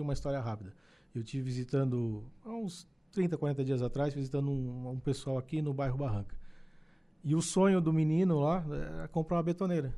uma história rápida. Eu estive visitando, há uns 30, 40 dias atrás, visitando um, um pessoal aqui no bairro Barranca. E o sonho do menino lá é comprar uma betoneira.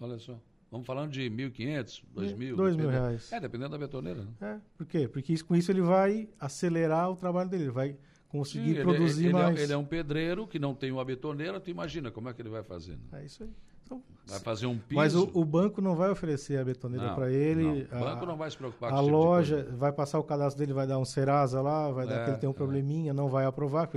Olha só. Vamos falando de 1.500, 2.000? 2 mil reais. É, dependendo da betoneira. Né? É, por quê? Porque isso, com isso ele vai acelerar o trabalho dele, ele vai conseguir Sim, produzir ele, ele mais. É, ele é um pedreiro que não tem uma betoneira, tu imagina como é que ele vai fazer. Né? É isso aí. Então, vai fazer um piso. Mas o, o, banco não vai oferecer a betoneira para ele. Não. O banco a, não vai se preocupar com A tipo loja vai passar o cadastro dele, vai dar um Serasa lá, vai é, dar que ele tem um é. probleminha, não vai aprovar, porque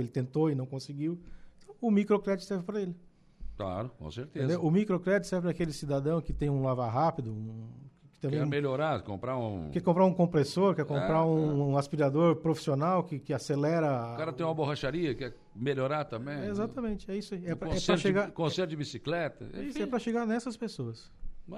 ele tentou e não conseguiu o microcrédito serve para ele. Claro, com certeza. Entendeu? O microcrédito serve para aquele cidadão que tem um lava rápido, um, também quer melhorar, comprar um. Quer comprar um compressor, quer comprar é, um, é. um, aspirador profissional que, que acelera. O cara tem uma borracharia, quer melhorar também. É, exatamente, é isso aí. É para é chegar. Conserto de bicicleta. É isso, é para chegar nessas pessoas.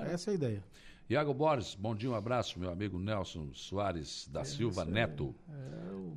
Essa é a ideia. Iago Borges, bom dia, um abraço, meu amigo Nelson Soares da é, Silva Neto.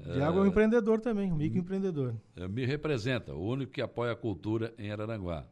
É, o Iago é um empreendedor também, um microempreendedor. Me representa, o único que apoia a cultura em Araranguá.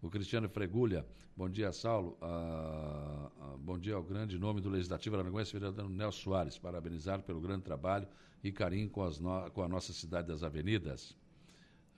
O Cristiano Fregulha, bom dia, Saulo. Ah, ah, bom dia ao grande nome do Legislativo Araranguense, vereador Nelson Soares. Parabenizar pelo grande trabalho e carinho com, no... com a nossa cidade das avenidas.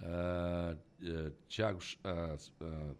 Ah, eh, Tiago. Ah, ah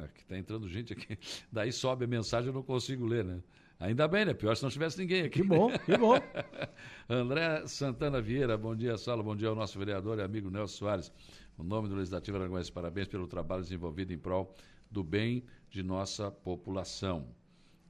é está entrando gente aqui. Daí sobe a mensagem, eu não consigo ler, né? Ainda bem, né? Pior se não tivesse ninguém aqui. Que bom, que bom. André Santana Vieira, bom dia, Sala, bom dia ao nosso vereador e amigo Nelson Soares. O nome do Legislativo Araguense, parabéns pelo trabalho desenvolvido em prol do bem de nossa população.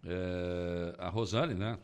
É, a Rosane, né?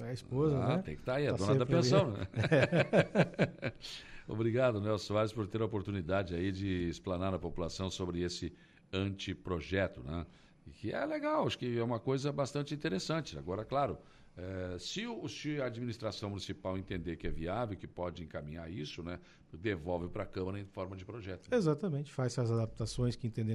É a esposa, ah, né? Tem que estar tá aí, a tá dona da pensão, né? Obrigado, Nelson Soares, por ter a oportunidade aí de explanar à população sobre esse anteprojeto, né? Que é legal, acho que é uma coisa bastante interessante. Agora, claro, é, se, o, se a administração municipal entender que é viável, que pode encaminhar isso, né, devolve para a Câmara em forma de projeto. Né? Exatamente, faz as adaptações que entender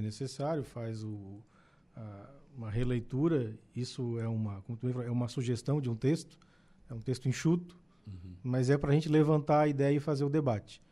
necessário, faz o, a, uma releitura. Isso é uma, é uma sugestão de um texto, é um texto enxuto, uhum. mas é para a gente levantar a ideia e fazer o debate.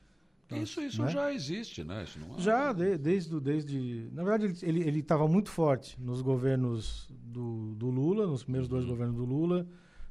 Isso, isso né? já existe, né? É... Já, de, desde, desde. Na verdade, ele estava muito forte nos governos do, do Lula, nos primeiros uhum. dois governos do Lula.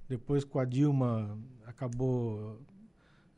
Depois, com a Dilma, acabou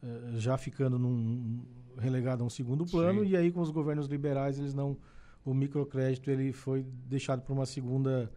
uh, já ficando num, relegado a um segundo plano. Sim. E aí, com os governos liberais, eles não. O microcrédito ele foi deixado para uma segunda,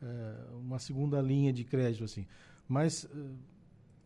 uh, uma segunda linha de crédito, assim. Mas. Uh,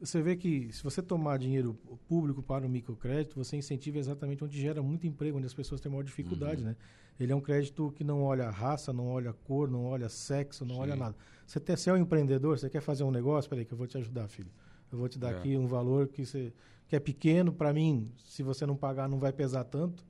você vê que se você tomar dinheiro público para o microcrédito, você incentiva exatamente onde gera muito emprego, onde as pessoas têm maior dificuldade, uhum. né? Ele é um crédito que não olha raça, não olha cor, não olha sexo, não Sim. olha nada. Você, tem, você é um empreendedor, você quer fazer um negócio, peraí que eu vou te ajudar, filho. Eu vou te dar é. aqui um valor que, você, que é pequeno, para mim, se você não pagar não vai pesar tanto,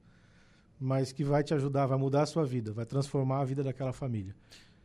mas que vai te ajudar, vai mudar a sua vida, vai transformar a vida daquela família.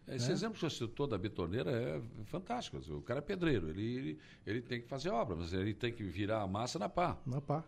Esse é. exemplo que você citou da betoneira é fantástico. O cara é pedreiro, ele, ele, ele, tem que fazer obra, mas ele tem que virar a massa na pá. Na pá.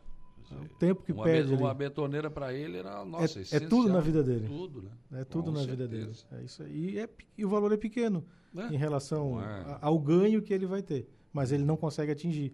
É o tempo que uma pede. Be, uma betoneira para ele era nossa, é, é tudo na vida dele. Tudo, né? É tudo Com na certeza. vida dele. É isso aí. E, é, e o valor é pequeno é. em relação a, ao ganho que ele vai ter. mas ele não consegue atingir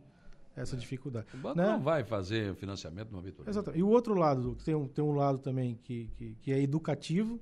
essa dificuldade. O banco né? não vai fazer financiamento no auditoria. Exatamente. E o outro lado, tem um, tem um lado também que, que, que é educativo,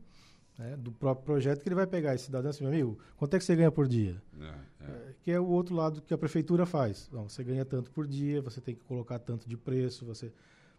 né, do próprio projeto, que ele vai pegar esse cidadão assim, meu amigo, quanto é que você ganha por dia? É, é. que é o outro lado que a prefeitura faz. Não, você ganha tanto por dia, você tem que colocar tanto de preço, você...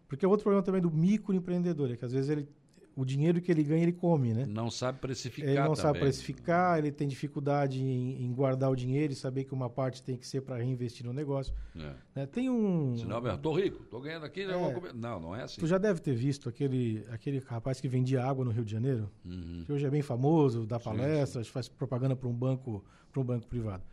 Porque é outro problema também do microempreendedor, é que às vezes ele o dinheiro que ele ganha, ele come, né? Não sabe precificar Ele não também. sabe precificar, ele tem dificuldade em, em, guardar o dinheiro e saber que uma parte tem que ser para reinvestir no negócio. É. Né? Tem um... Senão, eu tô rico, tô ganhando aqui, é. vou comer. Não, não é assim. Tu já deve ter visto aquele, aquele rapaz que vendia água no Rio de Janeiro, uhum. que hoje é bem famoso, dá palestras, sim, sim. faz propaganda para um banco, para um banco privado.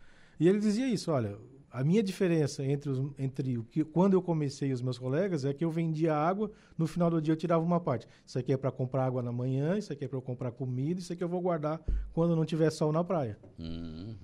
E ele dizia isso, olha, a minha diferença entre, os, entre o que quando eu comecei e os meus colegas é que eu vendia água, no final do dia eu tirava uma parte. Isso aqui é para comprar água na manhã, isso aqui é para eu comprar comida, isso aqui eu vou guardar quando não tiver sol na praia. Uhum.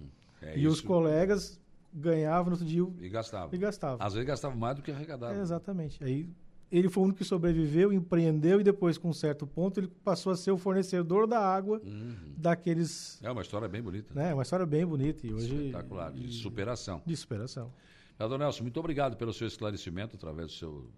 É e isso. os colegas ganhavam no outro dia e gastavam. E gastavam. Às vezes gastavam mais do que arrecadavam. É, exatamente. Aí ele foi o único que sobreviveu, empreendeu e depois, com um certo ponto, ele passou a ser o fornecedor da água uhum. daqueles. É uma história bem bonita. Né? É uma história bem bonita e hoje. Espetacular, de superação. De superação. Dona Nelson, muito obrigado pelo seu esclarecimento através do seu,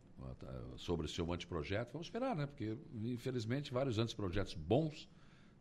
sobre o seu anteprojeto. Vamos esperar, né? Porque, infelizmente, vários anteprojetos bons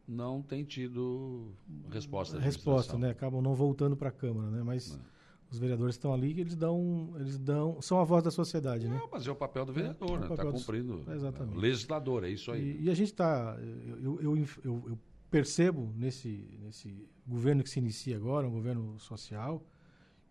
não têm tido resposta. Resposta, né? Acabam não voltando para a Câmara, né? Mas. Não os vereadores estão ali eles dão, eles dão, são a voz da sociedade, né? Não, mas é o papel do vereador, é, né? Está cumprindo. Dos, exatamente. legislador, é isso aí. E, e a gente está, eu, eu, eu, eu, percebo nesse, nesse governo que se inicia agora, um governo social,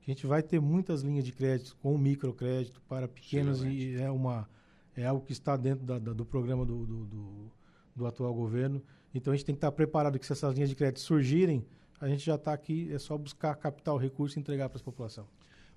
que a gente vai ter muitas linhas de crédito com microcrédito para pequenos e é uma é algo que está dentro da, da, do programa do, do, do, do atual governo. Então a gente tem que estar preparado que se essas linhas de crédito surgirem a gente já está aqui, é só buscar capital, recurso e entregar para a população.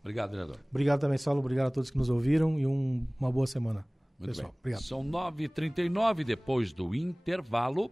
Obrigado, vereador. Obrigado também, Saulo. Obrigado a todos que nos ouviram e um, uma boa semana. Muito pessoal. Bem. Obrigado. São 9h39 depois do intervalo.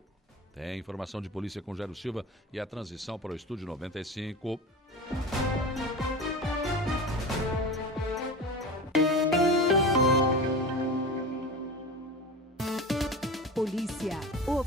Tem informação de polícia com Gero Silva e a transição para o estúdio 95.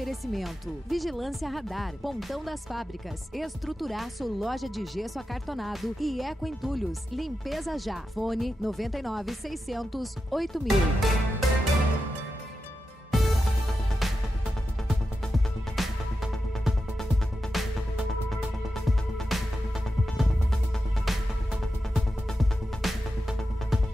Oferecimento. Vigilância Radar. Pontão das Fábricas. Estruturaço Loja de Gesso Acartonado e Eco Entulhos. Limpeza Já. Fone 99 600 8000.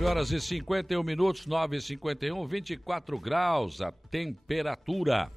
9 horas e 51 minutos, 9 e 51, 24 graus a temperatura.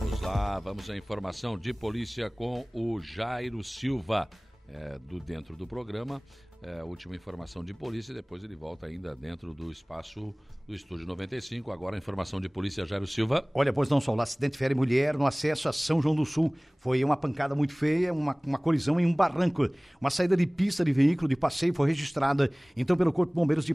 Vamos lá, vamos à informação de polícia com o Jairo Silva, é, do dentro do programa. É, última informação de polícia, depois ele volta ainda dentro do espaço do Estúdio 95. Agora informação de polícia, Jairo Silva. Olha, pois não, só o acidente fere mulher no acesso a São João do Sul. Foi uma pancada muito feia, uma, uma colisão em um barranco. Uma saída de pista de veículo de passeio foi registrada, então, pelo Corpo de Bombeiros de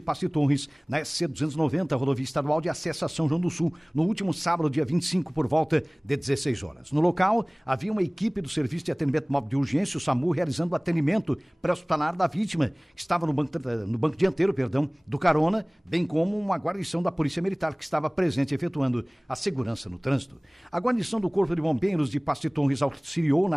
Passe Torres, na SC 290, rodovia estadual de acesso a São João do Sul, no último sábado, dia 25, por volta de 16 horas. No local, havia uma equipe do Serviço de Atendimento Móvel de Urgência, o SAMU, realizando o atendimento pré-hospitalar da vítima, que estava no banco, no banco dianteiro, perdão, do carona, bem como uma guarnição da Polícia Militar que estava presente efetuando a segurança no trânsito. A guarnição do Corpo de Bombeiros de Passe Torres auxiliou na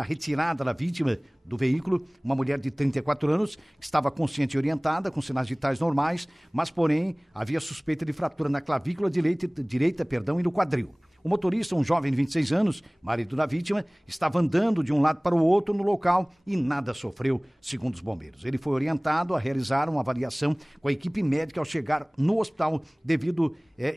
retirada da vítima do veículo, uma mulher de 34 anos, que estava consciente e orientada, com sinais vitais normais, mas, porém, havia suspeita de fratura na clavícula direita, direita perdão, e no quadril. O motorista, um jovem de 26 anos, marido da vítima, estava andando de um lado para o outro no local e nada sofreu, segundo os bombeiros. Ele foi orientado a realizar uma avaliação com a equipe médica ao chegar no hospital, devido, é,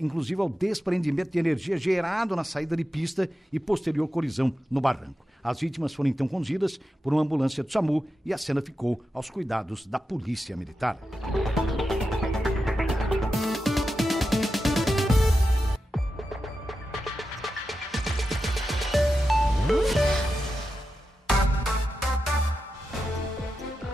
inclusive, ao desprendimento de energia gerado na saída de pista e posterior colisão no barranco. As vítimas foram então conduzidas por uma ambulância do SAMU e a cena ficou aos cuidados da Polícia Militar.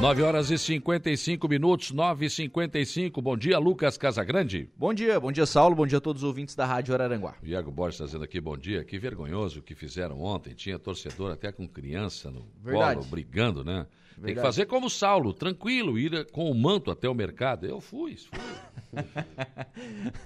9 horas e 55 minutos, 9 e 55 Bom dia, Lucas Casagrande. Bom dia, bom dia, Saulo. Bom dia a todos os ouvintes da Rádio Araranguá. Iago Borges trazendo aqui bom dia. Que vergonhoso o que fizeram ontem. Tinha torcedor até com criança no Verdade. colo, brigando, né? Verdade. Tem que fazer como Saulo, tranquilo, ir com o manto até o mercado. Eu fui, fui.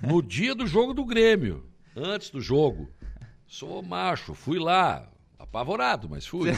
no dia do jogo do Grêmio, antes do jogo. Sou macho, fui lá, apavorado, mas fui.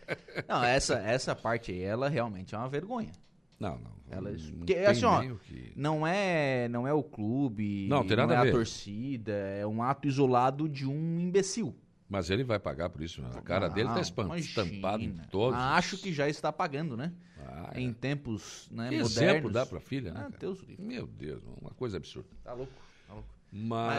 não, essa, essa parte aí, ela realmente é uma vergonha. Não, não. Elas, porque, assim, ó, que... não é não é o clube, não, tem nada não é a, a torcida, é um ato isolado de um imbecil. Mas ele vai pagar por isso, né? A cara não, dele tá estampado em todos. Acho que já está pagando, né? Ah, é. Em tempos né, que modernos. exemplo dá pra filha, né? Ah, Deus Meu Deus, uma coisa absurda. Tá louco, tá louco. Mas,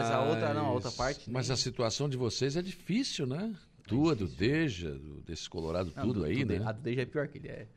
mas a outra não, a outra parte. Mas nem... a situação de vocês é difícil, né? É Tua, do Deja, do, desse Colorado, não, tudo do, aí, né? A do Deja é pior que ele é.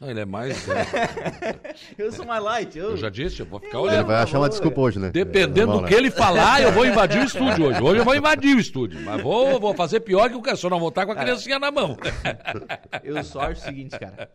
Não, ele é mais. É... eu sou mais light. Eu... eu já disse, eu vou ficar olhando. Ele vai achar uma desculpa hoje, né? Dependendo é, do que ele falar, eu vou invadir o estúdio hoje. Hoje eu vou invadir o estúdio. Mas vou, vou fazer pior que o só não voltar com a cara, criancinha na mão. eu só acho o seguinte, cara.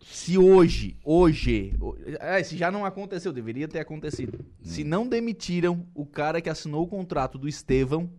Se hoje, hoje, é, se já não aconteceu, deveria ter acontecido. Hum. Se não demitiram o cara que assinou o contrato do Estevão,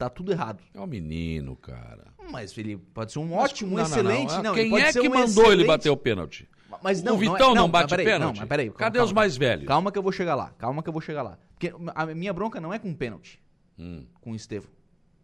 tá tudo errado. É um menino, cara. Mas ele pode ser um ótimo, não, excelente. Não, não. Quem é que um mandou excelente... ele bater o pênalti? Mas não, o Vitão não, é, não, bate peraí, pênalti? Não, peraí, calma, Cadê calma, os mais velhos? Calma que eu vou chegar lá. Calma que eu vou chegar lá. Porque a minha bronca não é com pênalti. Hum. Com o Estevão.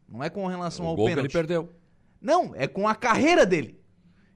Não é com relação o ao gol pênalti. Que ele perdeu. Não, é com a carreira dele.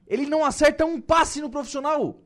Ele não acerta um passe no profissional.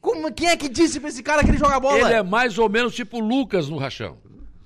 Como, quem é que disse pra esse cara que ele joga bola? Ele é mais ou menos tipo Lucas no rachão.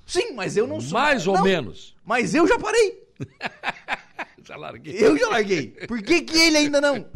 Sim, mas eu não sou. Mais ou não, menos. Mas eu já parei. já larguei. Eu já larguei. Por que, que ele ainda não?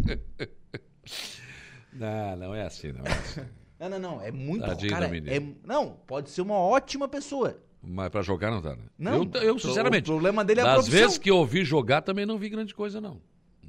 Não, não é assim, não é assim. Não, não, não. É muito. Tadinho cara, é, não, pode ser uma ótima pessoa. Mas pra jogar não tá, né? Não. Eu, eu sinceramente. O problema dele é a das profissão. vezes que eu ouvi jogar também não vi grande coisa, não.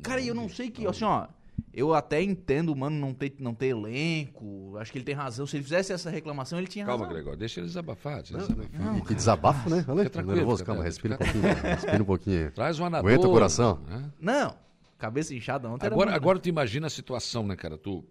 Cara, eu não sei que, assim, ó. Eu até entendo o mano não ter, não ter elenco. Acho que ele tem razão. Se ele fizesse essa reclamação, ele tinha Calma, razão. Calma, Gregor, deixa ele desabafar. Deixa ele desabafar. Não, que desabafo, né? Olha, fica nervoso, calma, respira um pouquinho. Respira um pouquinho. Traz um anador. Aguenta o coração. Né? Não, cabeça inchada ontem Agora, muito, agora né? tu imagina a situação, né, cara? Tu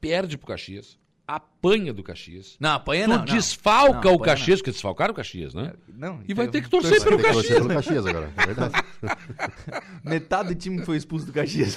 perde pro Caxias, apanha do Caxias. Não, apanha tu não. Tu desfalca não, o Caxias, porque desfalcaram o Caxias, né? Não. E vai ter que torcer pelo Caxias. Torcer pelo Caxias agora, é verdade. Metade do time foi expulso do Caxias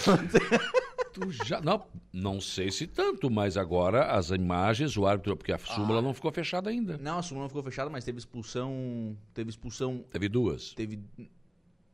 tu já não, não sei se tanto, mas agora as imagens, o árbitro, porque a súmula ah. não ficou fechada ainda. Não, a súmula não ficou fechada, mas teve expulsão, teve expulsão. Teve duas. Teve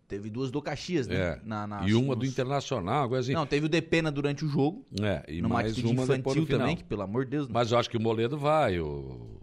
teve duas do Caxias, né? É. Na, na, e uma nos... do Internacional, algo assim. Não, teve o Depena durante o jogo. É, e mais uma infantil também, que pelo amor de Deus. Mas eu acho que o Moledo vai, o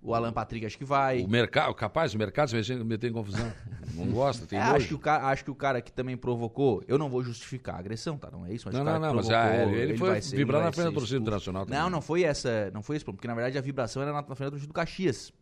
o Alan Patrick acho que vai. O mercado, capaz, o mercado se meter em confusão. Não gosta, tem é, acho que, o cara, acho que o cara que também provocou, eu não vou justificar a agressão, tá? Não é isso, mas não, não, não, mas é, ele, ele, foi ser, vibrar na frente da torcida internacional. Também. Não, não foi essa, não foi esse, porque na verdade a vibração era na, na frente da torcida do Caxias.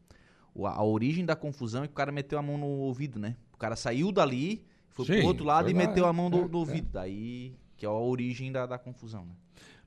O, a, a, origem da confusão é que o cara meteu a mão no ouvido, né? O cara saiu dali, foi Sim, pro outro lado e lá, meteu a mão no, é, no ouvido. É. Daí que é a origem da, da confusão, né?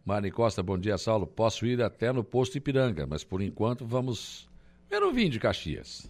Mari Costa, bom dia, Saulo. Posso ir até no posto Ipiranga, mas por enquanto vamos eu não vim de Caxias.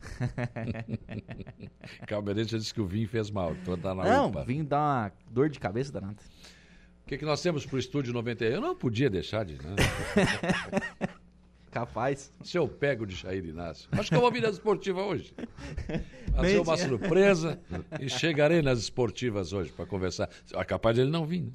Calmeirense já disse que o vinho fez mal. Então tá na não, UPA. vinho dá uma dor de cabeça danada. O que, que nós temos pro Estúdio 91? Eu não podia deixar de... Né? Capaz. Se eu pego de Jair Inácio. Acho que eu vou vir nas esportivas hoje. Vai ser uma surpresa e chegarei nas esportivas hoje para conversar. É capaz de ele não vir. Né?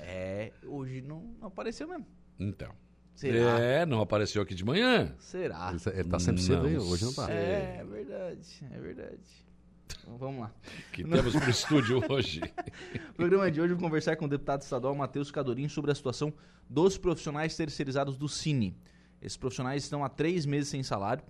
É, hoje não, não apareceu mesmo. Então. Será? É, não apareceu aqui de manhã. Será? Ele, ele tá sempre cedo aí, hoje não tá. É, é verdade, é verdade. Então, vamos lá. que temos pro estúdio hoje? no programa de hoje eu vou conversar com o deputado estadual Matheus Cadorim sobre a situação dos profissionais terceirizados do Cine. Esses profissionais estão há três meses sem salário,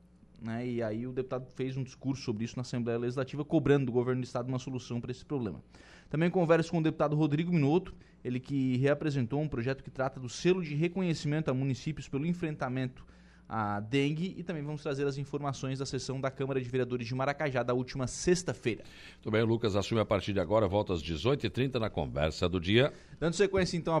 né? E aí o deputado fez um discurso sobre isso na Assembleia Legislativa, cobrando do governo do estado uma solução para esse problema. Também converso com o deputado Rodrigo Minuto, ele que reapresentou um projeto que trata do selo de reconhecimento a municípios pelo enfrentamento a dengue e também vamos trazer as informações da sessão da Câmara de Vereadores de Maracajá da última sexta-feira. Tudo bem, o Lucas assume a partir de agora, volta às 18h30 na conversa do dia. Dando sequência então à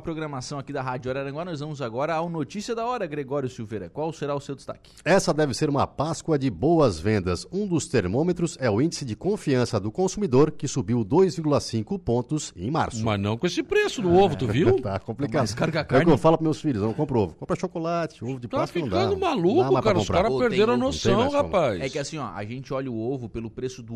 programação aqui da Rádio Araranguá, nós vamos agora ao Notícia da Hora, Gregório Silveira. Qual será o seu destaque? Essa deve ser uma Páscoa de boas vendas. Um dos termômetros é o índice de confiança do consumidor, que subiu 2,5 pontos em março. Mas não com esse preço do ovo, tu viu? tá complicado. Mas carga É o carne. que eu falo para meus filhos, eu não compro ovo. Compra chocolate, ovo de Tá Páscoa não dá. ficando Não dá maluco, pra cara. Os caras perderam a não noção, rapaz. É que assim, ó, a gente olha o ovo pelo preço do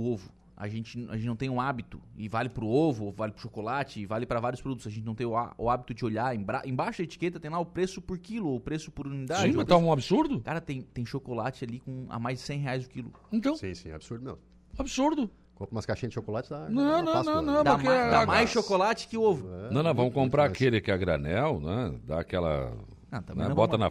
ovo. A gente, a gente não tem um hábito, e vale pro ovo, vale pro chocolate, e vale para vários produtos. A gente não tem o, há- o hábito de olhar, embra- embaixo da etiqueta tem lá o preço por quilo, o preço por unidade. Sim, mas tá preço- um absurdo. Cara, tem, tem chocolate ali com a mais de 100 reais o quilo. Então, Sim, sim, absurdo mesmo. absurdo. Compra umas caixinhas de chocolate dá. Não, não, Páscoa, não, né? não. Dá, mais, dá mais chocolate que ovo. Não, não, vamos comprar aquele que é a granel, né? Dá aquela. Ah, também né, não Bota na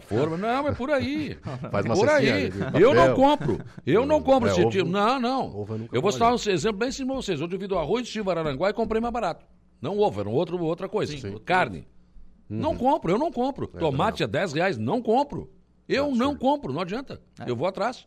forma. Não, é por aí. Faz uma por aí. Eu não compro. Eu não compro É, esse ovo- tipo. Não, não. eu vou citar um exemplo bem simples pra vocês. Hoje eu vi do arroz de Silva Araranguá e comprei mais barato. Não ovo, era um outro, outra coisa. Carne. Não compro, eu não compro. Tomate é 10 reais, não compro. Eu não compro, não adianta. Eu vou atrás.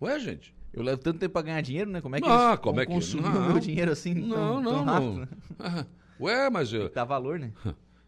Ué, gente. Eu levo tanto tempo pra ganhar dinheiro, né? Como é que Ah, como é que- consumir não. o meu dinheiro assim Não, tão, não, tão rápido? né? não. Ué, mas eu- Dá valor, né?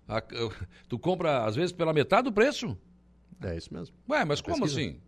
A- tu compra, às vezes, pela metade do preço? É isso mesmo. Ué, mas como Pesquisa. assim?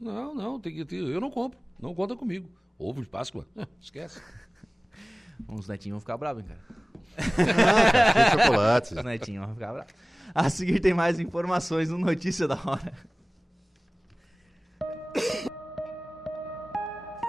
Não, não, tem que ter. Eu não compro. Não conta comigo. Ovo de Páscoa? Ah, Esquece. Os netinhos vão ficar bravos, hein, cara? De chocolate. Os netinhos vão ficar bravos. A seguir tem mais informações no Notícia da Hora.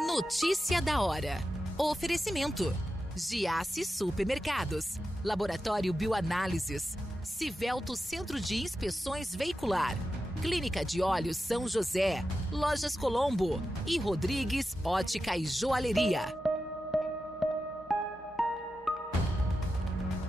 Notícia da hora. Oferecimento: Giasse Supermercados, Laboratório Bioanálises, Civelto Centro de Inspeções Veicular, Clínica de Olhos São José, Lojas Colombo e Rodrigues Ótica e Joalheria.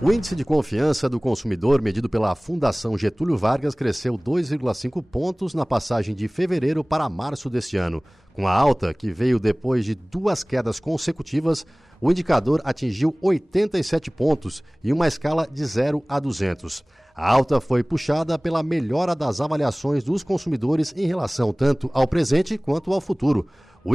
O índice de confiança do consumidor, medido pela Fundação Getúlio Vargas, cresceu 2,5 pontos na passagem de fevereiro para março deste ano. Com a alta, que veio depois de duas quedas consecutivas, o indicador atingiu 87 pontos em uma escala de 0 a 200. A alta foi puxada pela melhora das avaliações dos consumidores em relação tanto ao presente quanto ao futuro. O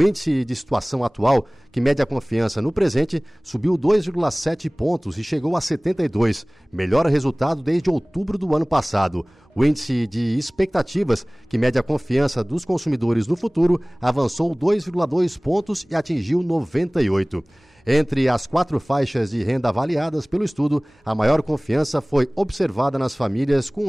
índice de situação atual, que mede a confiança no presente, subiu 2,7 pontos e chegou a 72, melhor resultado desde outubro do ano passado. O índice de expectativas, que mede a confiança dos consumidores no futuro, avançou 2,2 pontos e atingiu 98. Entre as quatro faixas de renda avaliadas pelo estudo, a maior confiança foi observada nas famílias com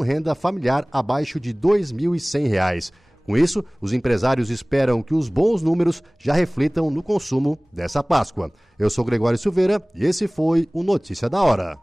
renda familiar abaixo de R$ 2.100. Com isso, os empresários esperam que os bons números já reflitam no consumo dessa Páscoa. Eu sou Gregório Silveira e esse foi o Notícia da Hora.